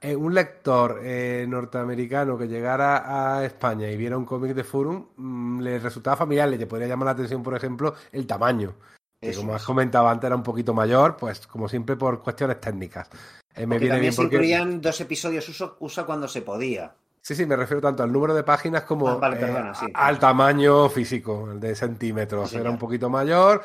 Eh, un lector eh, norteamericano que llegara a España y viera un cómic de Forum, mm, le resultaba familiar, le podría llamar la atención, por ejemplo, el tamaño que como has comentado antes era un poquito mayor, pues como siempre por cuestiones técnicas. Eh, me viene bien se incluían dos episodios uso, usa cuando se podía. Sí, sí, me refiero tanto al número de páginas como ah, eh, al tamaño físico, el de centímetros. era un poquito mayor,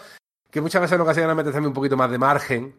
que muchas veces en ocasiones me también un poquito más de margen,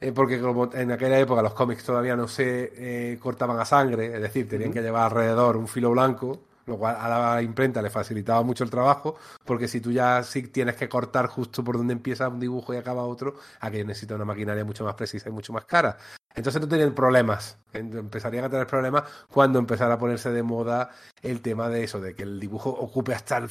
eh, porque como en aquella época los cómics todavía no se cortaban a sangre, es decir, tenían que llevar alrededor un filo blanco lo cual a la imprenta le facilitaba mucho el trabajo, porque si tú ya sí tienes que cortar justo por donde empieza un dibujo y acaba otro, aquello necesita una maquinaria mucho más precisa y mucho más cara. Entonces no tenían problemas, empezarían a tener problemas cuando empezara a ponerse de moda el tema de eso, de que el dibujo ocupe hasta el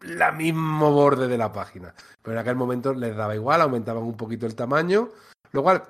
la mismo borde de la página. Pero en aquel momento les daba igual, aumentaban un poquito el tamaño, lo cual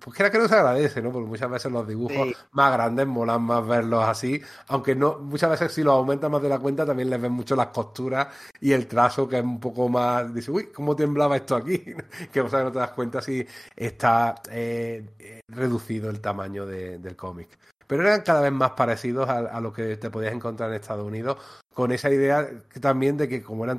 pues creo que no se agradece, ¿no? Porque muchas veces los dibujos más grandes molan más verlos así, aunque no, muchas veces si los aumentas más de la cuenta también les ven mucho las costuras y el trazo que es un poco más, dice, uy, ¿cómo temblaba esto aquí? que o sea, no te das cuenta si está eh, eh, reducido el tamaño del cómic. Pero eran cada vez más parecidos a, a, lo que te podías encontrar en Estados Unidos, con esa idea también de que como eran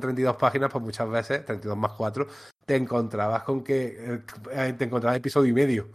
32 páginas, pues muchas veces, 32 más 4, te encontrabas con que eh, te encontrabas episodio y medio.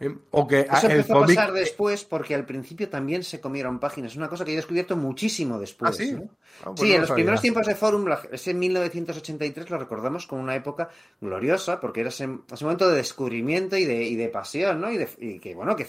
¿Eh? O que Eso empezó a pasar después porque al principio también se comieron páginas. Es una cosa que he descubierto muchísimo después. ¿Ah, sí? Ah, pues sí, en los primeros tiempos de Forum, ese 1983 lo recordamos como una época gloriosa porque era ese, momento de descubrimiento y de, y de pasión, ¿no? Y, de, que, bueno, que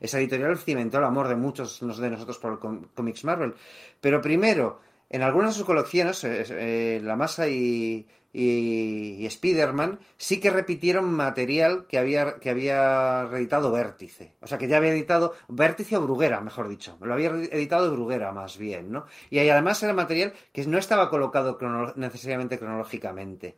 esa editorial cimentó el amor de muchos de nosotros por el Comics Marvel. Pero primero, en algunas de sus colecciones, eh, eh, La Masa y, y, Spider-Man sí que repitieron material que había, que había reeditado Vértice. O sea, que ya había editado Vértice o Bruguera, mejor dicho. Lo había editado Bruguera, más bien, ¿no? Y además era material que no estaba colocado necesariamente cronológicamente.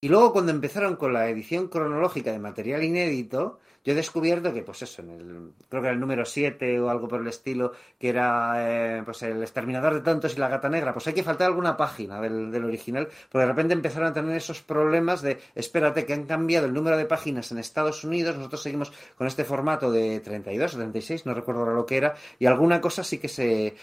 Y luego cuando empezaron con la edición cronológica de material inédito, yo he descubierto que, pues eso, en el, creo que era el número 7 o algo por el estilo, que era eh, pues el exterminador de tontos y la gata negra, pues hay que faltar alguna página del, del, original, porque de repente empezaron a tener esos problemas de, espérate, que han cambiado el número de páginas en Estados Unidos, nosotros seguimos con este formato de 32 o 36, no recuerdo ahora lo que era, y alguna cosa sí que se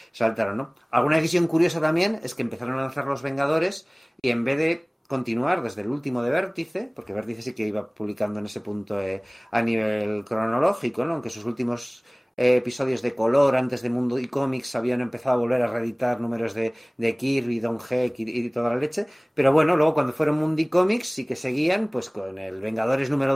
saltaron, ¿no? Alguna decisión curiosa también es que empezaron a lanzar los Vengadores y en vez de continuar desde el último de Vértice, porque Vértice sí que iba publicando en ese punto eh, a nivel cronológico, ¿no? aunque sus últimos eh, episodios de color antes de Mundo y Cómics habían empezado a volver a reeditar números de, de Kirby, Don Heck y, toda la leche, pero bueno, luego cuando fueron Mundo y Comics sí que seguían pues con el Vengadores número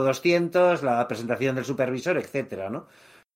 200, la presentación del supervisor, etcétera, ¿no?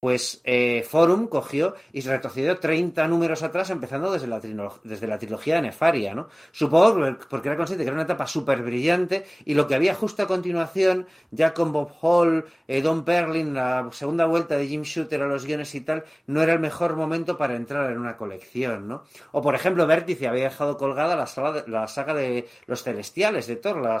Pues eh, Forum cogió y se retrocedió 30 números atrás, empezando desde la, la trilogía de Nefaria, ¿no? Supongo porque era consciente que era una etapa súper brillante y lo que había justo a continuación, ya con Bob Hall, eh, Don Perlin, la segunda vuelta de Jim Shooter a los guiones y tal, no era el mejor momento para entrar en una colección, ¿no? O, por ejemplo, Vértice había dejado colgada la, saga de, la saga de Los Celestiales de Thor, la,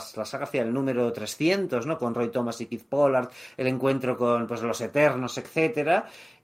saga hacia el número 300, ¿no? Con Roy Thomas y Keith Pollard, el encuentro con pues, los Eternos, etcétera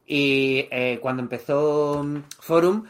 y eh, cuando empezó mm, Forum,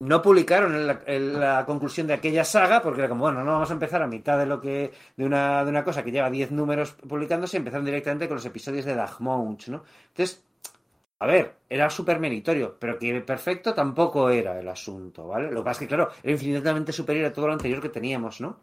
no publicaron la, conclusión de aquella saga, porque era como, bueno, no vamos a empezar a mitad de lo que. de una, de una cosa que lleva 10 números publicándose, empezaron directamente con los episodios de Dagmount, ¿no? Entonces, a ver, era súper meritorio, pero que perfecto tampoco era el asunto, ¿vale? Lo que pasa es que, claro, era infinitamente superior a todo lo anterior que teníamos, ¿no?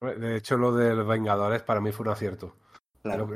De hecho, lo de los Vengadores para mí fue un acierto. Claro,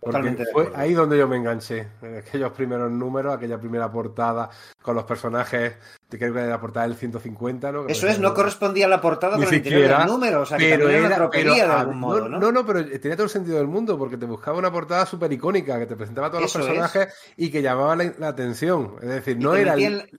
porque fue ahí donde yo me enganché, en aquellos primeros números, aquella primera portada con los personajes, creo que era la portada del 150, ¿no? Eso es, no correspondía a la portada con el interior del número, o sea, que también era una de algún modo, ¿no? ¿no? No, pero tenía todo el sentido del mundo, porque te buscaba una portada súper icónica, que te presentaba a todos los personajes y que llamaba la, atención. Es decir, no era...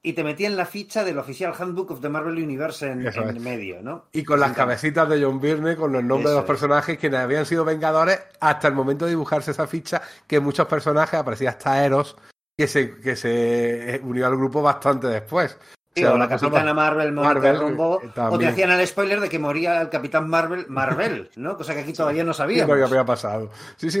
y te metía en la ficha del Oficial Handbook of the Marvel Universe en, en medio, ¿no? Y con las cabecitas de John Byrne, con los nombres de los personajes que habían sido vengadores hasta el momento de dibujarse esa ficha, que muchos personajes, aparecía hasta Eros, que se, que se unió al grupo bastante después. o, la Capitana Marvel, Marvel o te hacían el spoiler de que moría el Capitán Marvel, Marvel, ¿no? Cosa que aquí todavía no sabíamos. Sí, que había pasado. Sí, sí,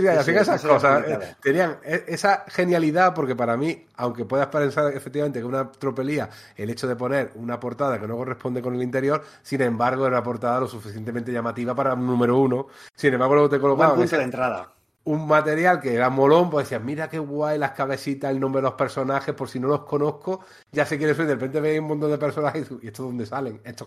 sí, esas cosas. Eh, tenían e, esa genialidad, porque para mí, aunque puedas pensar efectivamente que una tropelía, el hecho de poner una portada que no corresponde con el interior, sin embargo, era una portada lo suficientemente llamativa para un número uno. Sin embargo, luego te colocaban. punto de entrada un material que era molón, pues decías, mira qué guay las cabecitas, el nombre de los personajes, por si no los conozco, ya sé quiénes son, de repente veis un montón de personajes y estos dónde salen, estos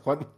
cuándo,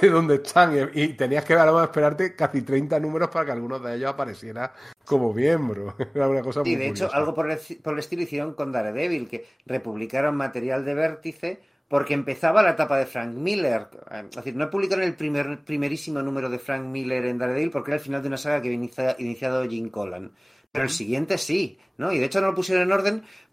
de dónde están, y, tenías que a esperarte casi 30 números para que algunos de ellos apareciera como miembro. Era una cosa y de hecho, algo por el, por el estilo hicieron con Daredevil, que republicaron material de vértice porque empezaba la etapa de Frank Miller. Es decir, no publicaron el primer, primerísimo número de Frank Miller en Daredevil porque era el final de una saga que había iniciado Jim Collan. Pero el siguiente sí, ¿no? Y de hecho no lo pusieron en orden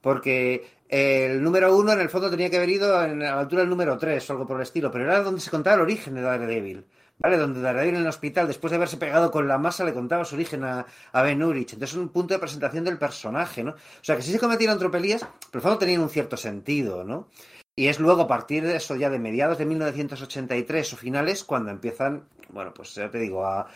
porque el número uno en el fondo tenía que haber ido a la altura del número tres o algo por el estilo, pero era donde se contaba el origen de Daredevil. ¿Vale? Donde Daredevil en el hospital, después de haberse pegado con la masa, le contaba su origen a, Ben Urich. Entonces es un punto de presentación del personaje, ¿no? O sea, que sí se cometieron tropelías, pero en el fondo tenían un cierto sentido, ¿no? Y es luego a partir de eso, ya de mediados de 1983 o finales, cuando empiezan, bueno, pues ya te digo, a,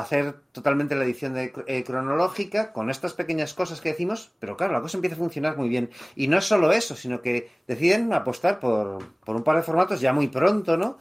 hacer totalmente la edición de, eh, cronológica con estas pequeñas cosas que decimos, pero claro, la cosa empieza a funcionar muy bien. Y no es solo eso, sino que deciden apostar por, por un par de formatos ya muy pronto, ¿no?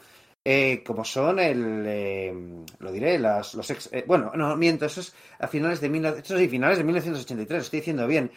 Eh, como son el, eh, lo diré, las, los bueno, no, miento, eso es a finales de, mil, eso es finales de 1983, estoy diciendo bien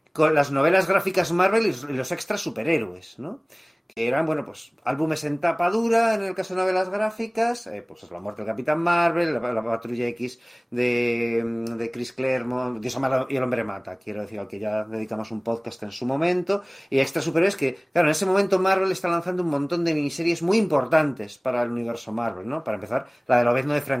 con las novelas gráficas Marvel y los extras superhéroes, ¿no? Que eran, bueno, pues álbumes en tapa dura, en el caso de novelas gráficas, eh, pues La muerte del Capitán Marvel, La, Patrulla X de, de Chris Claremont, Dios ama y el hombre mata, quiero decir, al que ya dedicamos un podcast en su momento, y extras superhéroes que, claro, en ese momento Marvel está lanzando un montón de miniseries muy importantes para el universo Marvel, ¿no? Para empezar, la de Lobezno de Frank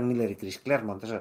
Miller y Chris Claremont, eso,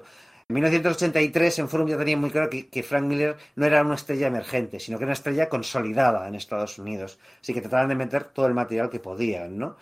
en 1983 en Forum ya tenía muy claro que, Frank Miller no era una estrella emergente, sino que era una estrella consolidada en Estados Unidos. Así que trataban de meter todo el material que podían, ¿no?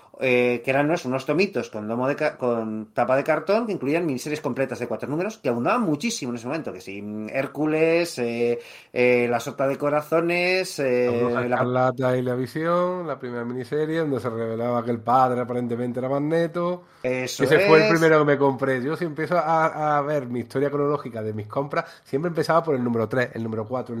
Eh, que eran unos tomitos con, lomo de con tapa de cartón que incluían miniseries completas de cuatro números que abundaban muchísimo en ese momento, que sí, Hércules, eh, eh, La Sota de Corazones, la Carlata y la Visión, la primera miniserie donde se revelaba que el padre aparentemente era Magneto. Ese fue el primero que me compré. Yo si empiezo a, a ver mi historia cronológica de mis compras, siempre empezaba por el número 3, el número 4, el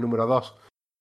número 2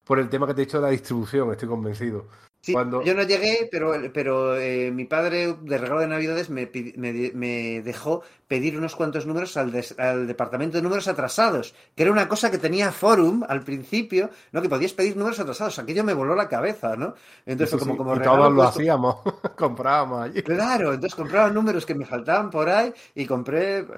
por el tema que te he dicho de la distribución, estoy convencido. Yo no llegué, pero, pero eh, mi padre de regalo de Navidades me, me, dejó pedir unos cuantos números al, al, departamento de números atrasados, que era una cosa que tenía Forum al principio, ¿no? Que podías pedir números atrasados. Aquello me voló la cabeza, ¿no? Entonces, como, como y todos lo hacíamos, comprábamos allí. Claro, entonces compraba números que me faltaban por ahí y compré.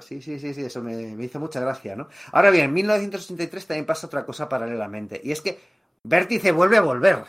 Sí, sí, sí, sí, eso me, me hizo mucha gracia, ¿no? Ahora bien, en 1983 también pasa otra cosa paralelamente, y es que Vértice vuelve a volver.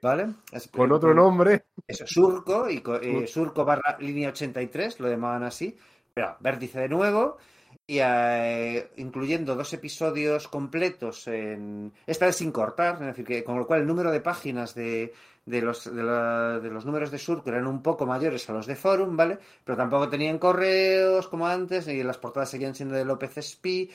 ¿Vale? con otro nombre. Eso, Surco, y eh, Surco barra línea 83, lo llamaban así. Pero Vértice de nuevo, y eh, incluyendo dos episodios completos, en, esta vez sin cortar, es decir, que con lo cual el número de páginas de, de los, de, los números de Surco eran un poco mayores a los de Forum, ¿vale? Pero tampoco tenían correos como antes, y las portadas seguían siendo de López Espí,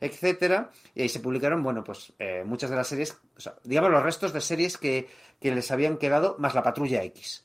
etcétera. Y ahí se publicaron, bueno, pues eh, muchas de las series, digamos, los restos de series que, que les habían quedado, más la Patrulla X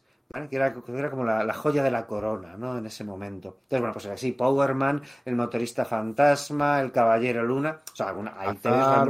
que, era, como la, joya de la corona, ¿no? En ese momento. Entonces, bueno, pues así, Powerman, el motorista fantasma, el caballero luna, o sea, alguna, hay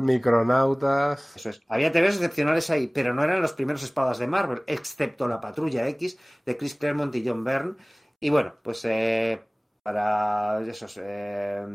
micronautas. Eso es. Había TVs excepcionales ahí, pero no eran los primeros espadas de Marvel, excepto la Patrulla X de Chris Claremont y John Byrne. Y bueno, pues eh, para eso, eh,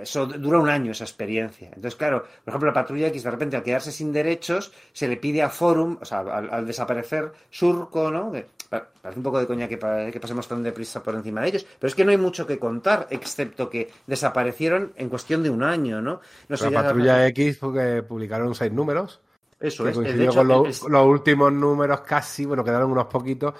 eso dura un año esa experiencia. Entonces, claro, por ejemplo, la patrulla X de repente al quedarse sin derechos se le pide a Forum, o sea, al, desaparecer Surco, ¿no? parece un poco de coña que, que, pasemos tan deprisa por encima de ellos, pero es que no hay mucho que contar, excepto que desaparecieron en cuestión de un año, ¿no? la patrulla X porque publicaron seis números. Eso es. Coincidió con los, últimos números casi, bueno, quedaron unos poquitos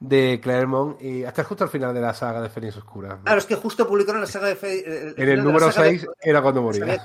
de Claremont y hasta justo al final de la saga de Fénix Oscura. Claro, es que justo publicaron la saga de Fénix En el número 6 era cuando moría. De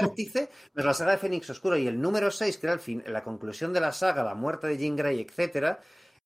Vértice, la saga de Fénix Oscura y el número 6, que era el fin, la conclusión de la saga, la muerte de Jean Grey, etcétera,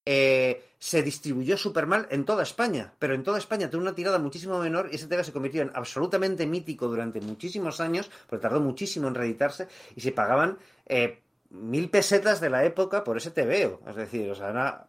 eh, se distribuyó súper mal en toda España, pero en toda España tuvo una tirada muchísimo menor y ese TV se convirtió en absolutamente mítico durante muchísimos años, porque tardó muchísimo en reeditarse y se pagaban eh, mil pesetas de la época por ese TVO. Es decir, o sea, una,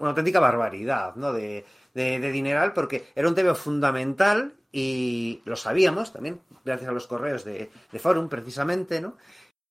auténtica barbaridad, ¿no? De, de, dineral, porque era un TVO fundamental y lo sabíamos también, gracias a los correos de, de Forum, precisamente, ¿no?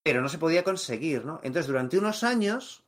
Pero no se podía conseguir, ¿no? Entonces, durante unos años,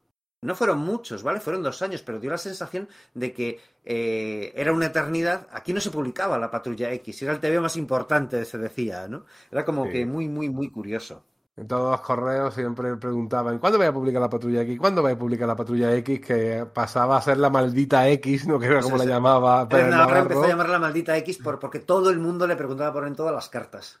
no fueron muchos, ¿vale? Fueron dos años, pero dio la sensación de que eh, era una eternidad. Aquí no se publicaba la Patrulla X, era el TV más importante, se decía, ¿no? Era como que muy, muy, muy curioso. En todos los correos siempre preguntaban, ¿cuándo voy a publicar la patrulla X? ¿Cuándo voy a publicar la patrulla X? Que pasaba a ser la maldita X, ¿no? Que era como la llamaba. Pero ahora empezó a llamar la maldita X por, porque todo el mundo le preguntaba por en todas las cartas.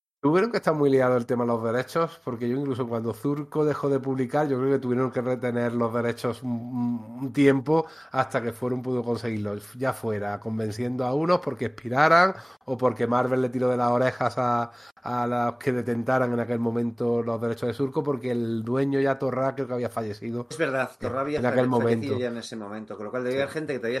Tuvieron que estar muy liado el tema de los derechos, porque yo incluso cuando Zurco dejó de publicar, yo creo que tuvieron que retener los derechos un, tiempo hasta que Forum pudo conseguirlos, ya fuera convenciendo a unos porque expiraran o porque Marvel le tiró de las orejas a, a los que detentaran en aquel momento los derechos de Surco, porque el dueño ya Torra creo que había fallecido. Es verdad, Torra había fallecido ya en ese momento, con lo cual debía haber gente que todavía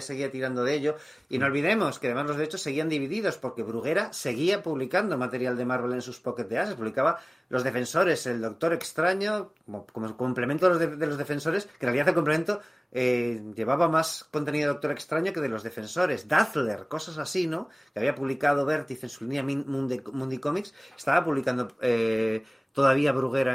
seguía tirando de ello. Y no olvidemos que además los derechos seguían divididos, porque Bruguera seguía publicando material de Marvel en sus Pocket de As, publicaba Los Defensores, el Doctor Extraño, como, complemento de los, defensores, que en realidad el complemento eh, llevaba más contenido de Doctor Extraño que de los defensores. Dazzler, cosas así, ¿no? Que había publicado Vértice en su línea Mundi, Comics, estaba publicando eh, todavía Bruguera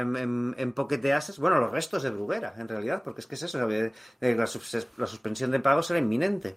en, en, Pocket de Ases. Bueno, los restos de Bruguera, en realidad, porque es que es eso, la, suspensión de pagos era inminente.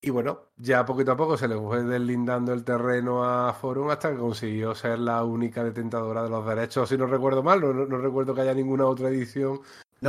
Y bueno, ya poquito a poco se le fue deslindando el terreno a Forum hasta que consiguió ser la única detentadora de los derechos. Si no recuerdo mal, no, recuerdo que haya ninguna otra edición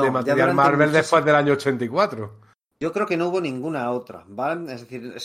de material Marvel después del año 84. Yo creo que no hubo ninguna otra, ¿vale? Es decir,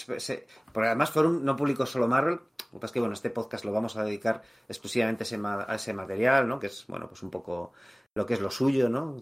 porque además Forum no publicó solo Marvel, lo que pasa es que bueno, este podcast lo vamos a dedicar exclusivamente a ese, a ese material, ¿no? Que es, bueno, pues un poco lo que es lo suyo, ¿no?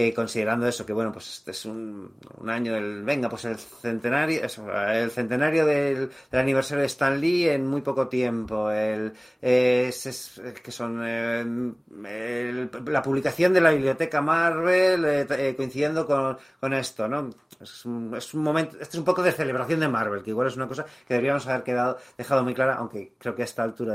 Eh, considerando eso, que bueno, pues este es un, año del, venga, pues el centenario, el centenario del, aniversario de Stan Lee en muy poco tiempo, el, es, que son eh, la publicación de la biblioteca Marvel eh, coincidiendo con, con, esto, ¿no? Es un, es un, momento, este es un poco de celebración de Marvel, que igual es una cosa que deberíamos haber quedado, dejado muy clara, aunque creo que a esta altura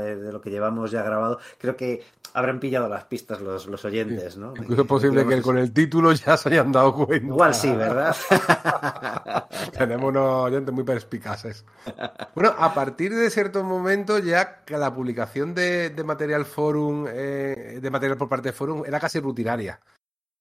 de, lo que llevamos ya grabado, creo que habrán pillado las pistas los, los oyentes, ¿no? Incluso es posible que con el título ya se hayan dado cuenta. Igual sí, ¿verdad? Tenemos unos oyentes muy perspicaces. Bueno, a partir de cierto momento ya la publicación de, material forum, eh, de material por parte de forum era casi rutinaria.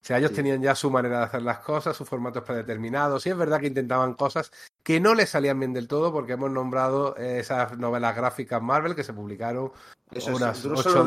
O sea, ellos tenían ya su manera de hacer las cosas, sus formatos predeterminados. Y es verdad que intentaban cosas que no les salían bien del todo, porque hemos nombrado esas novelas gráficas Marvel que se publicaron Eso unas ocho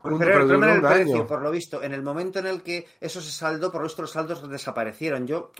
Pero, el precio, por lo visto. En el momento en el que eso se saldó, por lo visto los saldos desaparecieron. Yo,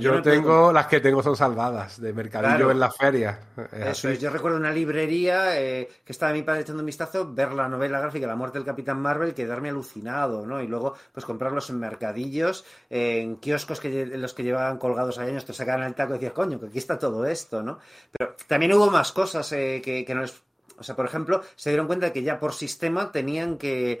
yo, tengo, las que tengo son salvadas, de mercadillo en la feria. Eso es, yo recuerdo una librería eh, que estaba mi padre echando un vistazo, ver la novela gráfica La muerte del Capitán Marvel, quedarme alucinado, ¿no? Y luego, pues comprarlos en mercadillos, en kioscos que los que llevaban colgados años, te sacaban el taco y decías, coño, que aquí está todo esto, ¿no? Pero también hubo más cosas eh, que, que no les o sea, por ejemplo, se dieron cuenta de que ya por sistema tenían que,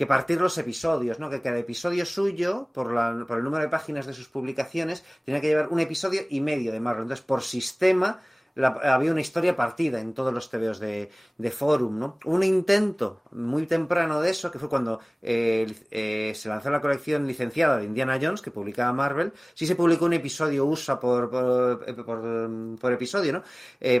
partir los episodios, ¿no? Que cada episodio suyo, por, por el número de páginas de sus publicaciones, tenía que llevar un episodio y medio de Marvel. Entonces, por sistema, había una historia partida en todos los TVOs de, de Forum, ¿no? Un intento muy temprano de eso, que fue cuando eh, eh, se lanzó la colección licenciada de Indiana Jones, que publicaba Marvel, sí se publicó un episodio USA por, por, episodio, ¿no? Eh,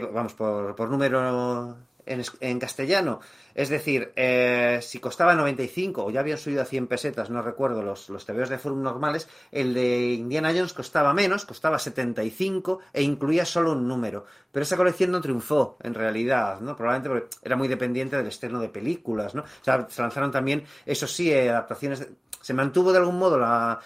vamos, por, por número en, castellano. Es decir, eh, si costaba 95 o ya habían subido a 100 pesetas, no recuerdo los, los TVOs de Forum normales, el de Indiana Jones costaba menos, costaba 75 e incluía solo un número. Pero esa colección no triunfó, en realidad, ¿no? Probablemente porque era muy dependiente del estreno de películas, ¿no? O sea, se lanzaron también, eso sí, eh, adaptaciones... Se mantuvo de algún modo la,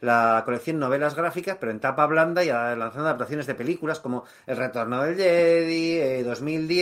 la colección novelas gráficas, pero en tapa blanda y lanzando adaptaciones de películas como El Retorno del Jedi, 2010,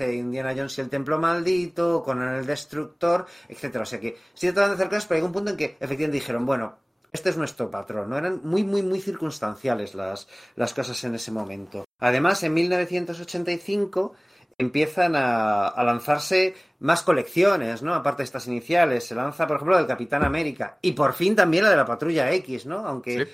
eh, eh, Indiana Jones y el Templo Maldito, con el Destructor, etcétera. O sea que sí trataban de hacer cosas, pero hay un punto en que efectivamente dijeron, bueno, este es nuestro patrón, ¿no? Eran muy, muy, muy circunstanciales las, las cosas en ese momento. Además, en 1985 empiezan a, lanzarse más colecciones, ¿no? Aparte de estas iniciales. Se lanza, por ejemplo, del Capitán América. Y por fin también la de la Patrulla X, ¿no? Aunque,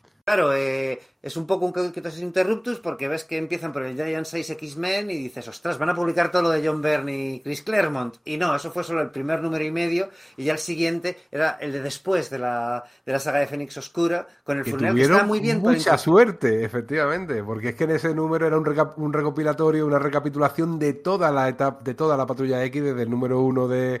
claro, eh, es un poco un Quitos Interruptus porque ves que empiezan por el Giant 6 X-Men y dices, ostras, van a publicar todo lo de John Byrne y Chris Claremont. Y no, eso fue solo el primer número y medio y ya el siguiente era el de después de la, de la saga de Fénix Oscura con el funeral que está muy bien. Mucha suerte, efectivamente, porque es que en ese número era un, un recopilatorio, una recapitulación de toda la etapa, de toda la patrulla X, desde el número uno de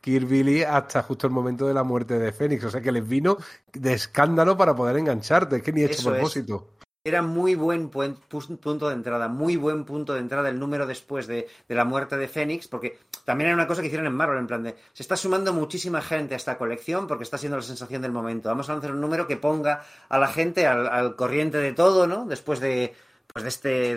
Kirby hasta justo el momento de la muerte de Fénix. O sea que les vino de escándalo para poder engancharte, es que ni hecho propósito era muy buen punto de entrada, muy buen punto de entrada el número después de, la muerte de Fénix, porque también era una cosa que hicieron en Marvel, en plan de, se está sumando muchísima gente a esta colección porque está siendo la sensación del momento. Vamos a lanzar un número que ponga a la gente al, al corriente de todo, ¿no? Después de, pues de este,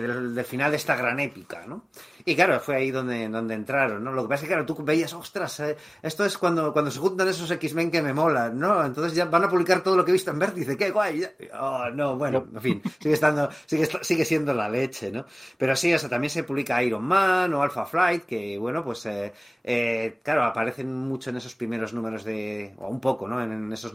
del, final de esta gran épica, ¿no? Y claro, fue ahí donde, donde entraron, ¿no? Lo que pasa es que, claro, tú veías, ostras, eh, esto es cuando, cuando se juntan esos X-Men que me molan, ¿no? Entonces ya van a publicar todo lo que he visto en Vértice, qué guay. Oh, no, bueno, en fin, sigue estando, sigue, sigue siendo la leche, ¿no? Pero sí, o sea, también se publica Iron Man o Alpha Flight, que, bueno, pues, eh, eh, claro, aparecen mucho en esos primeros números de, o un poco, ¿no? En, esos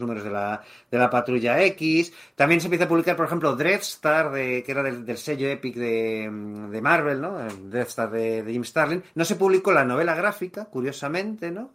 números de la, de la Patrulla X. También se empieza a publicar, por ejemplo, Dreadstar, de, que era del, del sello Epic de, de Marvel, ¿no? Death Star de, Jim Starlin. No se publicó la novela gráfica, curiosamente, ¿no?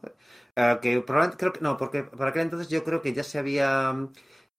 Eh, que probablemente creo que no, porque por aquel entonces yo creo que ya se había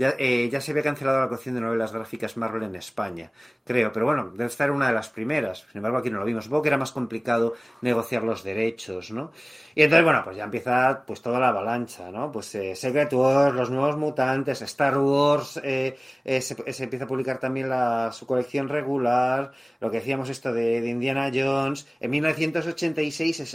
ya, eh, ya, se había cancelado la colección de novelas gráficas Marvel en España, creo, pero bueno, debe estar una de las primeras. Sin embargo, aquí no lo vimos. Supongo que era más complicado negociar los derechos, ¿no? Y entonces, bueno, pues ya empieza pues toda la avalancha, ¿no? Pues eh, Secret Wars, Los Nuevos Mutantes, Star Wars, eh, eh se, empieza a publicar también la, su colección regular, lo que decíamos esto de, de Indiana Jones. En 1986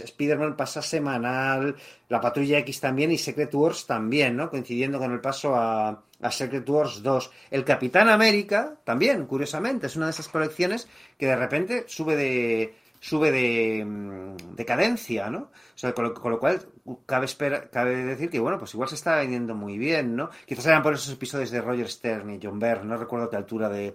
Spider-Man pasa semanal, la Patrulla X también y Secret Wars también, ¿no? Coincidiendo con el paso a a Secret Wars 2. El Capitán América, también, curiosamente, es una de esas colecciones que de repente sube de sube de, mm, de cadencia, ¿no? Con lo, con lo cual cabe, espera, cabe decir que, bueno, pues igual se está vendiendo muy bien, ¿no? Quizás eran por esos episodios de Roger Stern y John Byrne, no recuerdo qué altura de,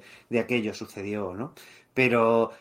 de aquello sucedió, ¿no? Pero,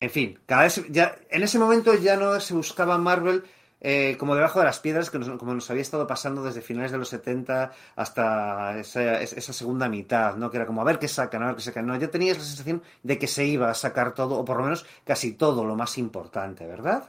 en fin, cada vez ya, en ese momento ya no se buscaba Marvel eh, como debajo de las piedras, que nos, como nos había estado pasando desde finales de los 70 hasta esa, esa, segunda mitad, ¿no? Que era como a ver qué sacan, a ver qué sacan. No, ya tenías la sensación de que se iba a sacar todo, o por lo menos casi todo lo más importante, ¿verdad?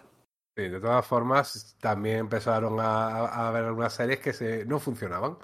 Sí, de todas formas, también empezaron a, a haber algunas series que se, no funcionaban.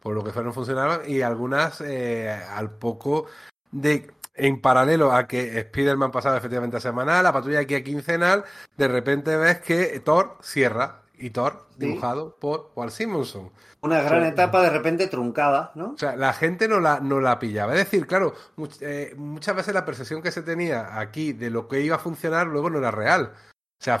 Por lo que fueron funcionaban, y algunas eh, al poco de en paralelo a que Spider-Man pasaba efectivamente a semanal, la patrulla aquí a quincenal, de repente ves que Thor cierra y Thor dibujado por Walt Simonson. Una gran etapa de repente truncada, ¿no? O sea, la gente no la, no la pillaba. Es decir, claro, eh, muchas veces la percepción que se tenía aquí de lo que iba a funcionar luego no era real. O sea,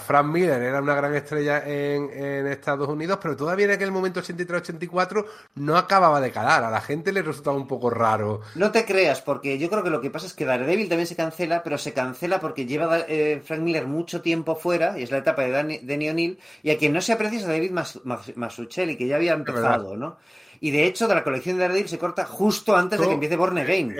Frank Miller era una gran estrella en, en Estados Unidos, pero todavía en aquel momento 83-84 no acababa de calar. A la gente le resultaba un poco raro. No te creas, porque yo creo que lo que pasa es que Daredevil también se cancela, pero se cancela porque lleva eh, Frank Miller mucho tiempo fuera, y es la etapa de Danny, O'Neill, y a quien no se aprecia es a David Mas, Mas, que ya había empezado, ¿no? Y de hecho, de la colección de Daredevil se corta justo antes de que empiece Born Again.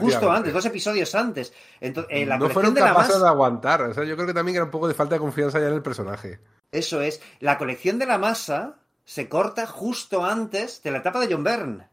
Justo antes, dos episodios antes. Entonces, eh, la no fueron de capaces de aguantar. O sea, yo creo que también era un poco de falta de confianza ya en el personaje. Eso es. La colección de la masa se corta justo antes de la etapa de John Byrne.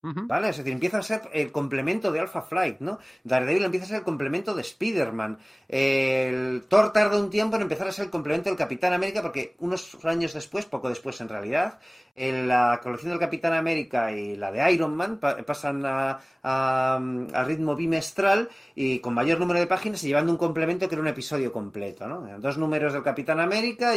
¿Vale? Es decir, empieza a ser el complemento de Alpha Flight, ¿no? Daredevil empieza a ser el complemento de Spider-Man. El Thor tarda un tiempo en empezar a ser el complemento del Capitán América, porque unos años después, poco después en realidad, en la colección del Capitán América y la de Iron Man pasan a, a, ritmo bimestral y con mayor número de páginas y llevando un complemento que era un episodio completo, ¿no? Dos números del Capitán América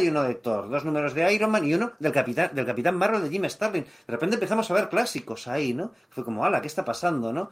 y uno de Thor, dos números de Iron Man y uno del Capitán, del Capitán Marvel de Jim Starlin. De repente empezamos a ver clásicos ahí, ¿no? Fue como, ala, ¿qué está pasando, no?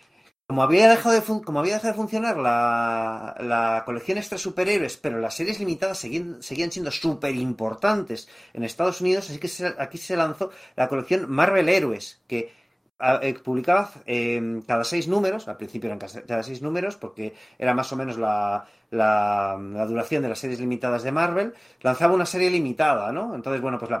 Como había dejado de, como había dejado de funcionar la, la, colección extra superhéroes, pero las series limitadas seguían, seguían siendo súper importantes en Estados Unidos, así que se, aquí se lanzó la colección Marvel Héroes, que eh, publicaba eh, cada seis números, al principio eran cada seis números, porque era más o menos la, la, la, duración de las series limitadas de Marvel, lanzaba una serie limitada, ¿no? Entonces, bueno, pues la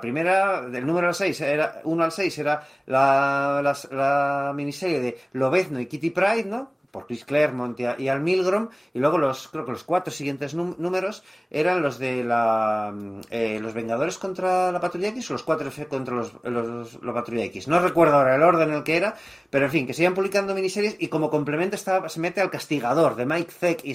primera, del número 6, era, 1 al 6 era la, la, la miniserie de Lobezno y Kitty Pride, ¿no? Chris Claremont y, Al Milgrom, y luego los, creo que los cuatro siguientes números eran los de la, eh, los Vengadores contra la Patrulla X o los cuatro contra los, los, la Patrulla X. No recuerdo ahora el orden en el que era, pero en fin, que se iban publicando miniseries y como complemento estaba, se mete al Castigador de Mike Zeck y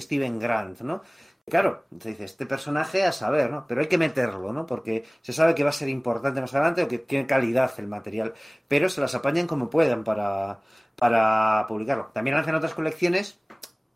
Steven Grant, ¿no? Claro, se dice, este personaje a saber, ¿no? Pero hay que meterlo, ¿no? Porque se sabe que va a ser importante más adelante o que tiene calidad el material. Pero se las apañan como puedan para, para publicarlo. También hacen otras colecciones,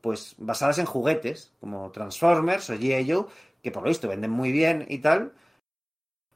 pues basadas en juguetes, como Transformers o G.I. Que por lo visto venden muy bien y tal.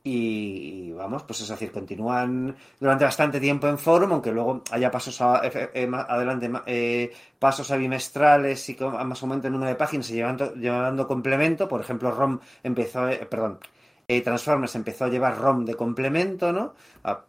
Y, vamos, pues es decir, continúan durante bastante tiempo en forum, aunque luego haya pasos a, eh, eh, adelante, eh, pasos a bimestrales y más o menos el número de páginas y llevando, llevando complemento. Por ejemplo, ROM empezó, perdón, eh, Transformers empezó a llevar ROM de complemento, ¿no?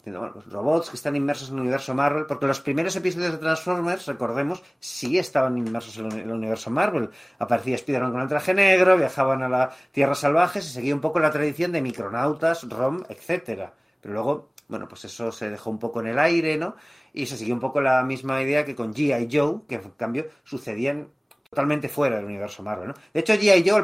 los robots que están inmersos en el universo Marvel, porque los primeros episodios de Transformers, recordemos, sí estaban inmersos en el universo Marvel. Aparecía Spider-Man con el traje negro, viajaban a la Tierra Salvajes y seguía un poco la tradición de micronautas, ROM, etcétera. Pero luego, bueno, pues eso se dejó un poco en el aire, ¿no? Y se siguió un poco la misma idea que con G.I. Joe, que en cambio sucedían totalmente fuera del universo Marvel, ¿no? De hecho, G.I. Joe al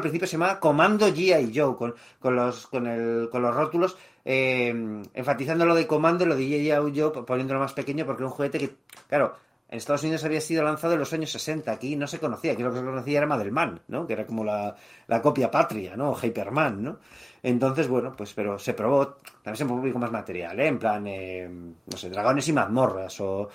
principio se llamaba Comando G.I. Joe, con, con, los, con, el, con los rótulos, eh, enfatizando lo de comando, lo de G.I. Joe, poniéndolo más pequeño, porque era un juguete que, claro, en Estados Unidos había sido lanzado en los años 60, aquí no se conocía, aquí lo que se conocía era Madelman, ¿no? Que era como la, la copia patria, ¿no? Hyperman, ¿no? Entonces, bueno, pues pero se probó, también se publicó más material, ¿eh? en plan, eh, no sé, Dragones y mazmorras, o,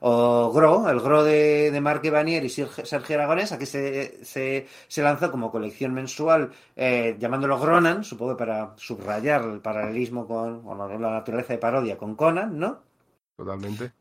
o Gro, el Gro de, de Mark Evanier y Sergio Aragonés, aquí se, se, se lanzó como colección mensual, eh, llamándolo Gronan, supongo para subrayar el paralelismo con, la naturaleza de parodia con Conan, ¿no? Totalmente.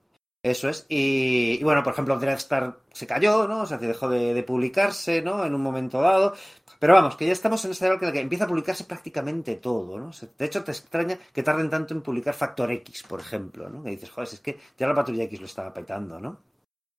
Eso es. Y, bueno, por ejemplo, Dreadstar se cayó, ¿no? O sea, que dejó de, publicarse, ¿no? En un momento dado. Pero vamos, que ya estamos en esta época en la que empieza a publicarse prácticamente todo, ¿no? de hecho, te extraña que tarden tanto en publicar Factor X, por ejemplo, ¿no? Que dices, joder, es que ya la patrulla X lo estaba petando, ¿no?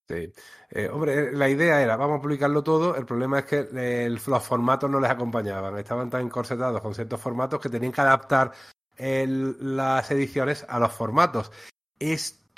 Sí. Eh, hombre, la idea era, vamos a publicarlo todo. El problema es que los formatos no les acompañaban. Estaban tan encorsetados con ciertos formatos que tenían que adaptar las ediciones a los formatos.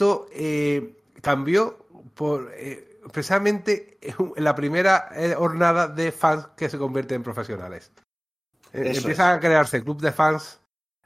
Esto eh, cambió por eh, precisamente en la primera eh, jornada de fans que se convierten en profesionales. empiezan a crearse club de fans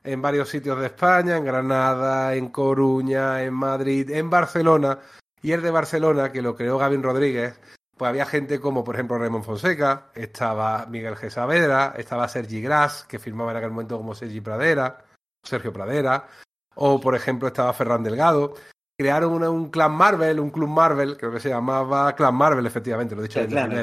en varios sitios de España, en Granada, en Coruña, en Madrid, en Barcelona. Y el de Barcelona, que lo creó Gavin Rodríguez, pues había gente como, por ejemplo, Raymond Fonseca, estaba Miguel G. Saavedra, estaba Sergi Gras, que firmaba en aquel momento como Sergi Pradera, Sergio Pradera, o por ejemplo estaba Ferran Delgado. Crearon un clan Marvel, un club Marvel, creo que se llamaba Clan Marvel, efectivamente, lo he dicho el clan, el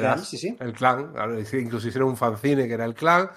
clan, sí, sí. El clan, incluso hicieron un fanzine que era el clan,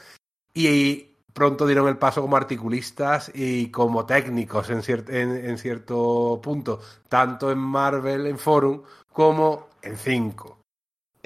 y pronto dieron el paso como articulistas y como técnicos en, en, cierto punto, tanto en Marvel, en Forum, como en 5.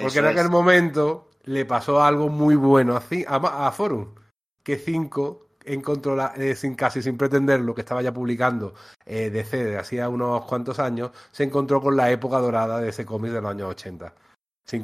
Porque en aquel momento le pasó algo muy bueno a, a, a Forum, que 5 encontró, la, eh, sin, casi sin pretender, lo que estaba ya publicando eh, DC de hacía unos cuantos años, se encontró con la época dorada de ese cómic de los años 80.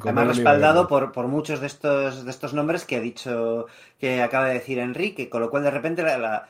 Además respaldado por, por, muchos de estos, de estos nombres que ha dicho, que acaba de decir Enrique, con lo cual de repente la,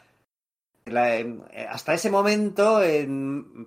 eh, hasta ese momento,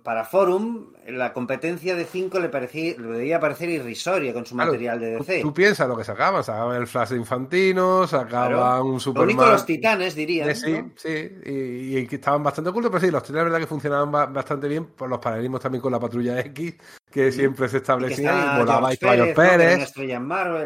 para Forum, la competencia de 5 le, parecía, le debía parecer irrisoria con su material de DC. Tú, piensas lo que sacaban, sacaban el Flash Infantino, sacaban un Superman... Lo único los titanes, diría. Sí, sí, y, estaban bastante ocultos, pero sí, los titanes la verdad que funcionaban bastante bien por los paralelismos también con la Patrulla X, que siempre se establecía y volaba Pérez, Pérez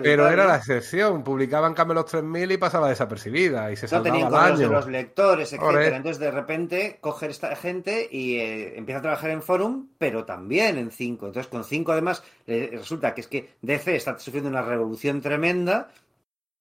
pero era la excepción, publicaban Camelot 3000 y pasaba desapercibida y se no tenían de los lectores, etcétera. Entonces de repente coger esta gente y eh, empieza a trabajar en Forum, pero también en 5. Entonces con 5 además resulta que es que DC está sufriendo una revolución tremenda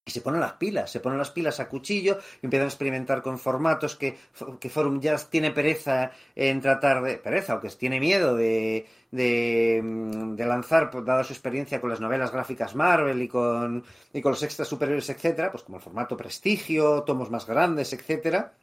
y se ponen las pilas, se ponen las pilas a cuchillo y empiezan a experimentar con formatos que, que Forum ya tiene pereza en tratar de. pereza o que tiene miedo de, de, mm, de lanzar, pues, dada su experiencia con las novelas gráficas Marvel y con, y con los extras superiores, etcétera, pues como el formato prestigio, tomos más grandes, etcétera.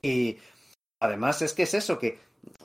Y además es que es eso, que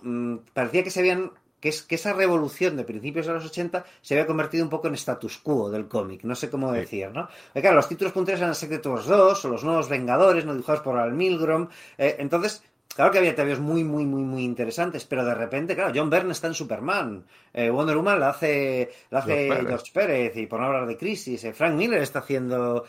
mm, parecía que se habían que, es, que esa revolución de principios de los 80 se había convertido un poco en status quo del cómic, no sé cómo decir, ¿no? claro, los títulos punteros eran Secret Wars 2 o los nuevos Vengadores, no dibujados por Al Milgrom, eh, entonces Claro que había teorías muy, muy, muy, muy interesantes, pero de repente, claro, John Byrne está en Superman, eh, Wonder Woman la hace, la hace George, Pérez. y por no hablar de Crisis, eh, Frank Miller está haciendo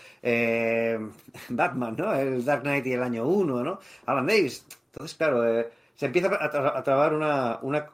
Batman, ¿no? El Dark Knight y el año 1, ¿no? Alan Davis. Entonces, claro, se empieza a, a trabar una, una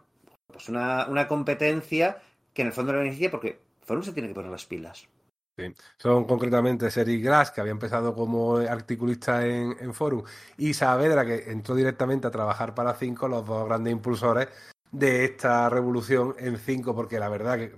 pues una, una competencia que en el fondo la beneficia porque Forum se tiene que poner las pilas. Sí. Son concretamente Seri Glass, que había empezado como articulista en, en, Forum, y Saavedra, que entró directamente a trabajar para Cinco, los dos grandes impulsores de esta revolución en Cinco, porque la verdad que,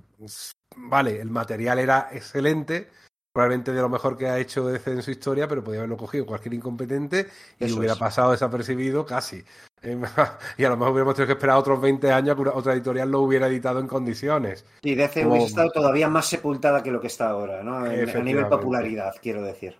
vale, el material era excelente, probablemente de lo mejor que ha hecho DC en su historia, pero podía haberlo cogido cualquier incompetente y hubiera pasado desapercibido casi. y a lo mejor hubiéramos tenido que esperar otros 20 años a que otra editorial lo hubiera editado en condiciones. Y DC hubiese estado todavía más sepultada que lo que está ahora, ¿no? a nivel popularidad, quiero decir.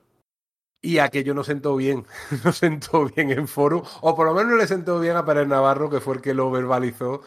Y aquello no sentó bien, no sentó bien en forum, o por lo menos no le sentó bien a Pérez Navarro, que fue el que lo verbalizó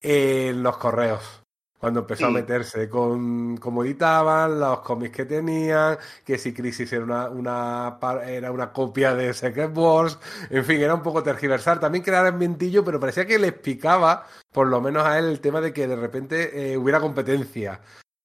en los correos cuando empezó a meterse con cómo editaban, los cómics que tenían, que si Crisis era una, una, era una copia de Secret Wars, en fin, era un poco tergiversar, también crear ambientillo, pero parecía que le picaba, por lo menos a él, el tema de que de repente eh, hubiera competencia.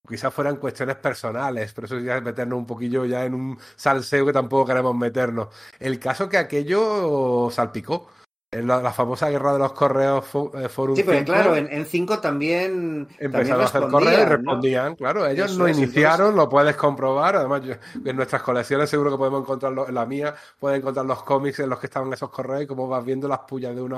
Quizás fueran cuestiones personales, pero eso ya es meternos un poquillo ya en un salseo que tampoco queremos meternos. El caso que aquello salpicó la, famosa guerra de los correos eh, Forum Sí, pero claro, en 5 también. Empezaron a hacer correos y respondían, claro. Ellos lo iniciaron, lo puedes comprobar. Además, en nuestras colecciones seguro que podemos encontrarlo, en la mía, puedes encontrar los cómics en los que estaban esos correos y cómo vas viendo las pullas de uno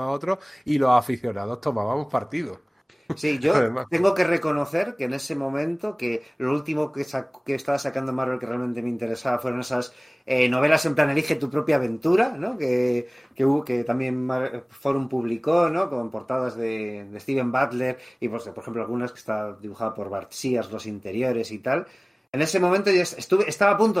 a otro. Y los aficionados tomábamos partido. Sí, yo tengo que reconocer que en ese momento, que lo último que, que estaba sacando Marvel que realmente me interesaba fueron esas eh, novelas en plan Elige tu propia aventura, ¿no? Que, que, que también Forum publicó, ¿no? Con portadas de, de Steven Butler y, pues, por ejemplo, algunas que está dibujada por Bart Sears, los interiores y tal. En ese momento yo estuve, estaba a punto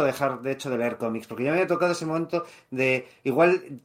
de dejar, de hecho, de leer cómics, porque ya me había tocado ese momento de igual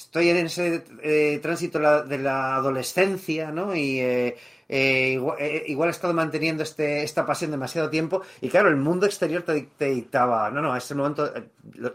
estoy en ese eh, tránsito de la adolescencia, ¿no? Y eh, eh, igual, he estado manteniendo este, esta pasión demasiado tiempo y claro, el mundo exterior te, dictaba, no, no, a ese momento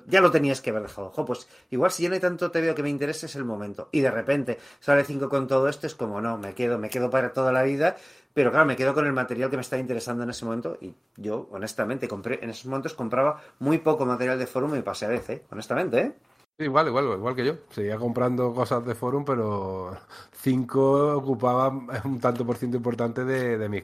ya lo tenías que haber dejado. Ojo, pues igual si ya no hay tanto te veo que me interese es el momento. Y de repente sale 5 con todo esto, es como, no, me quedo, me quedo para toda la vida. Pero claro, me quedo con el material que me estaba interesando en ese momento y yo, honestamente, compré, en esos momentos compraba muy poco material de forum y pasé a DC, honestamente, ¿eh? Igual, igual, igual que yo. Seguía comprando cosas de forum, pero 5 ocupaba un tanto por ciento importante de, mis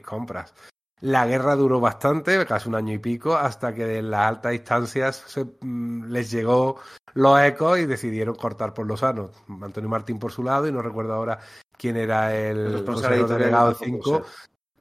compras. La guerra duró bastante, casi un año y pico, hasta que en las altas instancias mm, les llegó los ecos y decidieron cortar por los sanos. Antonio Martín por su lado, y no recuerdo ahora quién era el, el delegado 5,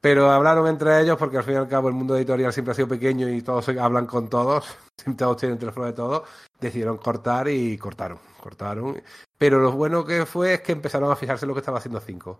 pero hablaron entre ellos porque al fin y al cabo el mundo editorial siempre ha sido pequeño y todos hablan con todos, todos tienen teléfono de todos, decidieron cortar y cortaron, cortaron. Pero lo bueno que fue es que empezaron a fijarse en lo que estaba haciendo Cinco.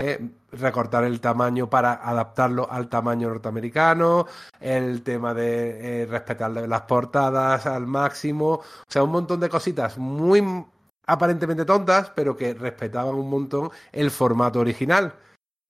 Eh, recortar el tamaño para adaptarlo al tamaño norteamericano, el tema de eh, respetar las portadas al máximo, o sea, un montón de cositas muy aparentemente tontas, pero que respetaban un montón el formato original.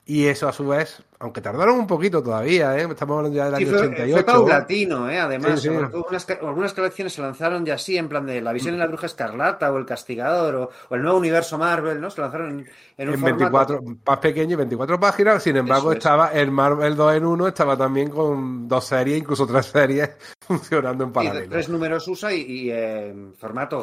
Y eso a su vez, aunque tardaron un poquito todavía, ¿eh? estamos hablando ya del año 88. Fue paulatino, ¿eh? además. Algunas, colecciones se lanzaron ya así, en plan de La visión en la bruja escarlata o El castigador o, el nuevo universo Marvel, ¿no? Se lanzaron en, un en 24, más pequeño, 24 páginas. Sin embargo, estaba el Marvel 2 en 1, estaba también con dos series, incluso tres series funcionando en paralelo. Y tres números USA y, en formato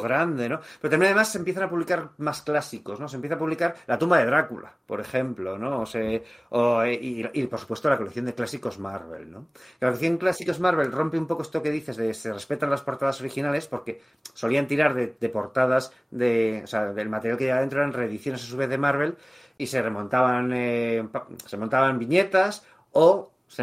grande, ¿no? Pero también además se empiezan a publicar más clásicos, ¿no? Se empieza a publicar La tumba de Drácula, por ejemplo, ¿no? O sea, y, por supuesto la colección de clásicos Marvel, ¿no? La colección de clásicos Marvel rompe un poco esto que dices de se respetan las portadas originales porque solían tirar de, portadas de, o sea, del material que ya adentro eran reediciones a su vez de Marvel y se remontaban, eh, se montaban viñetas o se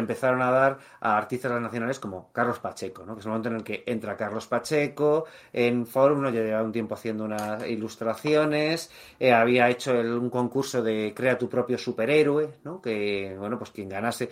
empezaron a dar a artistas nacionales como Carlos Pacheco, ¿no? que es el momento en el que entra Carlos Pacheco en Forum, ¿no? ya lleva un tiempo haciendo unas ilustraciones, eh, había hecho un concurso de crea tu propio superhéroe, ¿no? que bueno pues quien ganase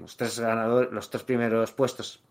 los tres ganadores, los tres primeros puestos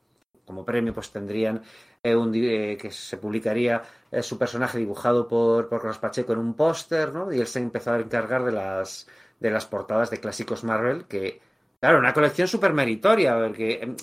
como premio pues tendrían eh, un eh, que se publicaría su personaje dibujado por, por Carlos Pacheco en un póster, ¿no? y él se empezó a encargar de las de las portadas de clásicos Marvel que Claro, una colección súper meritoria, porque em,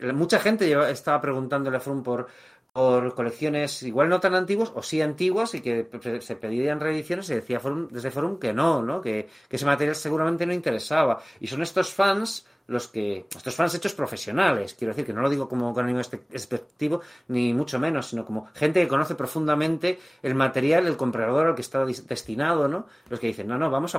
em, mucha gente estaba preguntándole a Frum por, por colecciones igual no tan antiguas o sí antiguas y que se pedían reediciones y decía desde Forum que no, ¿no? Que, ese material seguramente no interesaba. Y son estos fans los que, estos fans hechos profesionales, quiero decir que no lo digo como con ánimo expectativo, ni mucho menos, sino como gente que conoce profundamente el material, el comprador al que está destinado, ¿no? Los que dicen, no, no, vamos a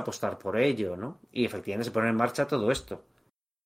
apostar por ello, ¿no? Y efectivamente se pone en marcha todo esto.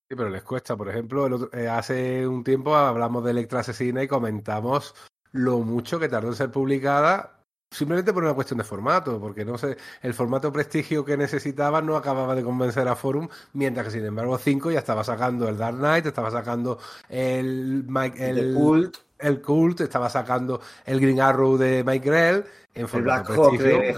Sí, pero les cuesta. Por ejemplo, eh, hace un tiempo hablamos de Electra Asesina y comentamos lo mucho que tardó en ser publicada simplemente por una cuestión de formato, porque no sé, el formato prestigio que necesitaba no acababa de convencer a Forum, mientras que sin embargo 5 ya estaba sacando el Dark Knight, estaba sacando el, el, Cult. el Cult, estaba sacando el Green Arrow de Mike Grell en el Black Hawk de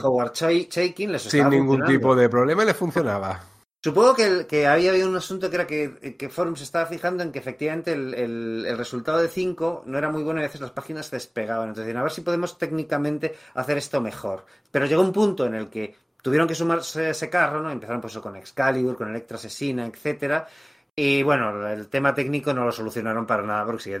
Howard Chaikin sin ningún tipo de problema y le funcionaba. Supongo que, había habido un asunto que era que, que Forum se estaba fijando en que efectivamente el, resultado de 5 no era muy bueno y a veces las páginas se despegaban. Entonces, a ver si podemos técnicamente hacer esto mejor. Pero llegó un punto en el que tuvieron que sumarse ese carro, ¿no? Empezaron pues con Excalibur, con Electra Asesina, etcétera. Y bueno, el tema técnico no lo solucionaron para nada porque sigue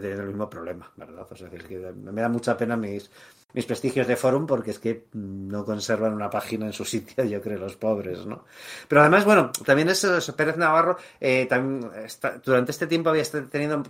teniendo el mismo problema, ¿verdad? O sea, que me da mucha pena mis, mis prestigios de forum porque es que no conservan una página en su sitio, yo creo, los pobres, ¿no? Pero además, bueno, también es Pérez Navarro, eh, también durante este tiempo había tenido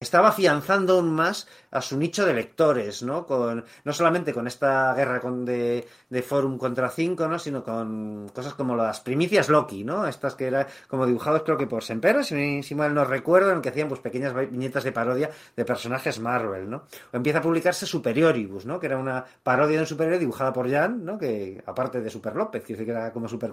estaba afianzando aún más a su nicho de lectores, ¿no? Con, no solamente con esta guerra con de, de Forum contra 5, ¿no? Sino con cosas como las primicias Loki, ¿no? Estas que eran como dibujados creo que por Sempero, si, si, mal no recuerdo, en que hacían pues pequeñas viñetas de parodia de personajes Marvel, ¿no? O empieza a publicarse Superioribus, ¿no? Que era una parodia de un superhéroe dibujada por Jan, ¿no? Que aparte de Super López, que era como súper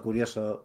curioso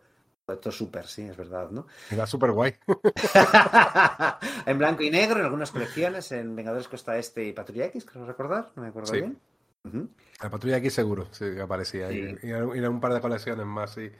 esto es súper, sí, es verdad, ¿no? Era súper guay. en blanco y negro, en algunas colecciones, en Vengadores Costa Este y Patrulla X, creo recordar, no me acuerdo bien. La Patrulla X seguro, sí, aparecía. Y, en un par de colecciones más, sí.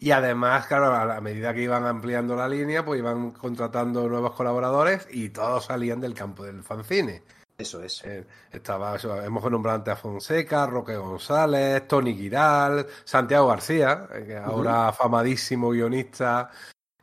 Y además, claro, a medida que iban ampliando la línea, pues iban contratando nuevos colaboradores y todos salían del campo del fanzine. Eso es. Eh, estaba, hemos nombrado antes a Fonseca, Roque González, Tony Giral, Santiago García, eh, que ahora afamadísimo guionista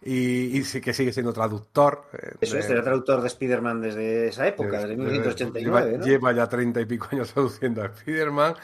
y, sí que sigue siendo traductor. Eh, Eso es, era traductor de Spider-Man desde esa época, desde 1989. Lleva, ya treinta y pico años traduciendo a Spider-Man.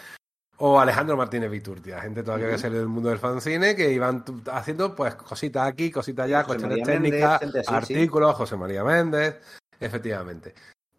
O Alejandro Martínez Viturtia, gente todavía que salido del mundo del fanzine, que iban haciendo pues cositas aquí, cositas allá, cuestiones técnicas, artículos, José María Méndez, efectivamente.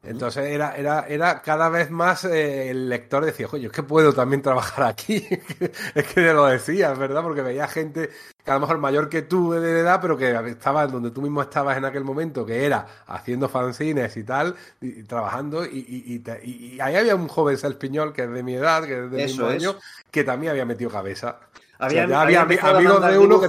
Entonces era, era, era cada vez más eh, el lector decía, oye, es que puedo también trabajar aquí. es que lo decías, ¿verdad? Porque veía gente que a lo mejor mayor que tú de edad, pero que estaba donde tú mismo estabas en aquel momento, que era haciendo fanzines y tal, y, trabajando, y, y, ahí había un joven salpiñol que es de mi edad, que es de mi mismo año, que también había metido cabeza. Había, amigos de uno que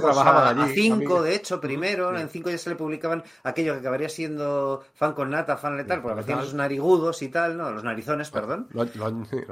trabajaban allí. A cinco, de hecho, primero, en cinco ya se le publicaban aquello que acabaría siendo fan con nata, fan letal, porque aparecían los narigudos y tal, ¿no? Los narizones, perdón. Los,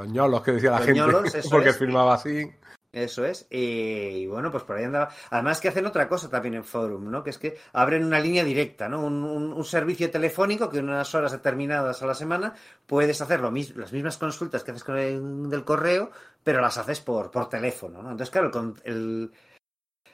ñolos que decía la gente, porque firmaba así. Eso es. Y, bueno, pues por ahí andaba. Además que hacen otra cosa también en Forum, ¿no? Que es que abren una línea directa, ¿no? Un, servicio telefónico que en unas horas determinadas a la semana puedes hacer lo las mismas consultas que haces con el del correo, pero las haces por, por teléfono, ¿no? Entonces, claro, con, el,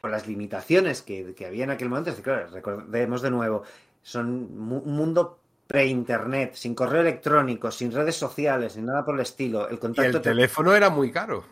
con las limitaciones que, había en aquel momento, es decir, claro, recordemos de nuevo, son un mundo pre-internet, sin correo electrónico, sin redes sociales, sin nada por el estilo. El contacto y el teléfono era muy caro.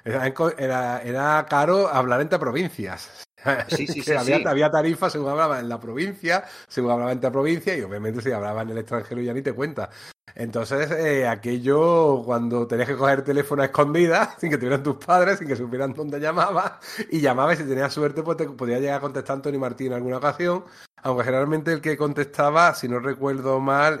Era, era, caro hablar entre provincias. Sí, sí, sí, había, había, tarifas según hablaba en la provincia, según hablaba entre provincia y obviamente si hablaba en el extranjero ya ni te cuenta. Entonces, eh, aquello cuando tenías que coger el teléfono a escondida, sin que tuvieran tus padres, sin que supieran dónde llamabas, y llamabas y si tenías suerte, pues te podía llegar a contestar Antonio Martín en alguna ocasión, aunque generalmente el que contestaba, si no recuerdo mal,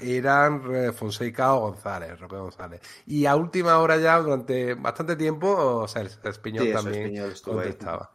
eran eh, Fonseca o González, Roque González. Y a última hora ya, durante bastante tiempo, o sea, el Espiñol también contestaba.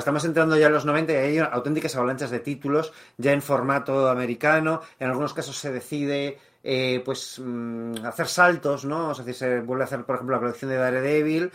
Estamos entrando ya en los 90 y hay auténticas avalanchas de títulos ya en formato americano. En algunos casos se decide eh, pues mm, hacer saltos, ¿no? O sea, se vuelve a hacer, por ejemplo, la colección de Daredevil,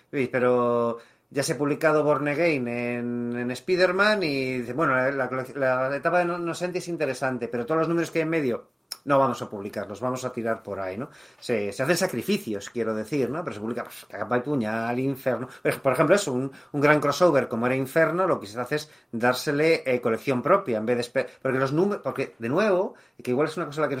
pero ya se ha publicado Born Again en, en Spider-Man y dice, bueno, la, etapa de Nocenti es interesante, pero todos los números que hay en medio no vamos a publicarlos, vamos a tirar por ahí, ¿no? Se, hacen sacrificios, quiero decir, ¿no? Pero se publica pues, capa y puñal, Inferno. Por ejemplo, eso, un, un, gran crossover como era Inferno, lo que se hace es dársele eh, colección propia en vez de. Porque los números. Porque, de nuevo, que igual es una cosa en la que no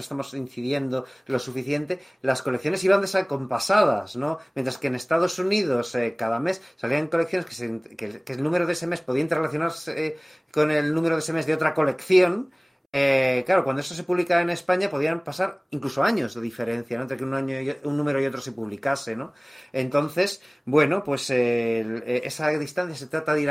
estamos incidiendo lo suficiente, las colecciones iban desacompasadas, ¿no? Mientras que en Estados Unidos eh, cada mes salían colecciones que, el número de ese mes podía interrelacionarse eh, con el número de ese mes de otra colección eh, claro, cuando eso se publica en España podían pasar incluso años de diferencia, ¿no? Entre que un, año un número y otro se publicase, ¿no? Entonces, bueno, pues eh, esa distancia se trata de ir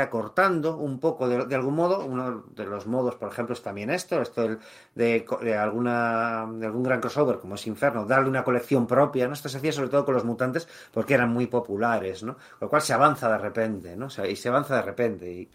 acortando un poco de, algún modo. Uno de los modos, por ejemplo, es también esto, esto de, alguna, de algún gran crossover, como es Inferno, darle una colección propia, ¿no? Esto se hacía sobre todo con los mutantes porque eran muy populares, ¿no? Con lo cual se avanza de repente, ¿no? y se avanza de repente. Y,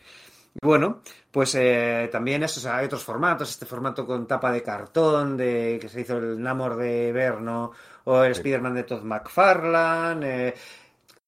bueno, pues eh, también eso, hay otros formatos, este formato con tapa de cartón, de que se hizo el Namor de Verno o el Spider-Man de Todd McFarlane. Eh,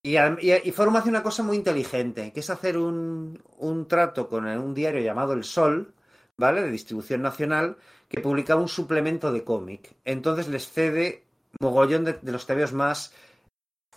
y, y, Forum hace una cosa muy inteligente, que es hacer un, un trato con un diario llamado El Sol, ¿vale? De distribución nacional, que publicaba un suplemento de cómic. Entonces les cede mogollón de, de los tebeos más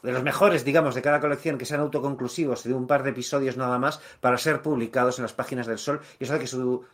de los mejores, digamos, de cada colección que sean autoconclusivos y de un par de episodios nada más para ser publicados en las páginas del Sol. Y eso hace que su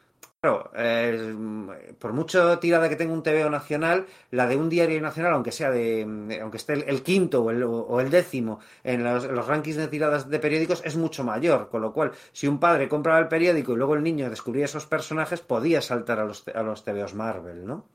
Claro, eh, por mucho tirada que tenga un TVO nacional, la de un diario nacional, aunque sea de, aunque esté el, quinto o el, décimo en los, rankings de tiradas de periódicos, es mucho mayor. Con lo cual, si un padre compraba el periódico y luego el niño descubría esos personajes, podía saltar a los, a los TVOs Marvel, ¿no?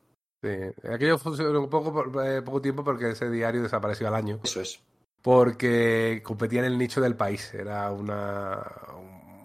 Sí, aquello funcionó un poco, eh, poco tiempo porque ese diario desapareció al año. Eso es. Porque competía en el nicho del país. Era una,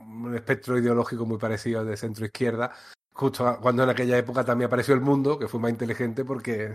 un espectro ideológico muy parecido al de centro izquierda. Justo cuando en aquella época también apareció el mundo, que fue más inteligente porque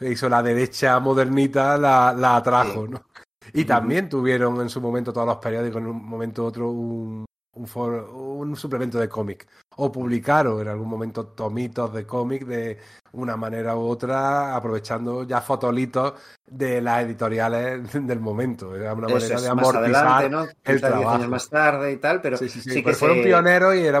hizo la derecha modernita, la, la atrajo, ¿no? Y también tuvieron en su momento todos los periódicos, en un momento u otro, un, un, suplemento de cómic. O publicaron en algún momento tomitos de cómic de una manera u otra, aprovechando ya fotolitos de las editoriales del momento. Era una manera de amortizar ¿no? el trabajo. años más tarde y tal, pero sí, sí, sí, que fueron pioneros y era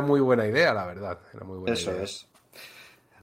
muy buena idea, la verdad. Era muy buena Eso es.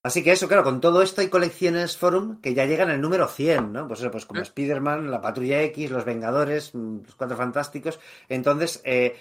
Así que eso, claro, con todo esto hay colecciones Forum que ya llegan al número 100, ¿no? Pues eso, pues como Spider-Man, la Patrulla X, los Vengadores, mm, los Cuatro Fantásticos. Entonces, eh,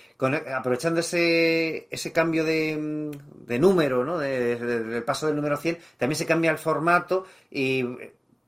aprovechando ese, ese cambio de, mm, de número, ¿no? del paso del número 100, también se cambia el formato y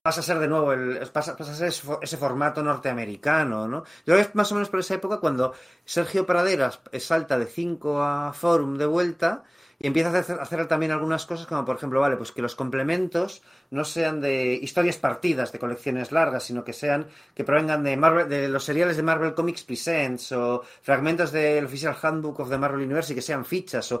pasa a ser de nuevo el, pasa, a ser ese, formato norteamericano, ¿no? Yo creo que es más o menos por esa época cuando Sergio Praderas salta de 5 a Forum de vuelta y empieza a hacer, hacer, también algunas cosas como por ejemplo, vale, pues que los complementos no sean de historias partidas de colecciones largas, sino que sean que provengan de Marvel, de los seriales de Marvel Comics Presents o fragmentos del Official Handbook of the Marvel Universe y que sean fichas o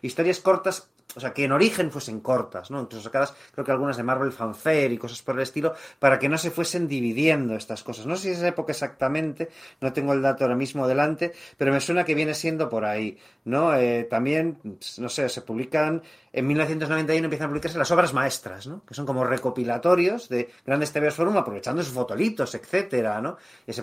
historias cortas o sea, que en origen fuesen cortas, ¿no? Incluso sacadas, creo que algunas de Marvel Fanfare y cosas por el estilo, para que no se fuesen dividiendo estas cosas. No sé si es esa época exactamente, no tengo el dato ahora mismo delante, pero me suena que viene siendo por ahí, ¿no? Eh, también, no sé, se publican, en 1991 empiezan a publicarse las obras maestras, ¿no? Que son como recopilatorios de grandes TVs Forum aprovechando sus fotolitos, etcétera, ¿no? Y se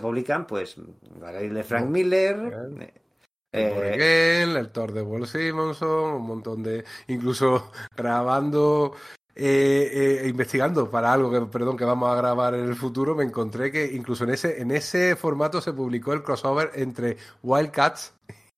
publican, pues, de Frank Miller... Eh, el Thor de Walt Simonson, un montón de. incluso grabando. Eh, eh, investigando para algo que, perdón, que vamos a grabar en el futuro, me encontré que incluso en ese, en ese formato se publicó el crossover entre Wildcats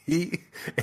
y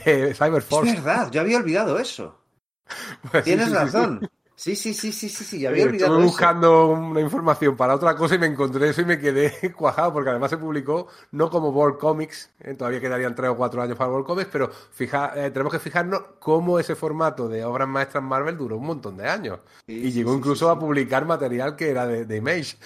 eh, Cyberforce. Es verdad, yo había olvidado eso. Pues Tienes razón. Sí, sí, sí, sí, sí, sí, ya había olvidado Estuve buscando una información para otra cosa y me encontré eso y me quedé cuajado, porque además se publicó no como World Comics, ¿eh? todavía quedarían tres o cuatro años para World Comics, pero fija, eh, tenemos que fijarnos cómo ese formato de obras maestras Marvel duró un montón de años. y llegó incluso a publicar material que era de, Image.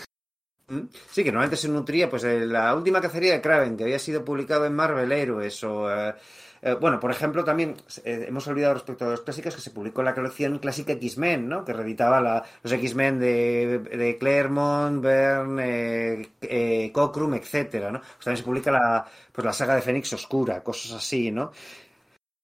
¿Mm? Sí, que normalmente se nutría, pues la última cacería de Kraven, que había sido publicado en Marvel Heroes o... Eh, eh, bueno, por ejemplo, también eh, hemos olvidado respecto a los clásicos que se publicó la colección clásica X-Men, ¿no? Que reeditaba los X-Men de, de, Claremont, Byrne, eh, Cockrum, etcétera, ¿no? Pues también se publica la, pues la saga de Fénix Oscura, cosas así, ¿no?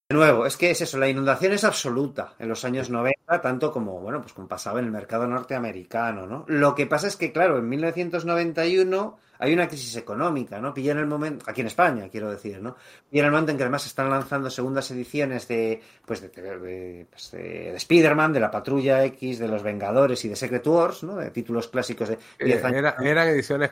De nuevo, es que es eso, la inundación es absoluta en los años 90, tanto como, bueno, pues como pasaba en el mercado norteamericano, ¿no? Lo que pasa es que, claro, en 1991 hay una crisis económica, ¿no? Pilla en el momento, aquí en España, quiero decir, ¿no? En el momento en que además se están lanzando segundas ediciones de, pues, de, de, pues de, Spider-Man, de la Patrulla X, de los Vengadores y de Secret Wars, ¿no? De títulos clásicos de 10 años. eran ediciones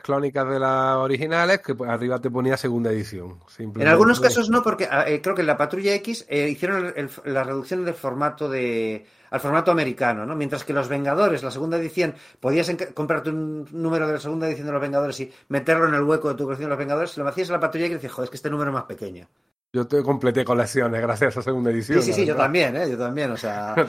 clónicas de las originales que pues, arriba te ponía segunda edición. En algunos casos no, porque ah, eh, creo que en la Patrulla X eh, hicieron la reducción del formato de al formato americano, ¿no? Mientras que los Vengadores, la segunda edición, podías comprarte un número de la segunda edición de los Vengadores y meterlo en el hueco de tu colección de los Vengadores, si lo hacías en la patrulla y decías, joder, es que este número es más pequeño. Yo te completé colecciones gracias a segunda edición. Sí, sí, sí, yo también, ¿eh? Yo también, o sea,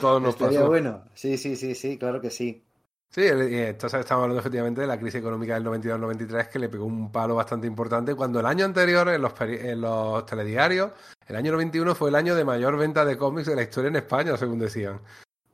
Todos nos estaría bueno. Sí, sí, sí, sí, claro que sí. Sí, entonces estamos hablando efectivamente de la crisis económica del 92-93 que le pegó un palo bastante importante cuando el año anterior en los, en los telediarios, el año 91 fue el año de mayor venta de cómics de la historia en España, según decían.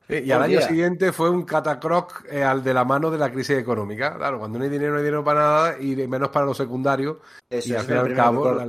Y al año siguiente fue un catacroc eh, al de la mano de la crisis económica. Claro, cuando no hay dinero, no hay dinero para nada y menos para lo secundario. Eso y al fin y al cabo.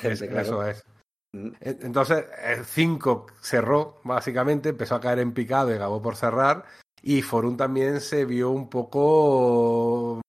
Eso es. Mm. Entonces, el 5 cerró, básicamente, empezó a caer en picado y acabó por cerrar. Y Forum también se vio un poco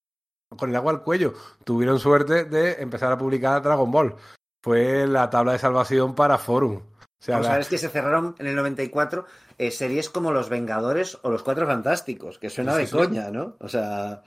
con el agua al cuello. Tuvieron suerte de empezar a publicar Dragon Ball. Fue la tabla de salvación para Forum. O sea, sabes que se cerraron en el 94 eh, series como Los Vengadores o Los Cuatro Fantásticos, que suena de coña, ¿no? O sea,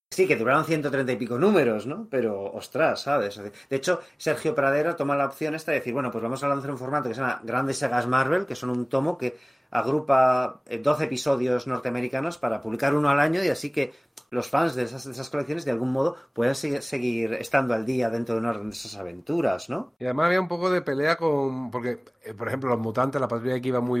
Sí, que duraron 130 y pico números, ¿no? Pero, ostras, ¿sabes? De hecho, Sergio Pradera toma la opción esta de decir, bueno, pues vamos a lanzar un formato que se llama Grandes Sagas Marvel, que son un tomo que agrupa 12 eh, episodios norteamericanos para publicar uno al año y así que los fans de esas, de esas colecciones de algún modo puedan seguir, estando al día dentro de una de esas aventuras, ¿no? Y además había un poco de pelea con... porque, eh, por ejemplo, los mutantes, la patrulla que iba muy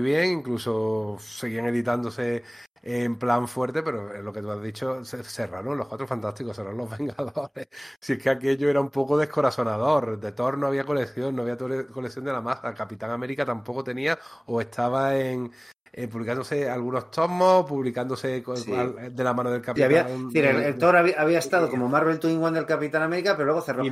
bien, incluso seguían editándose en plan fuerte, pero lo que tú has dicho, cerraron los cuatro fantásticos, cerraron los Vengadores. Si es que aquello era un poco descorazonador. De Thor no había colección, no había colección de la masa. Capitán América tampoco tenía, o estaba en, eh, publicándose algunos tomos, publicándose de la mano del Capitán. el, Thor había, estado como Marvel Twin One del Capitán América, pero luego cerró.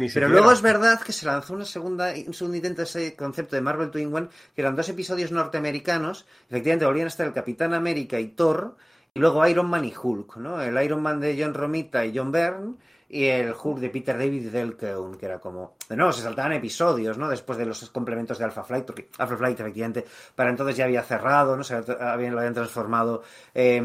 Pero luego es verdad que se lanzó una segunda, un segundo intento de ese concepto de Marvel Twin One, que eran dos episodios norteamericanos, efectivamente volvían a estar el Capitán América y Thor, y luego Iron Man y Hulk, ¿no? El Iron Man de John Romita y John Byrne y el Hulk de Peter David Delkeun, que era como... De nuevo, se saltaban episodios, ¿no? Después de los complementos de Alpha Flight, porque Alpha Flight, efectivamente, para entonces ya había cerrado, ¿no? Se habían, lo habían transformado en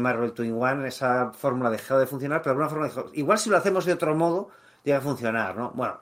Marvel Twin One, esa fórmula dejó de funcionar, pero de alguna forma dijo, igual si lo hacemos de otro modo, llega a funcionar, ¿no? Bueno,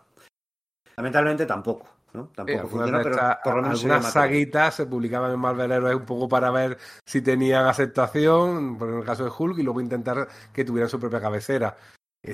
lamentablemente tampoco. Tampoco funciona, pero por lo menos algunas saguitas se publicaban en Marvel Heroes un poco para ver si tenían aceptación, por el caso de Hulk, y luego intentar que tuvieran su propia cabecera.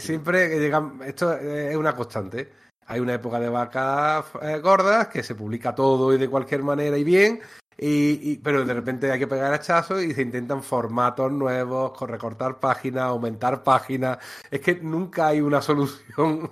Siempre que llegan, esto es una constante. Hay una época de vacas eh, gordas que se publica todo y de cualquier manera y bien, y, pero de repente hay que pegar hachazos y se intentan formatos nuevos, recortar páginas, aumentar páginas. Es que nunca hay una solución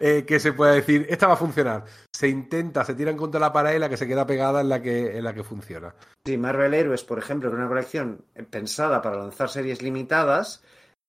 eh, que se pueda decir, esta va a funcionar. Se intenta, se tiran contra la pared y la que se queda pegada en la que, en la que funciona. Sí, Marvel Heroes, por ejemplo, es una colección pensada para lanzar series limitadas.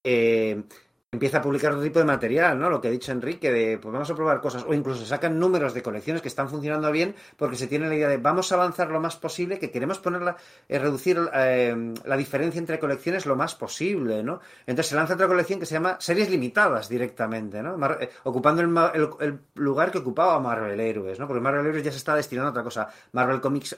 Eh, empieza a publicar otro tipo de material, ¿no? Lo que ha dicho Enrique, de pues vamos a probar cosas, o incluso sacan números de colecciones que están funcionando bien porque se tiene la idea de vamos a avanzar lo más posible, que queremos ponerla, eh, reducir eh, la diferencia entre colecciones lo más posible, ¿no? Entonces se lanza otra colección que se llama series limitadas directamente, ¿no? Eh, ocupando el, lugar que ocupaba Marvel Heroes, ¿no? Porque Marvel Heroes ya se está destinando a otra cosa. Marvel Comics,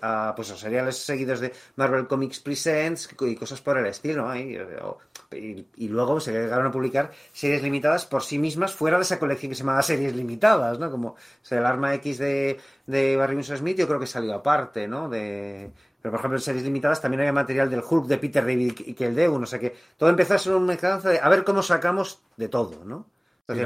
a, pues a seriales seguidos de Marvel Comics Presents y cosas por el estilo, ¿no? y, y luego se llegaron a publicar series limitadas por sí mismas fuera de esa colección que se llamaba series limitadas, ¿no? Como el arma X de, de Barry Winsor Smith, yo creo que salió aparte, ¿no? De, pero por ejemplo en series limitadas también había material del Hulk de Peter David y que el de uno, o sea que todo empezó a ser una mezclanza de a ver cómo sacamos de todo, ¿no? Entonces,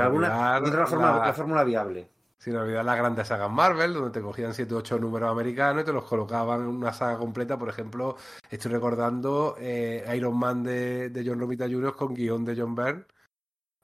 alguna, otra forma, la fórmula viable. Sin olvidar las grandes sagas Marvel, donde te cogían 7 o 8 números americanos y te los colocaban en una saga completa. Por ejemplo, estoy recordando eh, Iron Man de, de John Romita Jr. con guion de John Byrne,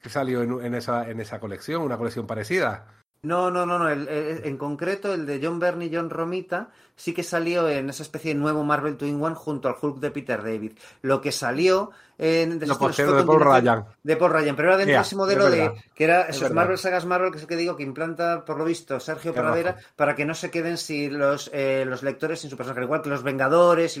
que salió en, esa, en esa colección, una colección parecida. No, no, no, no. en concreto, el de John Byrne y John Romita sí que salió en esa especie de nuevo Marvel Twin One junto al Hulk de Peter David. Lo que salió en de, Paul Ryan. De Paul Ryan, pero era dentro de ese modelo de que era esos Marvel Sagas Marvel, que es el que digo, que implanta, por lo visto, Sergio Pradera, para que no se queden si los, eh, los lectores sin su personaje, igual que los Vengadores y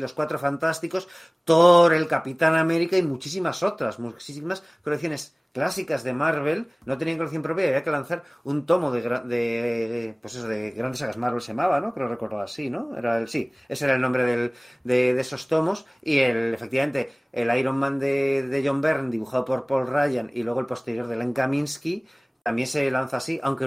los Cuatro Fantásticos, Thor, el Capitán América y muchísimas otras, muchísimas colecciones clásicas de Marvel no tenían colección propia y había que lanzar un tomo de, de pues eso, de grandes sagas Marvel se llamaba, ¿no? Creo recordar así, ¿no? Era el sí, ese era el nombre del, de, de, esos tomos y el efectivamente el Iron Man de, de, John Byrne dibujado por Paul Ryan y luego el posterior de Len Kaminsky también se lanza así, aunque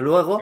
luego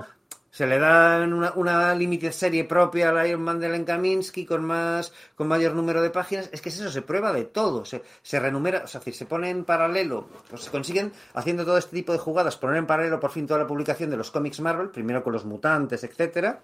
se le da una, una limited serie propia al Iron Man de Len Kaminsky con más con mayor número de páginas. Es que es eso, se prueba de todo. Se, se renumera, o sea, se pone en paralelo, pues se consiguen, haciendo todo este tipo de jugadas, poner en paralelo por fin toda la publicación de los cómics Marvel, primero con los mutantes, etcétera.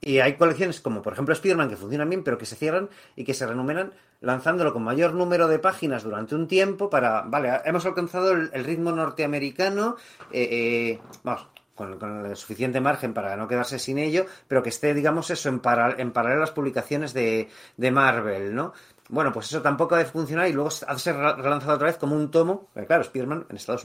Y hay colecciones como por ejemplo Spider-Man que funcionan bien, pero que se cierran y que se renumeran lanzándolo con mayor número de páginas durante un tiempo para, vale, hemos alcanzado el, ritmo norteamericano, eh, eh, vamos, con, el suficiente margen para no quedarse sin ello, pero que esté, digamos, eso en, en paralelo a las publicaciones de, de Marvel, ¿no? Bueno, pues eso tampoco debe funcionar y luego ha de ser relanzado otra vez como un tomo. claro, Spider-Man en Estados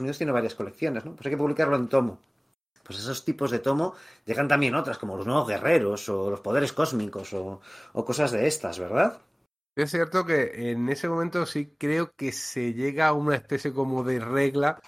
Unidos tiene varias colecciones, ¿no? Pues hay que publicarlo en tomo. Pues esos tipos de tomo llegan también otras, como los nuevos guerreros o los poderes cósmicos o, o cosas de estas, ¿verdad? Es cierto que en ese momento sí creo que se llega a una especie como de regla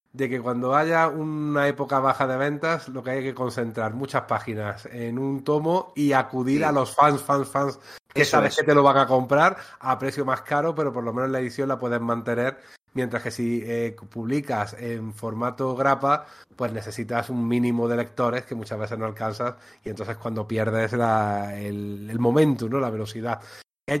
de que cuando haya una época baja de ventas, lo que hay que concentrar muchas páginas en un tomo y acudir a los fans, fans, fans que sabes que te lo van a comprar a precio más caro, pero por lo menos la edición la puedes mantener mientras que si eh, publicas en formato grapa, pues necesitas un mínimo de lectores que muchas veces no alcanzas y entonces cuando pierdes el, el momento, ¿no? la velocidad. E,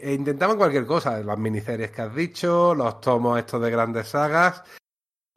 e intentaban cualquier cosa, las miniseries que has dicho, los tomos estos de grandes sagas,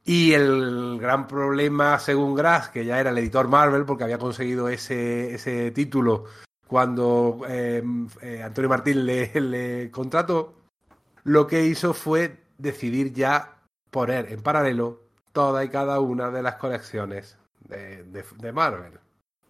y el gran problema, según Grass, que ya era el editor Marvel, porque había conseguido ese, ese título cuando eh, eh, Antonio Martín le, le, contrató, lo que hizo fue decidir ya poner en paralelo toda y cada una de las colecciones de, de Marvel.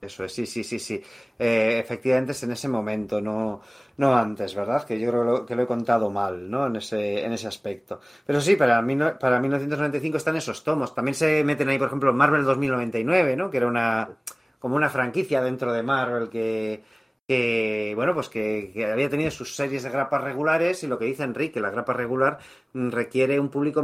Eso es, sí, sí, sí, sí. Eh, efectivamente es en ese momento, no, no antes, ¿verdad? Que yo creo que lo, he contado mal, ¿no? En ese, en ese aspecto. Pero sí, para, mí, para 1995 están esos tomos. También se meten ahí, por ejemplo, Marvel 2099, ¿no? Que era una como una franquicia dentro de Marvel que, que bueno, pues que, había tenido sus series de grapas regulares y lo que dice Enrique, la grapa regular requiere un público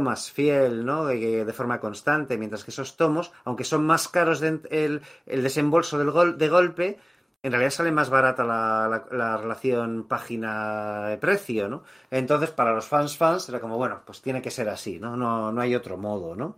más fiel, ¿no? De, de forma constante, mientras que esos tomos, aunque son más caros de, el, el, desembolso del gol, de golpe, en realidad sale más barata la, la, relación página-precio, ¿no? Entonces, para los fans fans era como, bueno, pues tiene que ser así, ¿no? No, no hay otro modo, ¿no?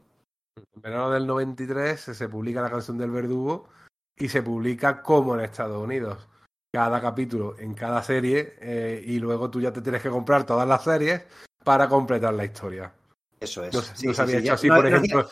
En verano del 93 se publica la canción del verdugo y se publica como en Estados Unidos cada capítulo en cada serie eh, y luego tú ya te tienes que comprar todas las series para completar la historia. Eso es. No, se había hecho así, por ejemplo.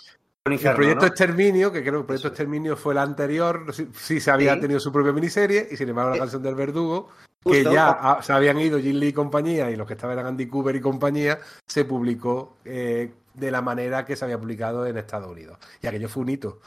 El proyecto Exterminio, que creo que el proyecto Exterminio fue el anterior, sí, se había tenido su propia miniserie, y sin embargo la eh, canción del verdugo, que ya se habían ido Jim Lee y compañía, y los que estaban eran Andy Cooper y compañía, se publicó eh, de la manera que se había publicado en Estados Unidos. Y aquello fue un hito.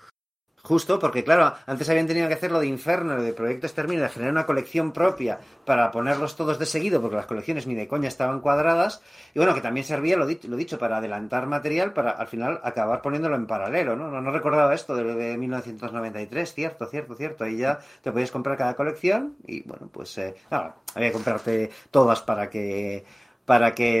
Justo, porque claro, antes habían tenido que hacer lo de Inferno, de Proyecto Exterminio, de generar una colección propia para ponerlos todos de seguido, porque las colecciones ni de coña estaban cuadradas, y bueno, que también servía, lo, dicho, lo dicho, para adelantar material, para al final acabar poniéndolo en paralelo, ¿no? No, recordaba esto de, de 1993, cierto, cierto, cierto, ahí ya te podías comprar cada colección, y bueno, pues eh, había que comprarte todas para que para que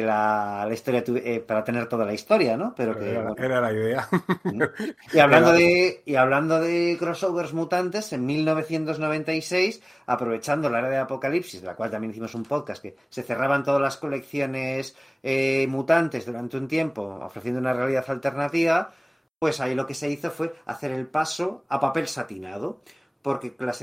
la, la historia eh, para tener toda la historia, ¿no? Pero que era, la idea. y hablando de y hablando de crossovers mutantes, en 1996, aprovechando la era de Apocalipsis, de la cual también hicimos un podcast, que se cerraban todas las colecciones eh, mutantes durante un tiempo, ofreciendo una realidad alternativa, pues ahí lo que se hizo fue hacer el paso a papel satinado, porque las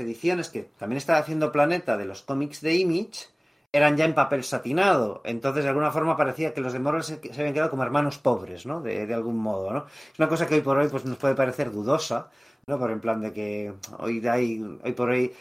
ediciones que también estaba haciendo Planeta de los cómics de Image eran ya en papel satinado. Entonces, de alguna forma parecía que los de Marvel se, habían quedado como hermanos pobres, ¿no? De, de, algún modo, ¿no? Es una cosa que hoy por hoy pues, nos puede parecer dudosa, ¿no? Por en plan de que hoy, ahí, hoy por hoy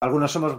algunos somos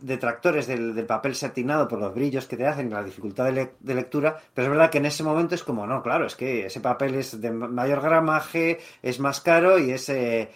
detractores del, del, papel satinado por los brillos que te hacen, la dificultad de, de, lectura, pero es verdad que en ese momento es como, no, claro, es que ese papel es de mayor gramaje, es más caro y es... Eh,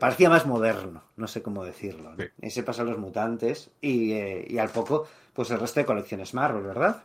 parecía más moderno, no sé cómo decirlo. ¿no? Y se pasan los mutantes y, eh, y al poco pues el resto de colecciones Marvel, ¿verdad?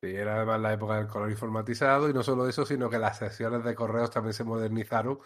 Sí, era además la época del color informatizado y no solo eso, sino que las sesiones de correos también se modernizaron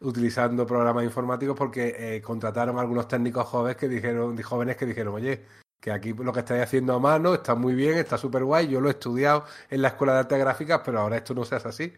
utilizando programas informáticos porque eh, contrataron a algunos técnicos jóvenes que dijeron, jóvenes que dijeron, oye, que aquí lo que estáis haciendo a mano está muy bien, está súper guay, yo lo he estudiado en la escuela de artes gráficas, pero ahora esto no se hace así.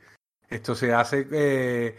Esto se hace eh,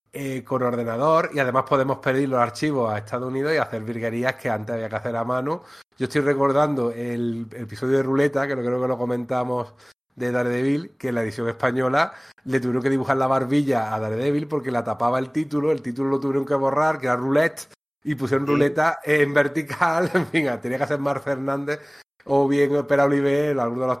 eh, con ordenador y además podemos pedir los archivos a Estados Unidos y hacer virguerías que antes había que hacer a mano. Yo estoy recordando el, episodio de Ruleta, que no creo que lo comentamos de Daredevil, que en la edición española le tuvieron que dibujar la barbilla a Daredevil porque la tapaba el título, el título lo tuvieron que borrar, que era Roulette, y pusieron Ruleta en vertical, en fin, tenía que hacer Mar Fernández o bien Pera Oliver, algunos de los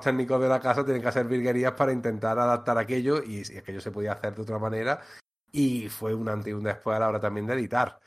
técnicos de la casa tienen que hacer virguerías para intentar adaptar aquello y, y aquello se podía hacer de otra manera y fue un antes y un después a la hora también de editar.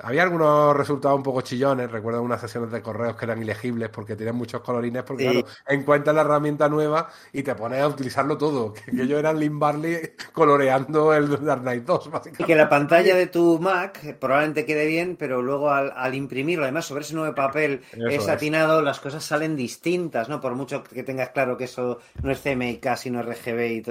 Había algunos resultados un poco chillones, recuerdo unas sesiones de correos que eran ilegibles porque tenían muchos colorines, porque claro, encuentras la herramienta nueva y te pones a utilizarlo todo, que, ellos eran Lynn Barley coloreando el Dark Knight 2, básicamente. Y que la pantalla de tu Mac probablemente quede bien, pero luego al, imprimirlo, además sobre ese nuevo papel es satinado, las cosas salen distintas, ¿no? Por mucho que tengas claro que eso no es CMYK, sino RGB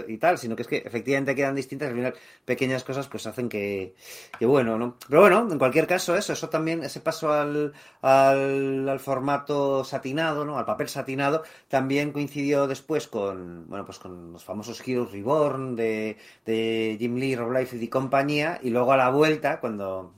y, tal, sino que es que efectivamente quedan distintas, al final pequeñas cosas pues hacen que, que bueno, ¿no? Pero bueno, en cualquier caso, eso, eso también, ese paso al, al, formato satinado, ¿no? Al papel satinado, también coincidió después con, bueno, pues con los famosos Heroes Reborn de, de Jim Lee, Rob Liefeld y compañía, y luego a la vuelta, cuando,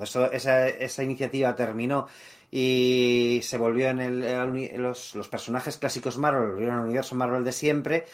esa, esa iniciativa terminó y se volvió en el, los, los personajes clásicos Marvel, volvieron al universo Marvel de siempre,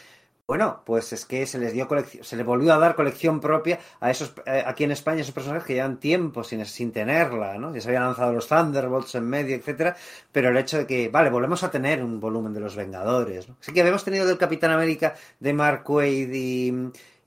Bueno, pues es que se les dio se le volvió a dar colección propia a esos eh, aquí en España esos personajes que llevan tiempo sin, sin tenerla, ¿no? Ya se habían lanzado los Thunderbolts en medio, etcétera, pero el hecho de que, vale, volvemos a tener un volumen de los Vengadores, ¿no? Así que habíamos tenido del Capitán América de Mark Wade y,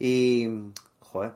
y joder,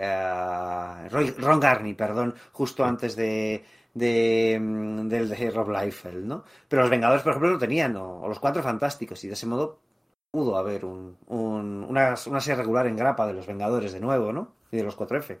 uh, Ron Garney, perdón, justo antes de, de, del de Rob Liefeld, ¿no? Pero los Vengadores, por ejemplo, lo tenían, o los Cuatro Fantásticos, y de ese modo pudo haber un, una, serie regular en grapa de los Vengadores de nuevo, ¿no? Y de los 4F.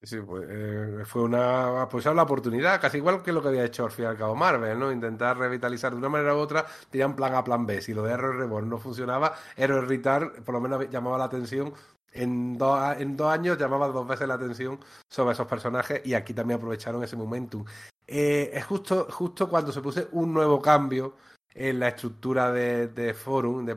Sí, pues eh, fue una pues la oportunidad, casi igual que lo que había hecho al fin y al cabo Marvel, ¿no? Intentar revitalizar de una manera u otra, tenían plan A, plan B. Si lo de Error Reborn no funcionaba, Error Return por lo menos llamaba la atención. En, dos en dos años llamaba dos veces la atención sobre esos personajes y aquí también aprovecharon ese momentum. Eh, es justo, justo cuando se puse un nuevo cambio en la estructura de, de Forum, de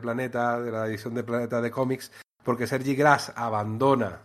Planeta, de la edición de Planeta de cómics, porque Sergi Grass abandona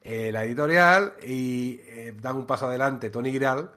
eh, la editorial y eh, dan un paso adelante Tony Giral,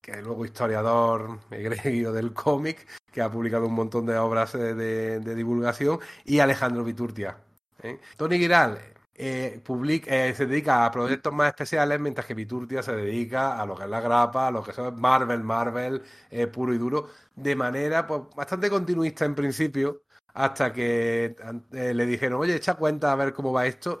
que es luego historiador egregio del cómic, que ha publicado un montón de obras de, divulgación, y Alejandro Viturtia. ¿eh? Tony Giral eh, eh, se dedica a proyectos más especiales, mientras que Viturtia se dedica a lo que es la grapa, a lo que es Marvel, Marvel, eh, puro y duro, de manera pues, bastante continuista en principio, hasta que le dijeron, oye, echa cuenta a ver cómo va esto,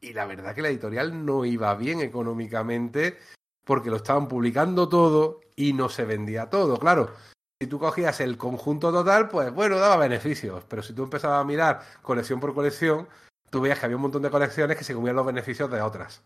y la verdad que la editorial no iba bien económicamente, porque lo estaban publicando todo y no se vendía todo, claro. Si tú cogías el conjunto total, pues bueno, daba beneficios, pero si tú empezabas a mirar colección por colección, tú veías que había un montón de colecciones que se comían los beneficios de otras.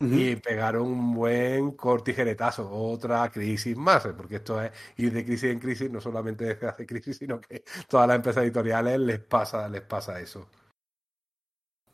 Y pegaron un buen cortijeretazo, otra crisis más, ¿eh? porque esto es ir de crisis en crisis, no solamente desde hace crisis, sino que todas las empresas editoriales les pasa, les pasa eso.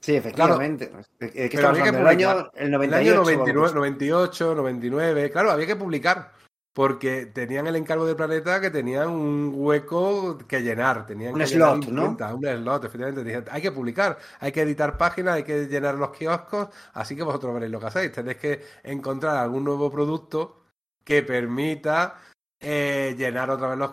Sí, efectivamente. el año, el 98, 98, 99, claro, había que publicar porque tenían el encargo de Planeta que tenían un hueco que llenar, tenían un slot, ¿no? un slot, efectivamente. hay que publicar, hay que editar páginas, hay que llenar los kioscos, así que vosotros veréis lo que hacéis. Tenéis que encontrar algún nuevo producto que permita eh, llenar otra vez los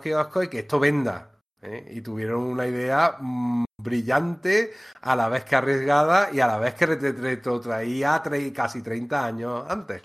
kioscos y que esto venda. ¿eh? Y tuvieron una idea mm, brillante, a la vez que arriesgada y a la vez que retrotraía casi 30 años antes.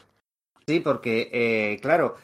Sí, porque, eh, claro,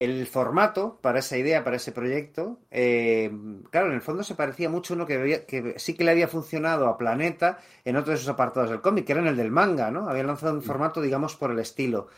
el formato para esa idea, para ese proyecto, eh, claro, en el fondo se parecía mucho a uno que, que, sí que le había funcionado a Planeta en otros de esos apartados del cómic, que era en el del manga, ¿no? Había lanzado un formato, digamos, por el estilo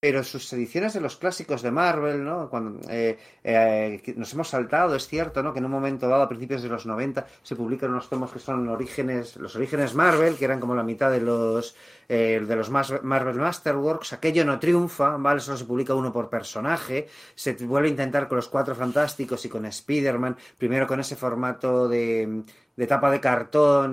pero sus ediciones de los clásicos de Marvel, ¿no? Cuando eh, eh, nos hemos saltado, es cierto, ¿no? Que en un momento dado, a principios de los 90, se publican unos tomos que son orígenes, los orígenes Marvel, que eran como la mitad de los eh, de los Marvel Masterworks. Aquello no triunfa, ¿vale? Solo se publica uno por personaje. Se vuelve a intentar con los Cuatro Fantásticos y con Spider-Man, primero con ese formato de de tapa de cartón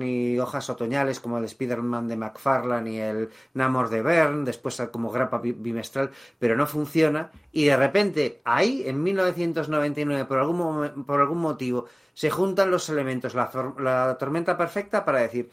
y hojas otoñales como el Spider-Man de McFarlane y el Namor de Bern, después como grapa bimestral, pero no funciona. Y de repente, ahí, en 1999, por algún, por algún motivo, se juntan los elementos, la, la tormenta perfecta para decir,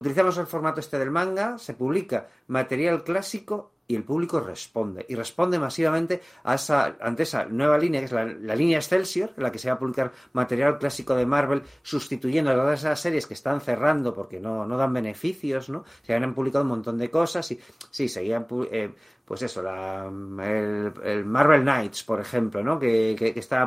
utilizamos el formato este del manga, se publica material clásico y el público responde. Y responde masivamente a esa, ante esa nueva línea, que es la, línea Excelsior, en la que se va a publicar material clásico de Marvel, sustituyendo a todas esas series que están cerrando porque no, no dan beneficios, ¿no? Se han publicado un montón de cosas y sí, seguían, eh, pues eso, la, el, Marvel Knights, por ejemplo, ¿no? Que, que, estaba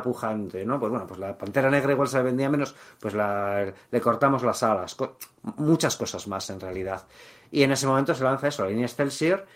pujante, ¿no? Pues bueno, pues la Pantera Negra igual se vendía menos, pues la, le cortamos las alas, muchas cosas más en realidad. Y en ese momento se lanza eso, la línea Excelsior,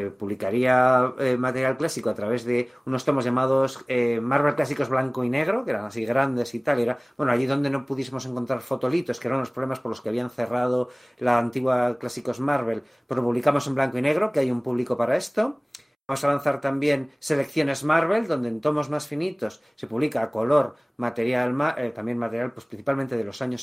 publicaría eh, material clásico a través de unos tomos llamados eh, Marvel Clásicos Blanco y Negro, que eran así grandes y tal. era, bueno, allí donde no pudiésemos encontrar fotolitos, que eran los problemas por los que habían cerrado la antigua Clásicos Marvel, pues lo publicamos en blanco y negro, que hay un público para esto. Vamos a lanzar también selecciones Marvel, donde en tomos más finitos se publica a color material, eh, también material pues, principalmente de los años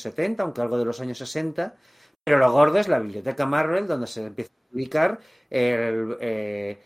70, aunque algo de los años 60. Pero lo gordo es la biblioteca Marvel, donde se empieza a publicar el, eh,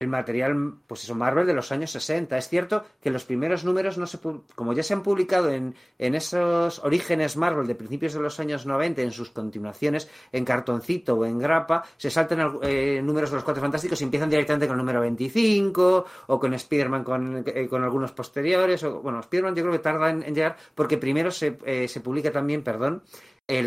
el material, pues eso, Marvel de los años 60. Es cierto que los primeros números no se como ya se han publicado en, en esos orígenes Marvel de principios de los años 90, en sus continuaciones, en cartoncito o en grapa, se saltan eh, números de los Cuatro Fantásticos y empiezan directamente con el número 25 o con Spider-Man con, eh, con, algunos posteriores. O, bueno, Spider-Man yo creo que tarda en, llegar porque primero se, se publica también, perdón, el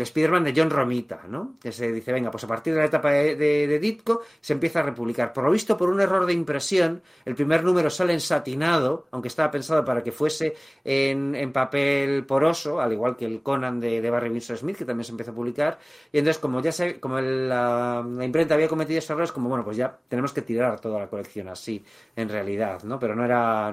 Spider-Man de John Romita, ¿no? Que se dice, venga, pues a partir de la etapa de, Ditko se empieza a republicar. Por lo visto, por un error de impresión, el primer número sale ensatinado, aunque estaba pensado para que fuese en, papel poroso, al igual que el Conan de, Barry Windsor Smith, que también se empezó a publicar. Y entonces, como ya se, como la, imprenta había cometido esos errores, como bueno, pues ya tenemos que tirar toda la colección así, en realidad, ¿no? Pero no era,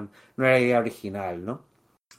no era idea original, ¿no?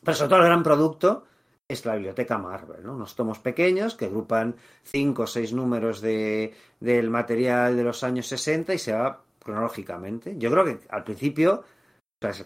Pero sobre todo el gran producto es la biblioteca Marvel, ¿no? Unos tomos pequeños que agrupan cinco o seis números de, del material de los años 60 y se va cronológicamente. Yo creo que al principio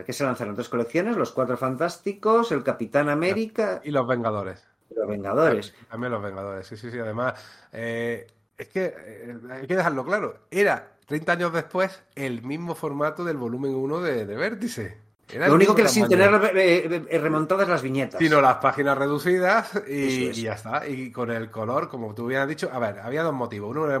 que se lanzaron tres colecciones, Los Cuatro Fantásticos, El Capitán América... Y Los Vengadores. Los Vengadores. También Los Vengadores, sí, sí, sí. Además, eh, es que eh, hay que dejarlo claro, era 30 años después el mismo formato del volumen 1 de, de Vértice. Lo único que sin tener eh, eh, remontadas las viñetas. Sino las páginas reducidas y, ya está. Y con el color, como tú hubieras dicho, a ver, había dos motivos. Uno era el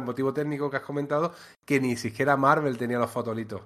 motivo técnico que has comentado, que ni siquiera Marvel tenía los fotolitos.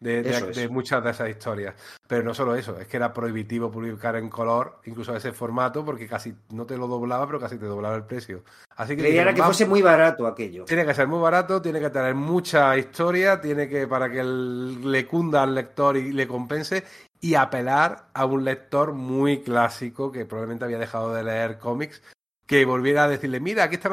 De, muchas de esas historias. Pero no solo eso, es que era prohibitivo publicar en color, incluso ese formato, porque casi no te lo doblaba, pero casi te doblaba el precio. Así que. era que fuese muy barato aquello. Tiene que ser muy barato, tiene que tener mucha historia, tiene que, para que le cunda al lector y le compense, y apelar a un lector muy clásico que probablemente había dejado de leer cómics, que volviera a decirle, mira, aquí están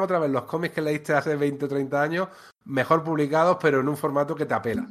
otra vez los cómics que leíste hace 20 o 30 años, mejor publicados, pero en un formato que te apela.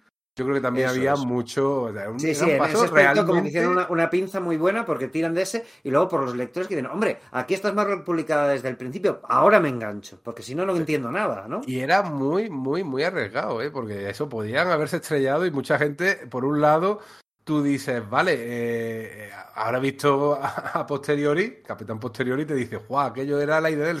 Yo creo que también había mucho. sí, sí, en ese aspecto, como que hicieron una, pinza muy buena porque tiran de ese y luego por los lectores que dicen, hombre, aquí estás más publicada desde el principio, ahora me engancho, porque si no, no entiendo nada, ¿no? Y era muy, muy, muy arriesgado, ¿eh? Porque eso podían haberse estrellado y mucha gente, por un lado, tú dices, vale, eh, ahora visto a, posteriori, Capitán Posteriori te dice, ¡guau! Aquello era la idea del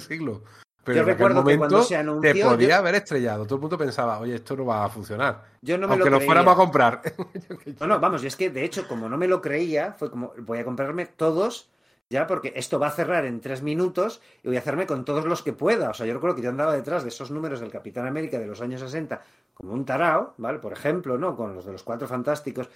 siglo. Pero en recuerdo aquel momento te podía haber estrellado. Todo el mundo pensaba, oye, esto no va a funcionar. Yo no me Aunque lo, fuéramos a comprar. no, no, vamos, y es que de hecho, como no me lo creía, fue como, voy a comprarme todos ya porque esto va a cerrar en tres minutos y voy a hacerme con todos los que pueda. O sea, yo recuerdo que yo andaba detrás de esos números del Capitán América de los años 60 como un tarao, ¿vale? Por ejemplo, ¿no? Con los de los Cuatro Fantásticos.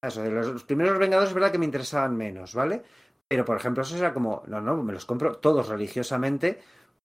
Eso, de los, primeros Vengadores es verdad que me interesaban menos, ¿vale? Pero, por ejemplo, eso era como, no, no, me los compro todos religiosamente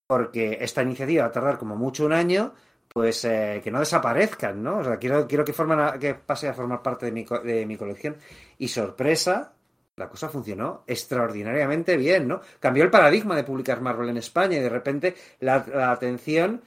porque esta iniciativa va a tardar como mucho un año, pues eh, que no desaparezcan, ¿no? O sea, quiero, quiero que, forman que pase a formar parte de mi, de mi colección. Y sorpresa, la cosa funcionó extraordinariamente bien, ¿no? Cambió el paradigma de publicar Marvel en España y de repente la, atención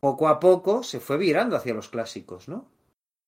poco a poco se fue virando hacia los clásicos, ¿no?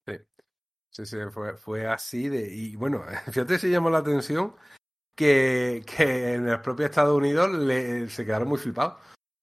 Sí, sí, sí fue, fue así de... Y bueno, fíjate si llamó la atención que, que en el propio Estados Unidos le, se quedaron muy flipados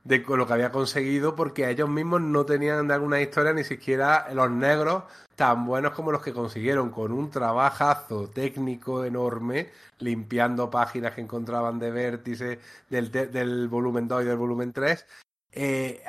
de lo que había conseguido porque ellos mismos no tenían de alguna historia ni siquiera los negros tan buenos como los que consiguieron con un trabajazo técnico enorme limpiando páginas que encontraban de vértice del, volumen 2 y del volumen 3 eh,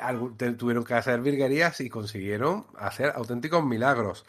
tuvieron que hacer virguerías y consiguieron hacer auténticos milagros.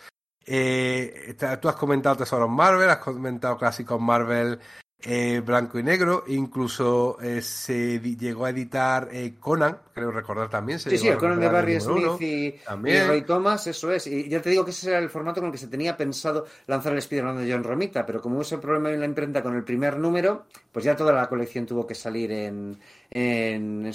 Eh, tú has comentado Tesoros Marvel, has comentado clásicos Marvel eh, blanco y negro, incluso eh, se llegó a editar eh, Conan, creo recordar también. sí, sí, el Conan de Barry Smith y, Roy Thomas, eso es. Y ya te digo que ese era el formato con el que se tenía pensado lanzar el Spider-Man de John Romita, pero como hubo ese problema en la imprenta con el primer número, pues ya toda la colección tuvo que salir en, en,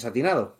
satinado.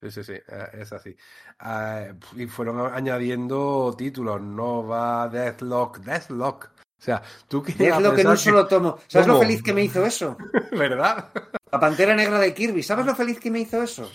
Sí, sí, sí, es así. Ah, y fueron añadiendo títulos, Nova, Deathlock, Deathlock, o sea, tú Es lo que no solo tomo. ¿Sabes lo feliz que me hizo eso? ¿Verdad? La pantera negra de Kirby. ¿Sabes lo feliz que me hizo eso?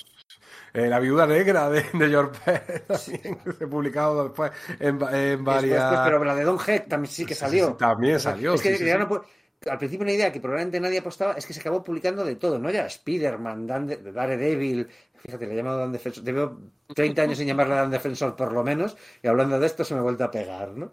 Eh, la viuda negra de, de George también se publicado después en, en varias. Después, pero la de Don Heck también sí que salió. también salió. Es que ya no puedo al principio una idea que probablemente nadie apostaba es que se acabó publicando de todo, ¿no? Ya Spider-Man, Daredevil, fíjate, le he llamado Dan Defensor, llevo 30 años sin llamarle Dan Defensor por lo menos, y hablando de esto se me ha vuelto a pegar, ¿no?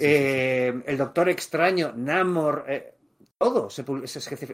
Eh, el Doctor Extraño, Namor, eh, todo. Se,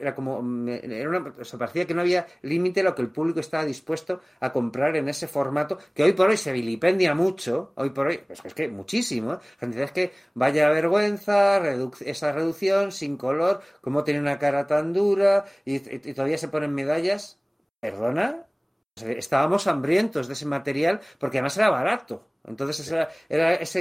era como. Era una, parecía que no había límite a lo que el público estaba dispuesto a comprar en ese formato, que hoy por hoy se vilipendia mucho. Hoy por hoy, pues es que muchísimo. ¿eh? Es que vaya vergüenza, esa reducción sin color, cómo tiene una cara tan dura y todavía se ponen medallas. ¿Perdona? Estábamos hambrientos de ese material porque además era barato. Entonces era, ese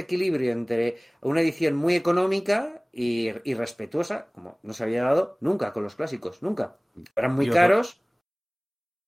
equilibrio entre una edición muy económica y, respetuosa, como no se había dado nunca con los clásicos, nunca. Eran muy caros.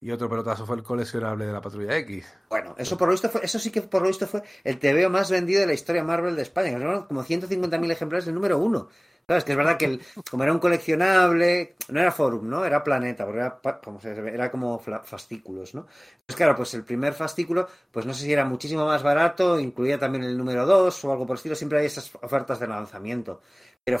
Y otro pelotazo fue el coleccionable de la Patrulla X. Bueno, eso por lo visto fue, eso sí que por lo visto fue el TVO más vendido de la historia Marvel de España, que como 150.000 ejemplares del número uno. ¿Sabes? Que es verdad que como era un coleccionable, no era Forum, ¿no? Era Planeta, porque era, como, era como fascículos, ¿no? Pues claro, pues el primer fascículo, pues no sé si era muchísimo más barato, incluía también el número 2 o algo por el estilo, siempre hay esas ofertas de lanzamiento. Pero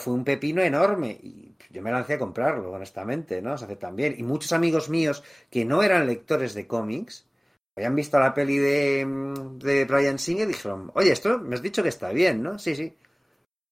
fue un pepino enorme y yo me lancé a comprarlo, honestamente, ¿no? También. Y muchos amigos míos que no eran lectores de cómics, habían visto la peli de, de Brian Singer y dijeron, oye, esto me has dicho que está bien, ¿no? Sí, sí.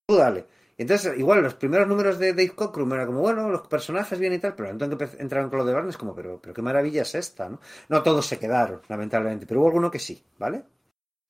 Tú dale. Entonces, igual, los primeros números de Dave Cockrum era como, bueno, los personajes bien y tal, pero entonces entraron con lo de Barnes como, pero, pero qué maravilla es esta, ¿no? No todos se quedaron, lamentablemente, pero hubo alguno que sí, ¿vale?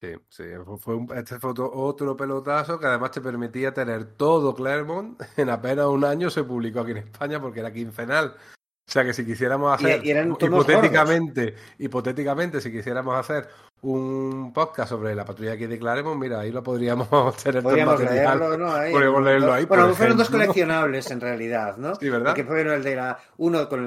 Sí, sí, fue un, este fue otro, pelotazo que además te permitía tener todo Claremont en apenas un año se publicó aquí en España porque era quincenal. O sea que si quisiéramos hacer, hipotéticamente, hipotéticamente, si quisiéramos hacer un podcast sobre la patrulla que declaremos, mira, ahí lo podríamos tener Podríamos leerlo, ¿no? Ahí, podríamos leerlo ahí. Bueno, fueron dos coleccionables en realidad, ¿no? Sí, ¿verdad? Que fueron el de la uno con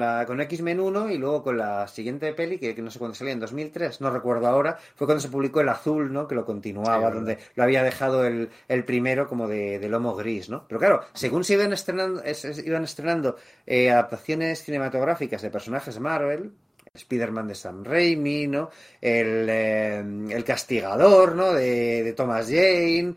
la con X-Men 1 y luego con la siguiente peli, que, no sé cuándo salía, en 2003, no recuerdo ahora, fue cuando se publicó el azul, ¿no? Que lo continuaba, donde lo había dejado el, el primero como de, de, lomo gris, ¿no? Pero claro, según se iban estrenando, iban estrenando eh, adaptaciones cinematográficas de personajes Marvel, Spider-Man de Sam Raimi, ¿no? El, eh, el Castigador, ¿no? De, de Thomas Jane,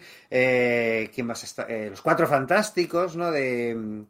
eh, ¿quién más está? Eh, los Cuatro Fantásticos, ¿no? De...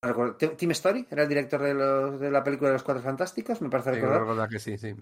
No recuerdo, Tim Story era el director de, los, de, la película de los Cuatro Fantásticos, me parece recordar. que sí, sí.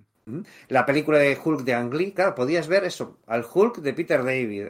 La película de Hulk de Ang Lee, claro, podías ver eso, al Hulk de Peter David,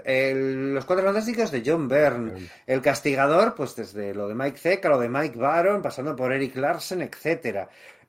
los Cuatro Fantásticos de John Byrne, el Castigador, pues desde lo de Mike Zeck a lo de Mike Baron, pasando por Eric Larsen, etcétera.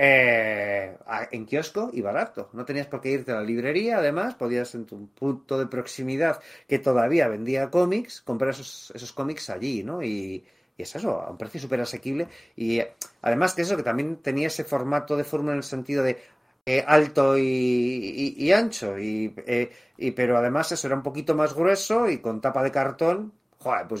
Eh, en kiosco y barato. No tenías por qué irte a la librería, además, podías en tu punto de proximidad que todavía vendía cómics, comprar esos, esos cómics allí, ¿no? Y, es eso, a un precio súper asequible. Y además que eso, que también tenía ese formato de fórmula en el sentido de eh, alto y, ancho, y, eh, y, pero además eso era un poquito más grueso y con tapa de cartón Joder, pues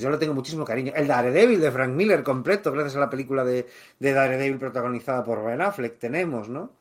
yo le tengo muchísimo cariño. El Daredevil de Frank Miller completo, gracias a la película de, de Daredevil protagonizada por Ben Affleck, tenemos, ¿no?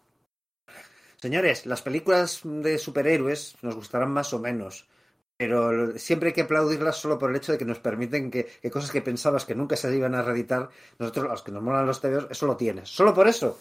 Señores, las películas de superhéroes nos gustarán más o menos, pero siempre hay que aplaudirlas solo por el hecho de que nos permiten que, cosas que pensabas que nunca se iban a reeditar, nosotros, los que nos molan los TVOs, eso lo tienes. Solo por eso,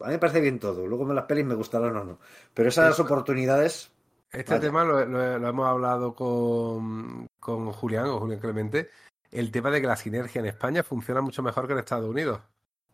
a mí me parece bien todo. Luego me las pelis me gustarán o no. Pero esas oportunidades este tema lo, hemos hablado con, con Julián o Julián Clemente. El tema de que la sinergia en España funciona mucho mejor que en Estados Unidos.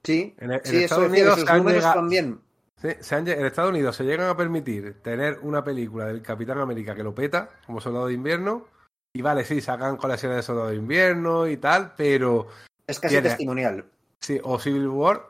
Sí, en, Estados Unidos también. Sí, en Estados Unidos se llegan a permitir tener una película del Capitán América que lo peta, como Soldado de Invierno. Y vale, sí, sacan colecciones de Soldado de Invierno y tal, pero. Es casi testimonial. Sí, o Civil War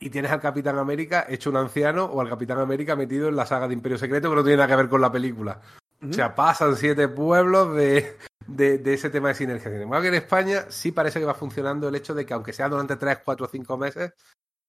y tienes al Capitán América hecho un anciano o al Capitán América metido en la saga de Imperio Secreto, que no tiene nada que ver con la película. O sea, pasan siete pueblos de, de, ese tema de sinergia. Sin embargo, que en España sí parece que va funcionando el hecho de que, aunque sea durante tres, cuatro o cinco meses,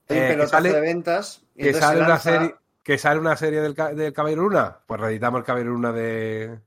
eh, que sale, de ventas. que sale, una serie, que sale una serie del, del Caballero Luna, pues reeditamos el Caballero Luna de,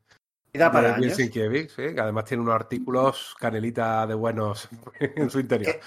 para que además tiene unos artículos canelita de buenos en su interior.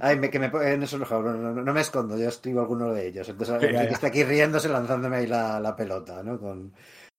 Ay, me, que me, en eso no, no, me escondo, yo escribo alguno de ellos. Entonces, está aquí riéndose, lanzándome ahí la, pelota, ¿no? Con,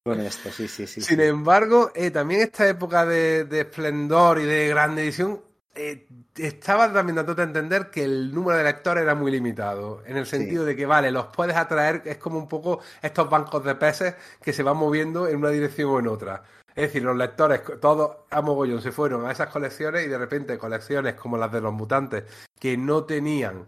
esto, sí, sí, sí. Sin embargo, eh, también esta época de, esplendor y de gran edición eh, estaba también dándote a entender que el número de lectores era muy limitado, en el sentido de que, vale, los puedes atraer, es como un poco estos bancos de peces que se van moviendo en una dirección o en otra. Es decir, los lectores, todos a mogollón, se fueron a esas colecciones y de repente colecciones como las de los mutantes, que no tenían,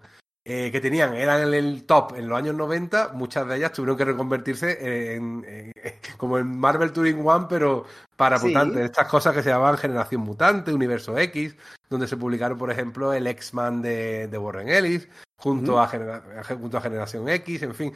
eh, que tenían, eran en el top en los años 90, muchas de ellas tuvieron que reconvertirse en, como en Marvel Turing One, pero para mutantes. Estas cosas que se llamaban Generación Mutante, Universo X, donde se publicaron, por ejemplo, el X-Man de, Warren Ellis, junto, a junto a Generación X, en fin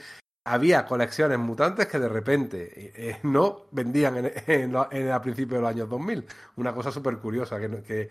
había colecciones mutantes que de repente eh, no vendían en, a principios de los años 2000. Una cosa súper curiosa, que, que,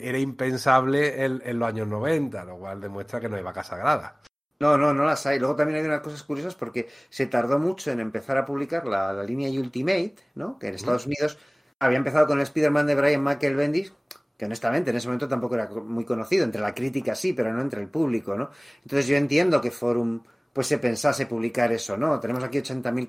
era impensable en, los años 90, lo cual demuestra que no hay vaca sagrada. No, no, no las hay. Luego también hay unas cosas curiosas porque se tardó mucho en empezar a publicar la, línea Ultimate, ¿no? que en Estados Unidos había empezado con el Spider-Man de Brian Michael Bendis, que honestamente en ese momento tampoco era muy conocido, entre la crítica sí, pero no entre el público, ¿no? Entonces yo entiendo que Forum pues se pensase publicar eso, ¿no? Tenemos aquí 80.000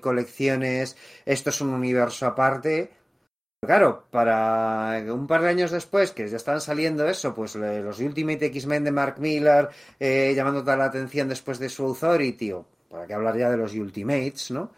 colecciones, esto es un universo aparte. Claro, para un par de años después, que ya estaban saliendo eso, pues los Ultimate X-Men de Mark Miller, eh, llamando toda la atención después de su Authority, o para que hablar ya de los Ultimates, ¿no?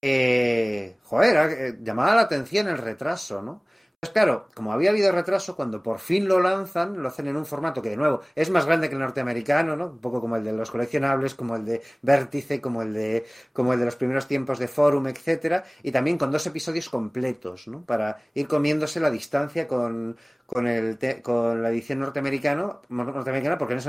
Eh, joder, eh, llamaba la atención el retraso, ¿no? Pues claro, como había habido retraso, cuando por fin lo lanzan, lo hacen en un formato que de nuevo es más grande que el norteamericano, ¿no? Un poco como el de los coleccionables, como el de Vértice, como el de, como el de los primeros tiempos de Forum, etcétera, y también con dos episodios completos, ¿no? Para ir comiéndose la distancia con, con, el con la edición norteamericano, norteamericana, porque en ese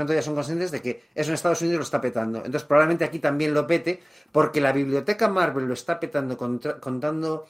momento ya son conscientes de que eso en Estados Unidos lo está petando. Entonces probablemente aquí también lo pete, porque la biblioteca Marvel lo está petando contando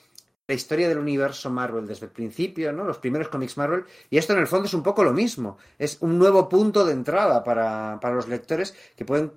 la historia del universo Marvel desde el principio, ¿no? Los primeros cómics Marvel. Y esto en el fondo es un poco lo mismo. Es un nuevo punto de entrada para, para los lectores que pueden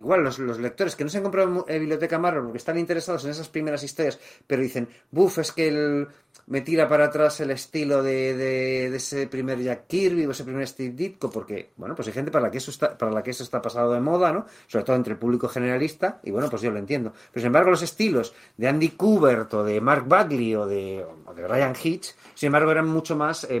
Igual los, los, lectores que no se han comprado en Biblioteca Marvel porque están interesados en esas primeras historias, pero dicen, buf, es que el, me tira para atrás el estilo de, de, ese primer Jack Kirby o ese primer Steve Ditko, porque, bueno, pues hay gente para la que eso está, para la que eso está pasado de moda, ¿no? Sobre todo entre el público generalista, y bueno, pues yo lo entiendo. Pero sin embargo, los estilos de Andy Kubert o de Mark Bagley o de, o de Ryan Hitch, sin embargo, eran mucho más eh,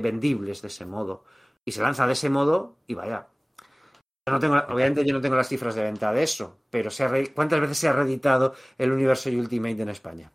vendibles de ese modo. Y se lanza de ese modo y vaya. No tengo, obviamente yo no tengo las cifras de venta de eso, pero se ¿cuántas veces se ha reeditado el universo Ultimate en España?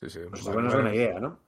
Sí, sí. Pues bueno, es una idea, ¿no?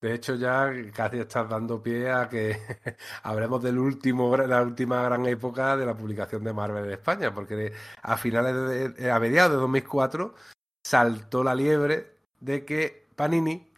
De hecho, ya casi estás dando pie a que hablemos del último, la última gran época de la publicación de Marvel en España, porque a finales de, a mediados de 2004 saltó la liebre de que Panini,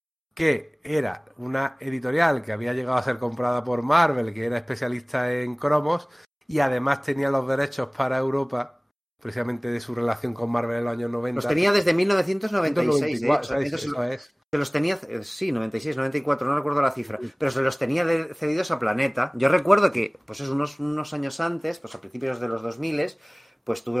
que era una editorial que había llegado a ser comprada por Marvel, que era especialista en cromos y además tenía los derechos para Europa precisamente de su relación con Marvel en los años 90. Los tenía desde 1996. ¿eh? Se los tenía, eh, sí, 96, 94, no recuerdo la cifra, pero se los tenía cedidos a Planeta. Yo recuerdo que, pues es unos, unos años antes, pues a principios de los 2000, pues tuve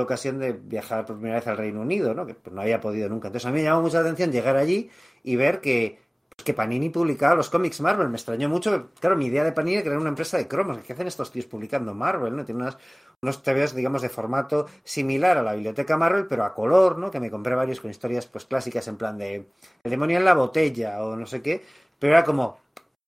ocasión de viajar por primera vez al Reino Unido, ¿no? Que pues, no había podido nunca. Entonces a mí me llamó mucha atención llegar allí y ver que, que Panini publicaba los cómics Marvel. Me extrañó mucho, claro, mi idea de Panini era crear una empresa de cromos. ¿Qué hacen estos tíos publicando Marvel? ¿no? Tiene unas, unos TVs, digamos, de formato similar a la biblioteca Marvel, pero a color, ¿no? Que me compré varios con historias pues clásicas en plan de El demonio en la botella o no sé qué, pero era como,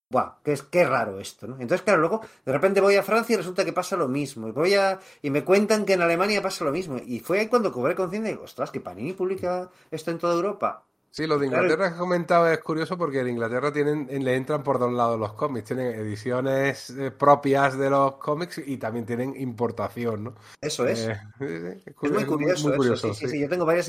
¡buah! Qué, qué raro esto, ¿no? Entonces, claro, luego de repente voy a Francia y resulta que pasa lo mismo. Y voy a. y me cuentan que en Alemania pasa lo mismo. Y fue ahí cuando cobré conciencia y digo, ostras, que Panini publica esto en toda Europa. Sí, lo de Inglaterra que has comentado es curioso porque en Inglaterra tienen, le entran por dos lados los cómics. Tienen ediciones eh, propias de los cómics y también tienen importación, ¿no? Eso es. Eh, es, muy curioso. sí, sí, Yo tengo varias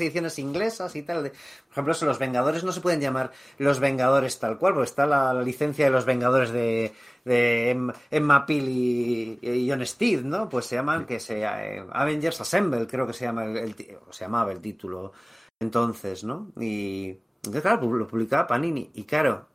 ediciones inglesas y tal. por ejemplo, los Vengadores no se pueden llamar los Vengadores tal cual, porque está la, licencia de los Vengadores de, de Emma Peel y, John Steed, ¿no? Pues se llaman, que se eh, Avengers Assemble, creo que se llama el, se llamaba el título entonces, ¿no? Y claro, lo publicaba Panini. Y claro,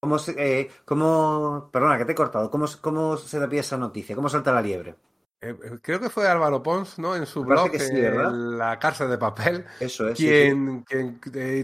¿cómo, se, eh, cómo perdona que te he cortado, ¿cómo, cómo se da pie esa noticia? ¿Cómo salta la liebre? Eh, eh, creo que fue Álvaro Pons, ¿no? En su blog, en La Cárcel de Papel. Eso es. Quien, quien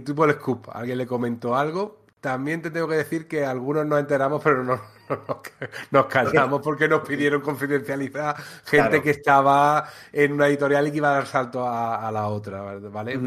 tuvo el scoop. Alguien le comentó algo. También te tengo que decir que algunos nos enteramos, pero no, nos callamos porque nos pidieron confidencializar gente que estaba en una editorial y que iba a dar salto a, la otra, ¿vale?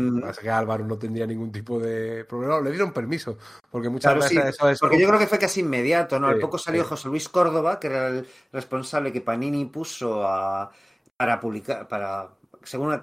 que Álvaro no tendría ningún tipo de problema. Le dieron permiso, porque muchas veces eso es... Porque yo creo que fue casi inmediato, ¿no? Al poco salió José Luis Córdoba, que era el responsable que Panini puso a, para publicar, para según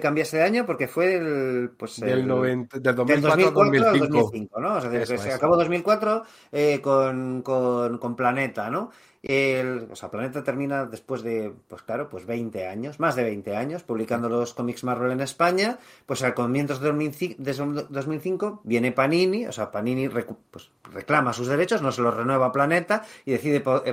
cambiase de año, porque fue el, pues del, 2004 2005. ¿no? O sea, se acabó 2004 eh, con, con, con, Planeta, ¿no? El, o sea, Planeta termina después de, pues claro, pues 20 años, más de 20 años, publicando los cómics Marvel en España. Pues al comienzos de 2005, viene Panini, o sea, Panini pues, reclama sus derechos, no se los renueva Planeta y decide eh,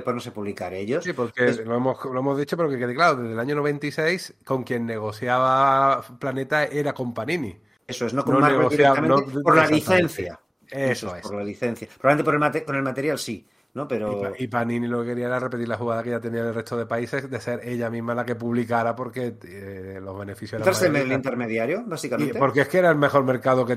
ponerse a publicar ellos. Sí, porque lo, hemos, lo hemos dicho, pero que quede claro, desde el año 96, con quien negociaba Planeta era con Panini. Eso es, no con Marvel directamente, por la licencia. Eso, es. Por la licencia. Probablemente por el, con el material sí pero... Y, Panini lo que quería era repetir la jugada que ya tenía en el resto de países de ser ella misma la que publicara porque eh, los beneficios eran... el intermediario, básicamente. porque es que era el mejor mercado que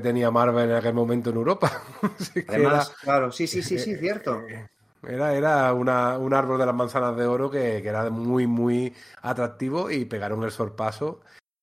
tenía Marvel en aquel momento en Europa. Además, claro, sí, sí, sí, sí, cierto. Eh, era, era una, un árbol de las manzanas de oro que, que era muy, muy atractivo y pegaron el sorpaso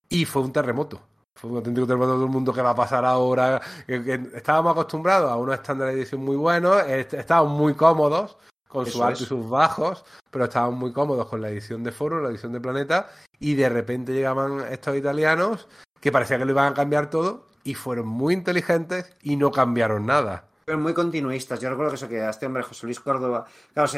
y fue un terremoto fue un auténtico terremoto todo el mundo que va a pasar ahora. estábamos acostumbrados a unos estándares de edición muy buenos, estábamos muy cómodos con sus altos y sus bajos, pero estábamos muy cómodos con la edición de Foro, la edición de Planeta, y de repente llegaban estos italianos que parecía que lo iban a cambiar todo y fueron muy inteligentes y no cambiaron nada. Muy continuistas. Yo recuerdo que eso que a este hombre, José Luis Córdoba, claro, se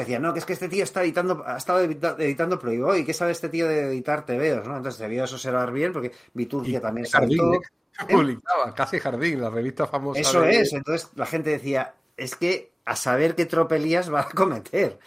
decía, no, que es que este tío está editando, ha estado editando Prohibo, y qué sabe este tío de editar TVOs, ¿no? Entonces debió eso ser bien, porque Viturcia también saltó. ¿eh? Publicaba, casi Jardín, la revista famosa. Eso es, entonces la gente decía, es que a saber qué tropelías va a cometer.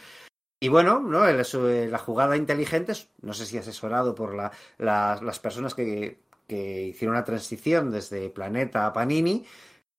Y bueno, ¿no? la jugada inteligente, no sé si asesorado por la, las personas que, que hicieron la transición desde Planeta a Panini,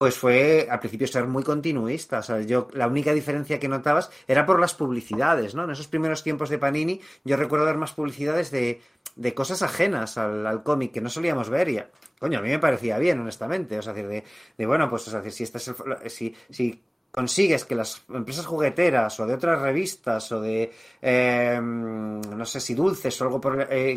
pues fue al principio ser muy continuista. O sea, yo la única diferencia que notabas era por las publicidades, ¿no? En esos primeros tiempos de Panini, yo recuerdo ver más publicidades de, de cosas ajenas al, cómic que no solíamos ver y, coño, a mí me parecía bien, honestamente. O sea, de, de bueno, pues, o sea, si, este es el, si, si consigues que las empresas jugueteras o de otras revistas o de em, no sé si dulces o algo por, eh,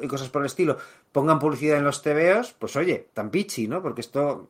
y cosas por el estilo pongan publicidad en los TVOs, pues oye, tan pichi, ¿no? Porque esto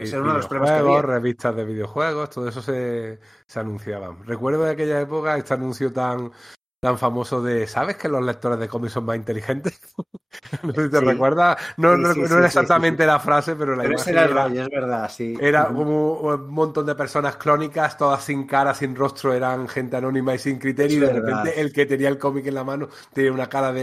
es uno de los problemas que revistas de videojuegos, todo eso se, se anunciaba. Recuerdo de aquella época este anuncio tan tan famoso de ¿sabes que los lectores de cómics son más inteligentes? no sé si te recuerdas. No, no, era exactamente la frase, pero la imagen era, es verdad, sí. Era como un montón de personas clónicas, todas sin cara, sin rostro, eran gente anónima y sin criterio, y de repente el que tenía el cómic en la mano tenía una cara de,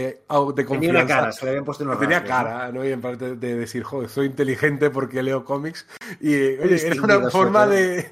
de confianza. Tenía una cara, se le habían puesto una Tenía cara, ¿no? Y en parte de decir, joder, soy inteligente porque leo cómics. Y, oye, era una forma de,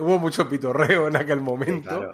Hubo mucho pitorreo en aquel momento.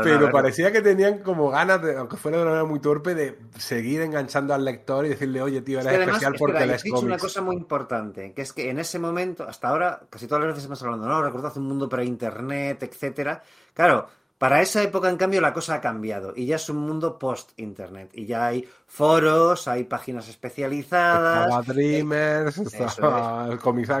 pero parecía que tenían como ganas, de, aunque fuera de una manera muy torpe, de seguir enganchando al lector y decirle, oye, tío, eres especial porque les dicho una cosa muy importante, que es que en ese momento, hasta ahora, casi todas las veces hemos hablando, no, recordad un mundo pre-internet, etcétera. Claro, para esa época, en cambio, la cosa ha cambiado y ya es un mundo post-internet. Y ya hay foros, hay páginas especializadas. Estaba Dreamers, estaba a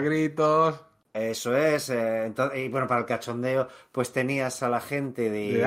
gritos. Eso es. Eh, y bueno, para el cachondeo, pues tenías a la gente de.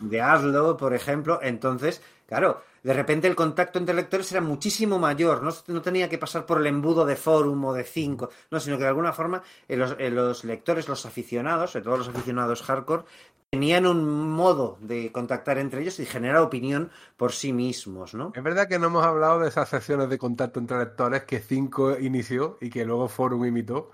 De. De por ejemplo. Entonces, claro, de repente el contacto entre lectores era muchísimo mayor. No, no tenía que pasar por el embudo de Forum o de Cinco, no, sino que de alguna forma eh, los, eh, los, lectores, los aficionados, sobre todo los aficionados hardcore, tenían un modo de contactar entre ellos y generar opinión por sí mismos, ¿no? Es verdad que no hemos hablado de esas sesiones de contacto entre lectores que Cinco inició y que luego Forum imitó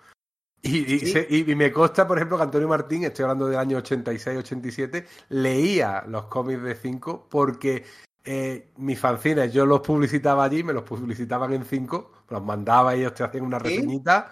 y, me consta, por ejemplo, que Antonio Martín, estoy hablando del año 86-87, leía los cómics de 5 porque eh, mis fanzines yo los publicitaba allí, me los publicitaban en 5, los mandaba y ellos te hacían una reseñita.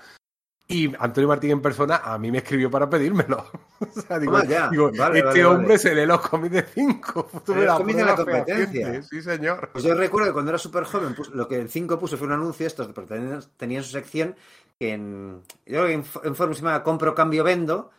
Y Antonio Martín en persona a mí me escribió para pedírmelo. o sea, digo, este hombre se lee los cómics de 5. Los cómics de la competencia. Sí, señor. Pues yo recuerdo que cuando era súper joven, lo que el 5 puso fue un anuncio, estos, porque tenían su sección en, yo en, en Forum se llama Compro, Cambio, Vendo,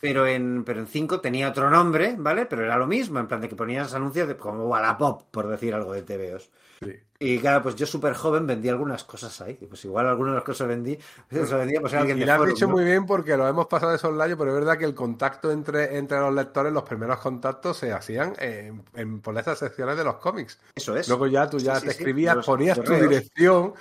pero en pero en 5 tenía otro nombre, ¿vale? Pero era lo mismo, en plan de que ponías anuncios de, como Wallapop, por decir algo de TVOs. Sí. Y claro, pues yo súper joven vendí algunas cosas ahí. Pues igual algunas de las cosas vendí, pues vendía pues alguien y, y lo has dicho muy bien porque lo hemos pasado de soslayo, pero es verdad que el contacto entre, entre los lectores, los primeros contactos se hacían en, por esas secciones de los cómics. Eso es. Luego ya tú ya te escribías, ponías tu dirección,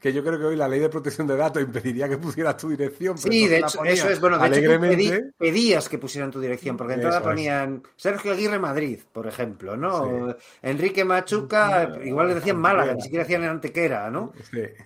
que yo creo que hoy la ley de protección de datos impediría que pusieras tu dirección. sí, de hecho, eso es bueno. De hecho, pedías que pusieran tu dirección, porque entonces ponían Sergio Aguirre Madrid, por ejemplo, ¿no? Enrique Machuca, igual le decían Málaga, siquiera hacían en Antequera, ¿no?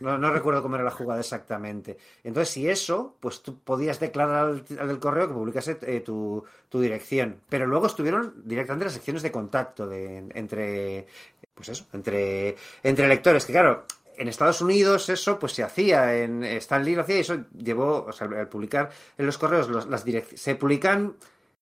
¿no? recuerdo cómo era la jugada exactamente. Entonces, si eso, pues tú podías declarar al, del correo que publicase eh, tu, dirección. Pero luego estuvieron directamente las secciones de contacto de, entre, pues eso, entre, entre lectores, que claro, en Estados Unidos eso pues se hacía, en Stan Lee lo hacía y eso llevó, o sea, al publicar en los correos las direcciones, se publican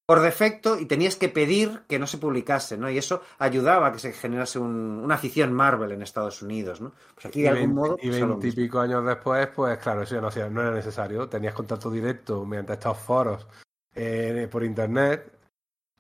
por defecto y tenías que pedir que no se publicase, ¿no? Y eso ayudaba a que se generase una afición Marvel en Estados Unidos, ¿no? Pues aquí de algún modo... Y veintipico años después, pues claro, eso no, no era necesario. Tenías contacto directo mediante estos foros eh, por internet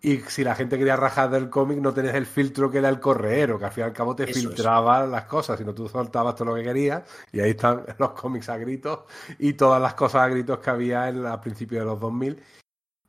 y si la gente quería rajar del cómic no tenías el filtro que era el correero, que al fin y al cabo te filtraba las cosas, sino tú soltabas todo lo que querías y ahí están los cómics a gritos y todas las cosas a gritos que había en, a principios de los 2000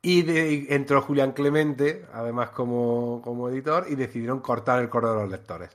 y entró Julián Clemente, además como, editor, y decidieron cortar el correo de los lectores.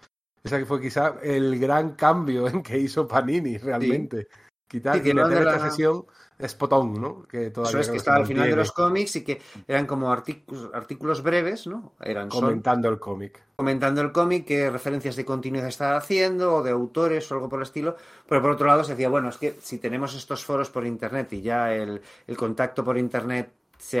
Ese que fue quizá el gran cambio en que hizo Panini realmente. Quitar y meter esta sesión Spotón, ¿no? Que todavía Eso es que estaba al final de los cómics y que eran como artículos, artículos breves, ¿no? Eran comentando el cómic. Comentando el cómic, qué referencias de continuidad estaba haciendo, o de autores o algo por el estilo. Pero por otro lado se decía, bueno, es que si tenemos estos foros por internet y ya el, el contacto por internet se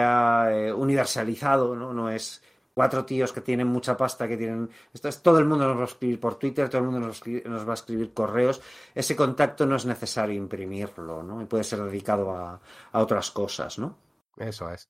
ha eh, universalizado, ¿no? No es cuatro tíos que tienen mucha pasta, que tienen... Esto es, todo el mundo nos va a escribir por Twitter, todo el mundo nos, nos, va a escribir correos. Ese contacto no es necesario imprimirlo, ¿no? Y puede ser dedicado a, a otras cosas, ¿no? Eso es.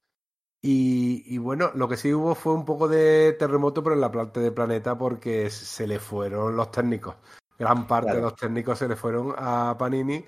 Y, y, bueno, lo que sí hubo fue un poco de terremoto, pero en la parte de planeta porque se le fueron los técnicos. Gran parte de los técnicos se le fueron a Panini.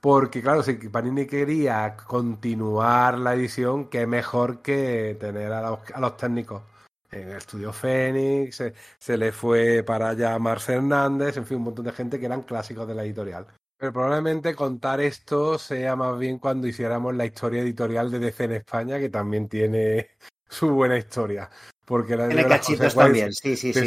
Porque, claro, si Panini quería continuar la edición, qué mejor que tener a los, técnicos en el estudio Fénix, se, le fue para allá Marce Hernández, en fin, un montón de gente que eran clásicos de la editorial. Pero probablemente contar esto sea más bien cuando hiciéramos la historia editorial de DC en España, que también tiene su buena historia. Porque la, tiene cachitos también, sí sí, sí,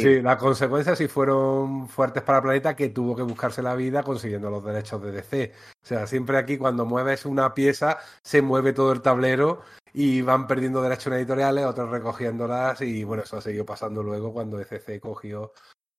sí, Las consecuencias sí fueron fuertes para el planeta que tuvo que buscarse la vida consiguiendo los derechos de DC. O sea, siempre aquí cuando mueves una pieza, se mueve todo el tablero y van perdiendo derechos en editoriales, otros recogiéndolas y bueno, eso ha seguido pasando luego cuando ECC cogió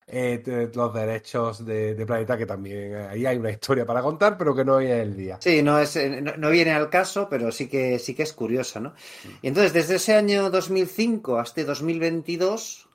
eh, los derechos de, Planeta, que también eh, ahí hay una historia para contar, pero que no hoy es el día. Sí, no, es, eh, no, viene al caso, pero sí que, sí que es curioso, ¿no? Y entonces, desde ese año 2005 hasta 2022,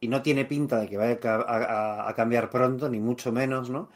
y no tiene pinta de que vaya a, a cambiar pronto, ni mucho menos, ¿no?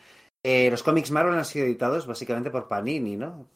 los cómics Marvel han sido editados básicamente por Panini, ¿no?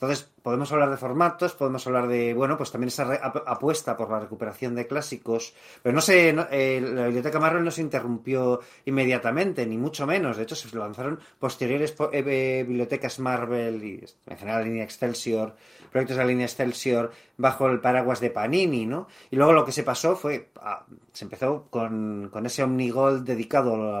Entonces, podemos hablar de formatos, podemos hablar de, bueno, pues también esa apuesta por la recuperación de clásicos, pero no sé, eh, la biblioteca Marvel no se interrumpió inmediatamente, ni mucho menos. De hecho, se lanzaron posteriores eh, eh, bibliotecas Marvel y en general la línea Excelsior, proyectos de la línea Excelsior bajo el paraguas de Panini, ¿no? Y luego lo que se pasó fue, ah, se empezó con, con ese Omnigold dedicado a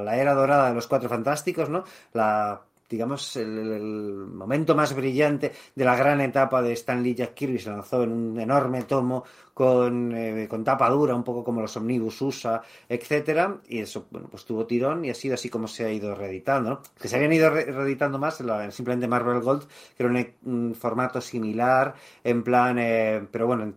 la era dorada de los Cuatro Fantásticos, ¿no? La digamos, el, momento más brillante de la gran etapa de Stanley Jack Kirby. Se lanzó en un enorme tomo con, eh, con tapa dura, un poco como los Omnibus USA, etcétera, y eso, bueno, pues tuvo tirón y ha sido así como se ha ido reeditando, Que se habían ido reeditando más en simplemente Marvel Gold, que era un, formato similar, en plan, eh, pero bueno,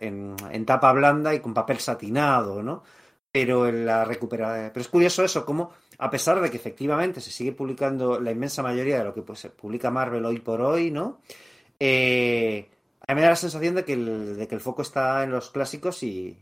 en, en, tapa blanda y con papel satinado, ¿no? Pero en la recuperación. Pero es curioso eso, como a pesar de que efectivamente se sigue publicando la inmensa mayoría de lo que pues, se publica Marvel hoy por hoy, ¿no? Eh, a mí me da la sensación de que, el, de que el foco está en los clásicos y,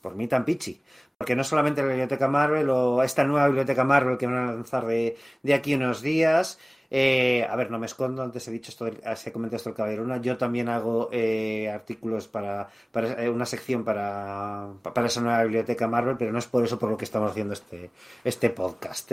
por mí tan pichi. Porque no solamente la biblioteca Marvel o esta nueva biblioteca Marvel que van a lanzar de, de aquí unos días, eh, a ver, no me escondo, antes he dicho esto, se comentado esto el Caballero Yo también hago eh, artículos para, para, eh, una sección para, para esa nueva biblioteca Marvel, pero no es por eso por lo que estamos haciendo este, este podcast.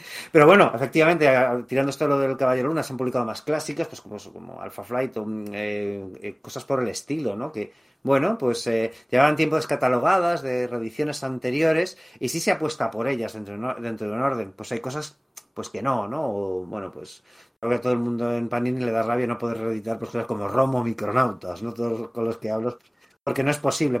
Pero bueno, efectivamente, tirando esto lo del Caballero Luna, se han publicado más clásicos, pues como, como Alpha Flight mm, cosas por el estilo, ¿no? Que, bueno, pues llevaban tiempo descatalogadas de reediciones anteriores y sí se apuesta por ellas dentro, dentro de un orden. Pues hay cosas pues que no, ¿no? O, bueno, pues creo que todo el mundo en Panini le da rabia no poder reeditar cosas como Romo Micronautas, ¿no? Todos con los que hablo, porque no es posible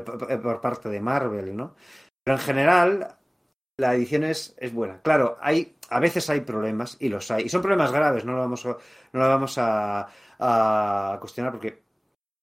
por, parte de Marvel, ¿no? Pero en general, la edición es, es, buena. Claro, hay, a veces hay problemas, y los hay, y son problemas graves, no lo vamos a, no lo vamos a cuestionar porque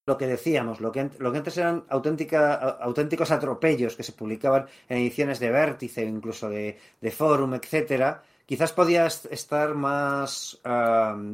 lo que decíamos, lo que, lo que antes eran auténtica, auténticos atropellos que se publicaban en ediciones de Vértice, incluso de, de Forum, etcétera, Quizás podías estar más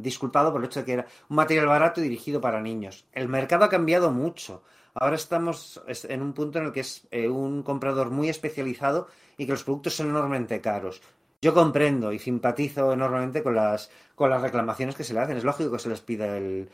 disculpado por el hecho de que era un material barato y dirigido para niños. El mercado ha cambiado mucho. Ahora estamos en un punto en el que es eh, un comprador muy especializado y que los productos son enormemente caros. Yo comprendo y simpatizo enormemente con las, con las reclamaciones que se le hacen. Es lógico que se les pida el,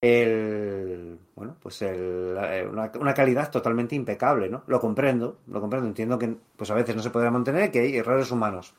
el bueno pues el, eh, una, una, calidad totalmente impecable no lo comprendo lo comprendo entiendo que pues a veces no se podrá mantener que hay errores humanos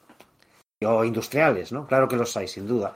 o industriales, ¿no? Claro que los hay, sin duda.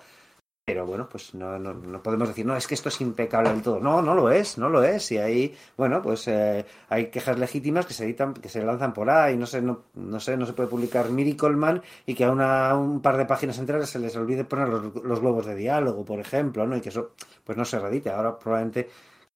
Pero bueno, pues no, no, podemos decir, no, es que esto es impecable del todo. No, no lo es, no lo es. Y ahí, bueno, pues eh, hay quejas legítimas que se editan, que se lanzan por ahí. No sé, no, no sé, no se puede publicar Miracle Man y que a una, un par de páginas enteras se les olvide poner los, globos de diálogo, por ejemplo, ¿no? Y que eso, pues no se redite. Ahora probablemente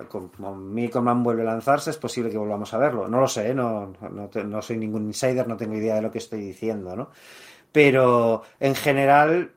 como Miracle Man vuelve a lanzarse, es posible que volvamos a verlo. No lo sé, no, no, no soy ningún insider, no tengo idea de lo que estoy diciendo, ¿no? Pero en general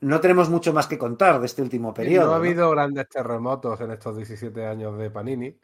no tenemos mucho más que contar de este último periodo. No ha habido grandes terremotos en estos 17 años de Panini.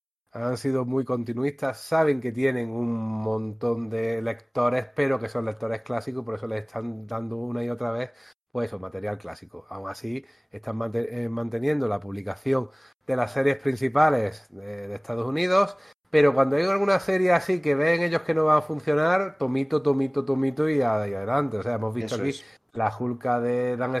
Han sido muy continuistas, saben que tienen un montón de lectores, pero que son lectores clásicos, por eso les están dando una y otra vez pues eso, material clásico. Aún así, están eh, manteniendo la publicación de las series principales de, Estados Unidos, pero cuando hay alguna serie así que ven ellos que no va a funcionar, tomito, tomito, tomito y, adelante. O sea, hemos visto aquí la Julka de Dan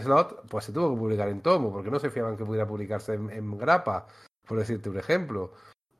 Slot, pues se tuvo que publicar en tomo, porque no se fiaban que pudiera publicarse en, grapa, por decirte un ejemplo.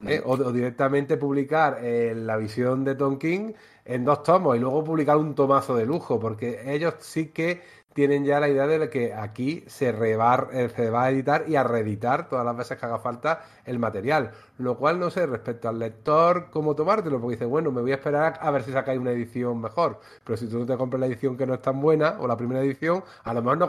¿eh? O, directamente publicar eh, la visión de Tom King en dos tomos y luego publicar un tomazo de lujo, porque ellos sí que tienen ya la idea de que aquí se, rebar, eh, se va a editar y a reeditar todas las veces que haga falta el material. Lo cual no sé respecto al lector cómo tomártelo, porque dice, bueno, me voy a esperar a ver si sacáis una edición mejor. Pero si tú no te compras la edición que no es tan buena o la primera edición, a lo mejor no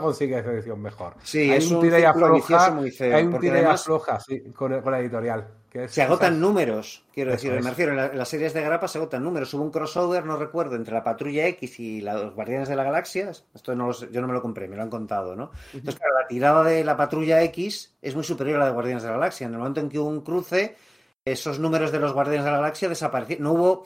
consigues esa edición mejor. Sí, hay es un, tira y afloja, hay un tira y afloja sí, con, con la editorial se agotan números, quiero decir, me refiero, en, las series de grapa se agotan números. Hubo un crossover, no recuerdo, entre la Patrulla X y los Guardianes de la Galaxia. Esto no yo no me lo compré, me lo han contado, ¿no? Entonces, claro, la tirada de la Patrulla X es muy superior a la de Guardianes de la Galaxia. En el momento en que hubo un cruce, esos números de los Guardianes de la Galaxia desaparecieron. No hubo.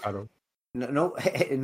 No,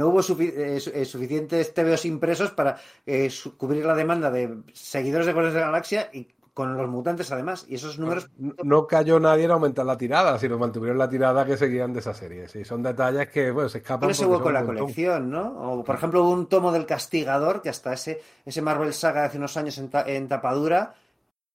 hubo eh, eh, suficientes TVOs impresos para eh, cubrir la demanda de seguidores de Guardianes de la Galaxia y con los mutantes además, y esos números... No, cayó nadie en aumentar la tirada, sino mantuvieron la tirada que seguían de esa serie. Sí, son detalles que, bueno, se escapan. ese hueco en la colección, ¿no? O, por ejemplo, hubo un tomo del Castigador, que hasta ese, ese Marvel Saga de hace unos años en, tapadura,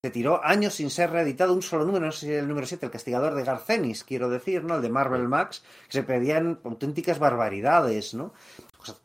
se tiró años sin ser reeditado un solo número, no sé si el número 7, el Castigador de Garcenis, quiero decir, ¿no? El de Marvel Max, que se pedían auténticas barbaridades, ¿no?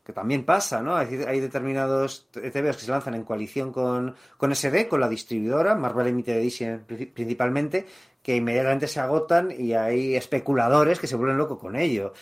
que también pasa, ¿no? Hay, determinados TVOs que se lanzan en coalición con, con SD, con la distribuidora, Marvel Limited Edition principalmente, que inmediatamente se agotan y hay especuladores que se vuelven locos con ello.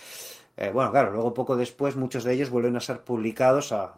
Eh, bueno, claro, luego poco después muchos de ellos vuelven a ser publicados a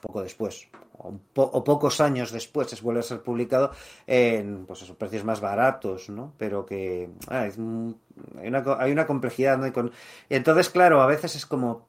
poco después, o, pocos años después se vuelve a ser publicado en pues esos precios más baratos, ¿no? Pero que ah, hay, una, hay, una, complejidad, ¿no? Y, con, y entonces, claro, a veces es como,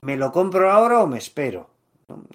¿me lo compro ahora o me espero?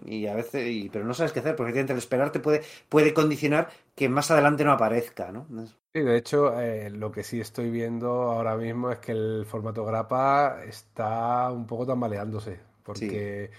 Y a veces, y, pero no sabes qué hacer, porque el esperarte puede, puede condicionar que más adelante no aparezca, ¿no? Sí, de hecho, eh, lo que sí estoy viendo ahora mismo es que el formato grapa está un poco tambaleándose, porque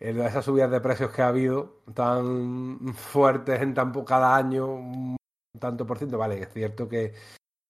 esas subidas de precios que ha habido tan fuertes en tan cada año, un tanto por ciento, vale, es cierto que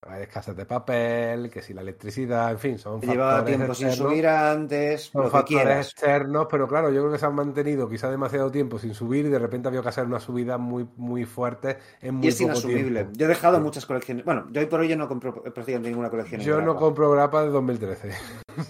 hay escasez de papel, que si la electricidad, en fin, son Lleva tiempo sin subir antes, son factores externos, pero claro, yo creo que se han mantenido quizá demasiado tiempo sin subir y de repente había que hacer una subida muy muy fuerte en muy y es inasumible. Yo he dejado muchas colecciones. Bueno, yo hoy por hoy no compro prácticamente ninguna colección. Yo no compro grapa de 2013.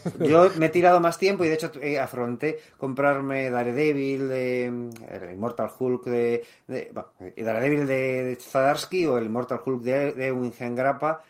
Yo me he tirado más tiempo y de hecho eh, afronté comprarme Daredevil de el Immortal Hulk de, de Daredevil de, Zadarsky o el Immortal Hulk de, de Grappa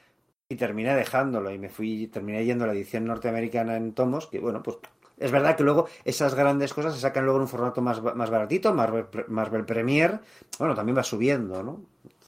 y terminé dejándolo y me fui, terminé yendo a la edición norteamericana en tomos, que bueno, pues es verdad que luego esas grandes cosas se sacan luego en un formato más, más baratito, Marvel, Marvel Premier, bueno, también va subiendo, ¿no?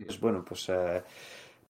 Es bueno, pues... Eh,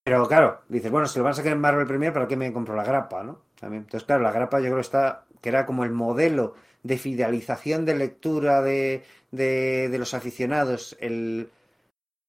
pero claro, dices, bueno, si lo van a sacar en Marvel Premier, ¿para qué me compro la grapa, no? Entonces, claro, la grapa yo creo que está, que era como el modelo de fidelización de lectura de, de, de los aficionados, el,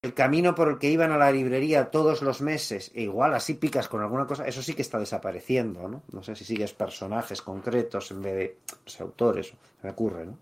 el camino por el que iban a la librería todos los meses, e igual así picas con alguna cosa, eso sí que está desapareciendo, ¿no? No sé si sigues personajes concretos en vez de autores, me ocurre, ¿no?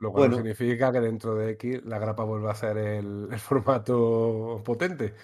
Lo cual significa que dentro de X la grapa vuelve a ser el, formato potente.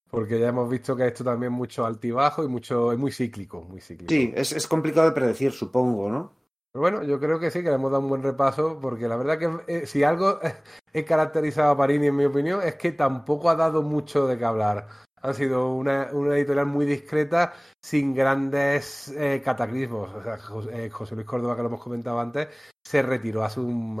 Porque ya hemos visto que esto también es mucho altibajo y mucho, es muy cíclico, muy cíclico. Sí, es, es complicado de predecir, supongo, ¿no? Pero bueno, yo creo que sí, que le hemos dado un buen repaso, porque la verdad que eh, si algo he caracterizado a Parini, en mi opinión, es que tampoco ha dado mucho de qué hablar. Ha sido una, editorial muy discreta, sin grandes eh, cataclismos. O sea, eh, José, Luis Córdoba, que lo hemos comentado antes, se retiró hace un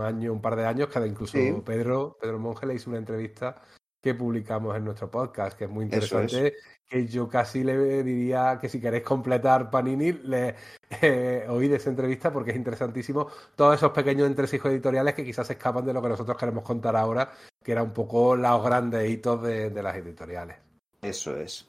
año, un par de años, que incluso Pedro, Pedro Monge le hizo una entrevista que publicamos en nuestro podcast, que es muy interesante, que yo casi le diría que si queréis completar Panini, le eh, oíd esa entrevista porque es interesantísimo todos esos pequeños entresijos editoriales que quizás escapan de lo que nosotros queremos contar ahora, que era un poco los grandes hitos de, las editoriales. Eso es.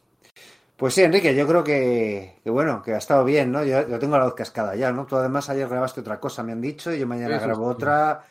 Pues sí, Enrique, yo creo que, bueno, que ha estado bien, ¿no? Yo, tengo la voz cascada ya, ¿no? Tú además ayer grabaste otra cosa, me han dicho, y yo mañana grabo otra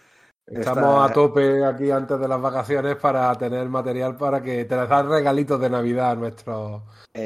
Estamos a tope aquí antes de las vacaciones para tener material para que te dar regalitos de Navidad a nuestros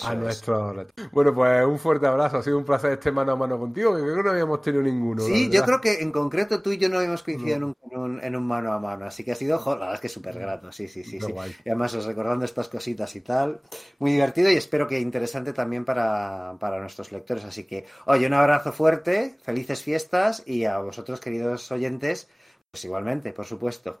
a nuestro Bueno, pues un fuerte abrazo. Ha sido un placer este mano a mano contigo, que creo que no habíamos tenido ninguno. Sí, yo creo que en concreto tú y yo no habíamos coincidido en, un, mano a mano, así que ha sido, la verdad es que súper grato, sí, sí, sí. sí. Y además recordando estas cositas y tal, muy divertido y espero que interesante también para, para nuestros lectores. Así que, oye, un abrazo fuerte, felices fiestas y a vosotros, queridos oyentes, pues igualmente, por supuesto.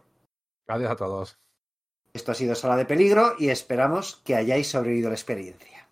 Adiós a todos. Esto ha sido Sala de Peligro y esperamos que hayáis sobrevivido la experiencia.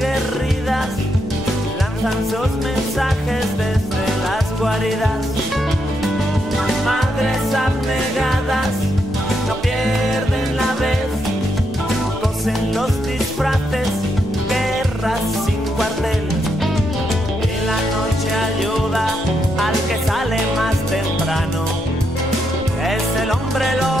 Hombre lobo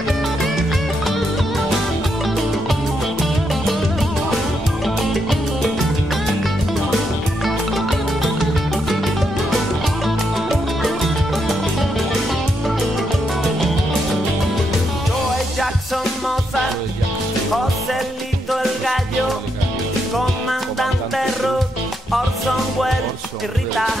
irrita.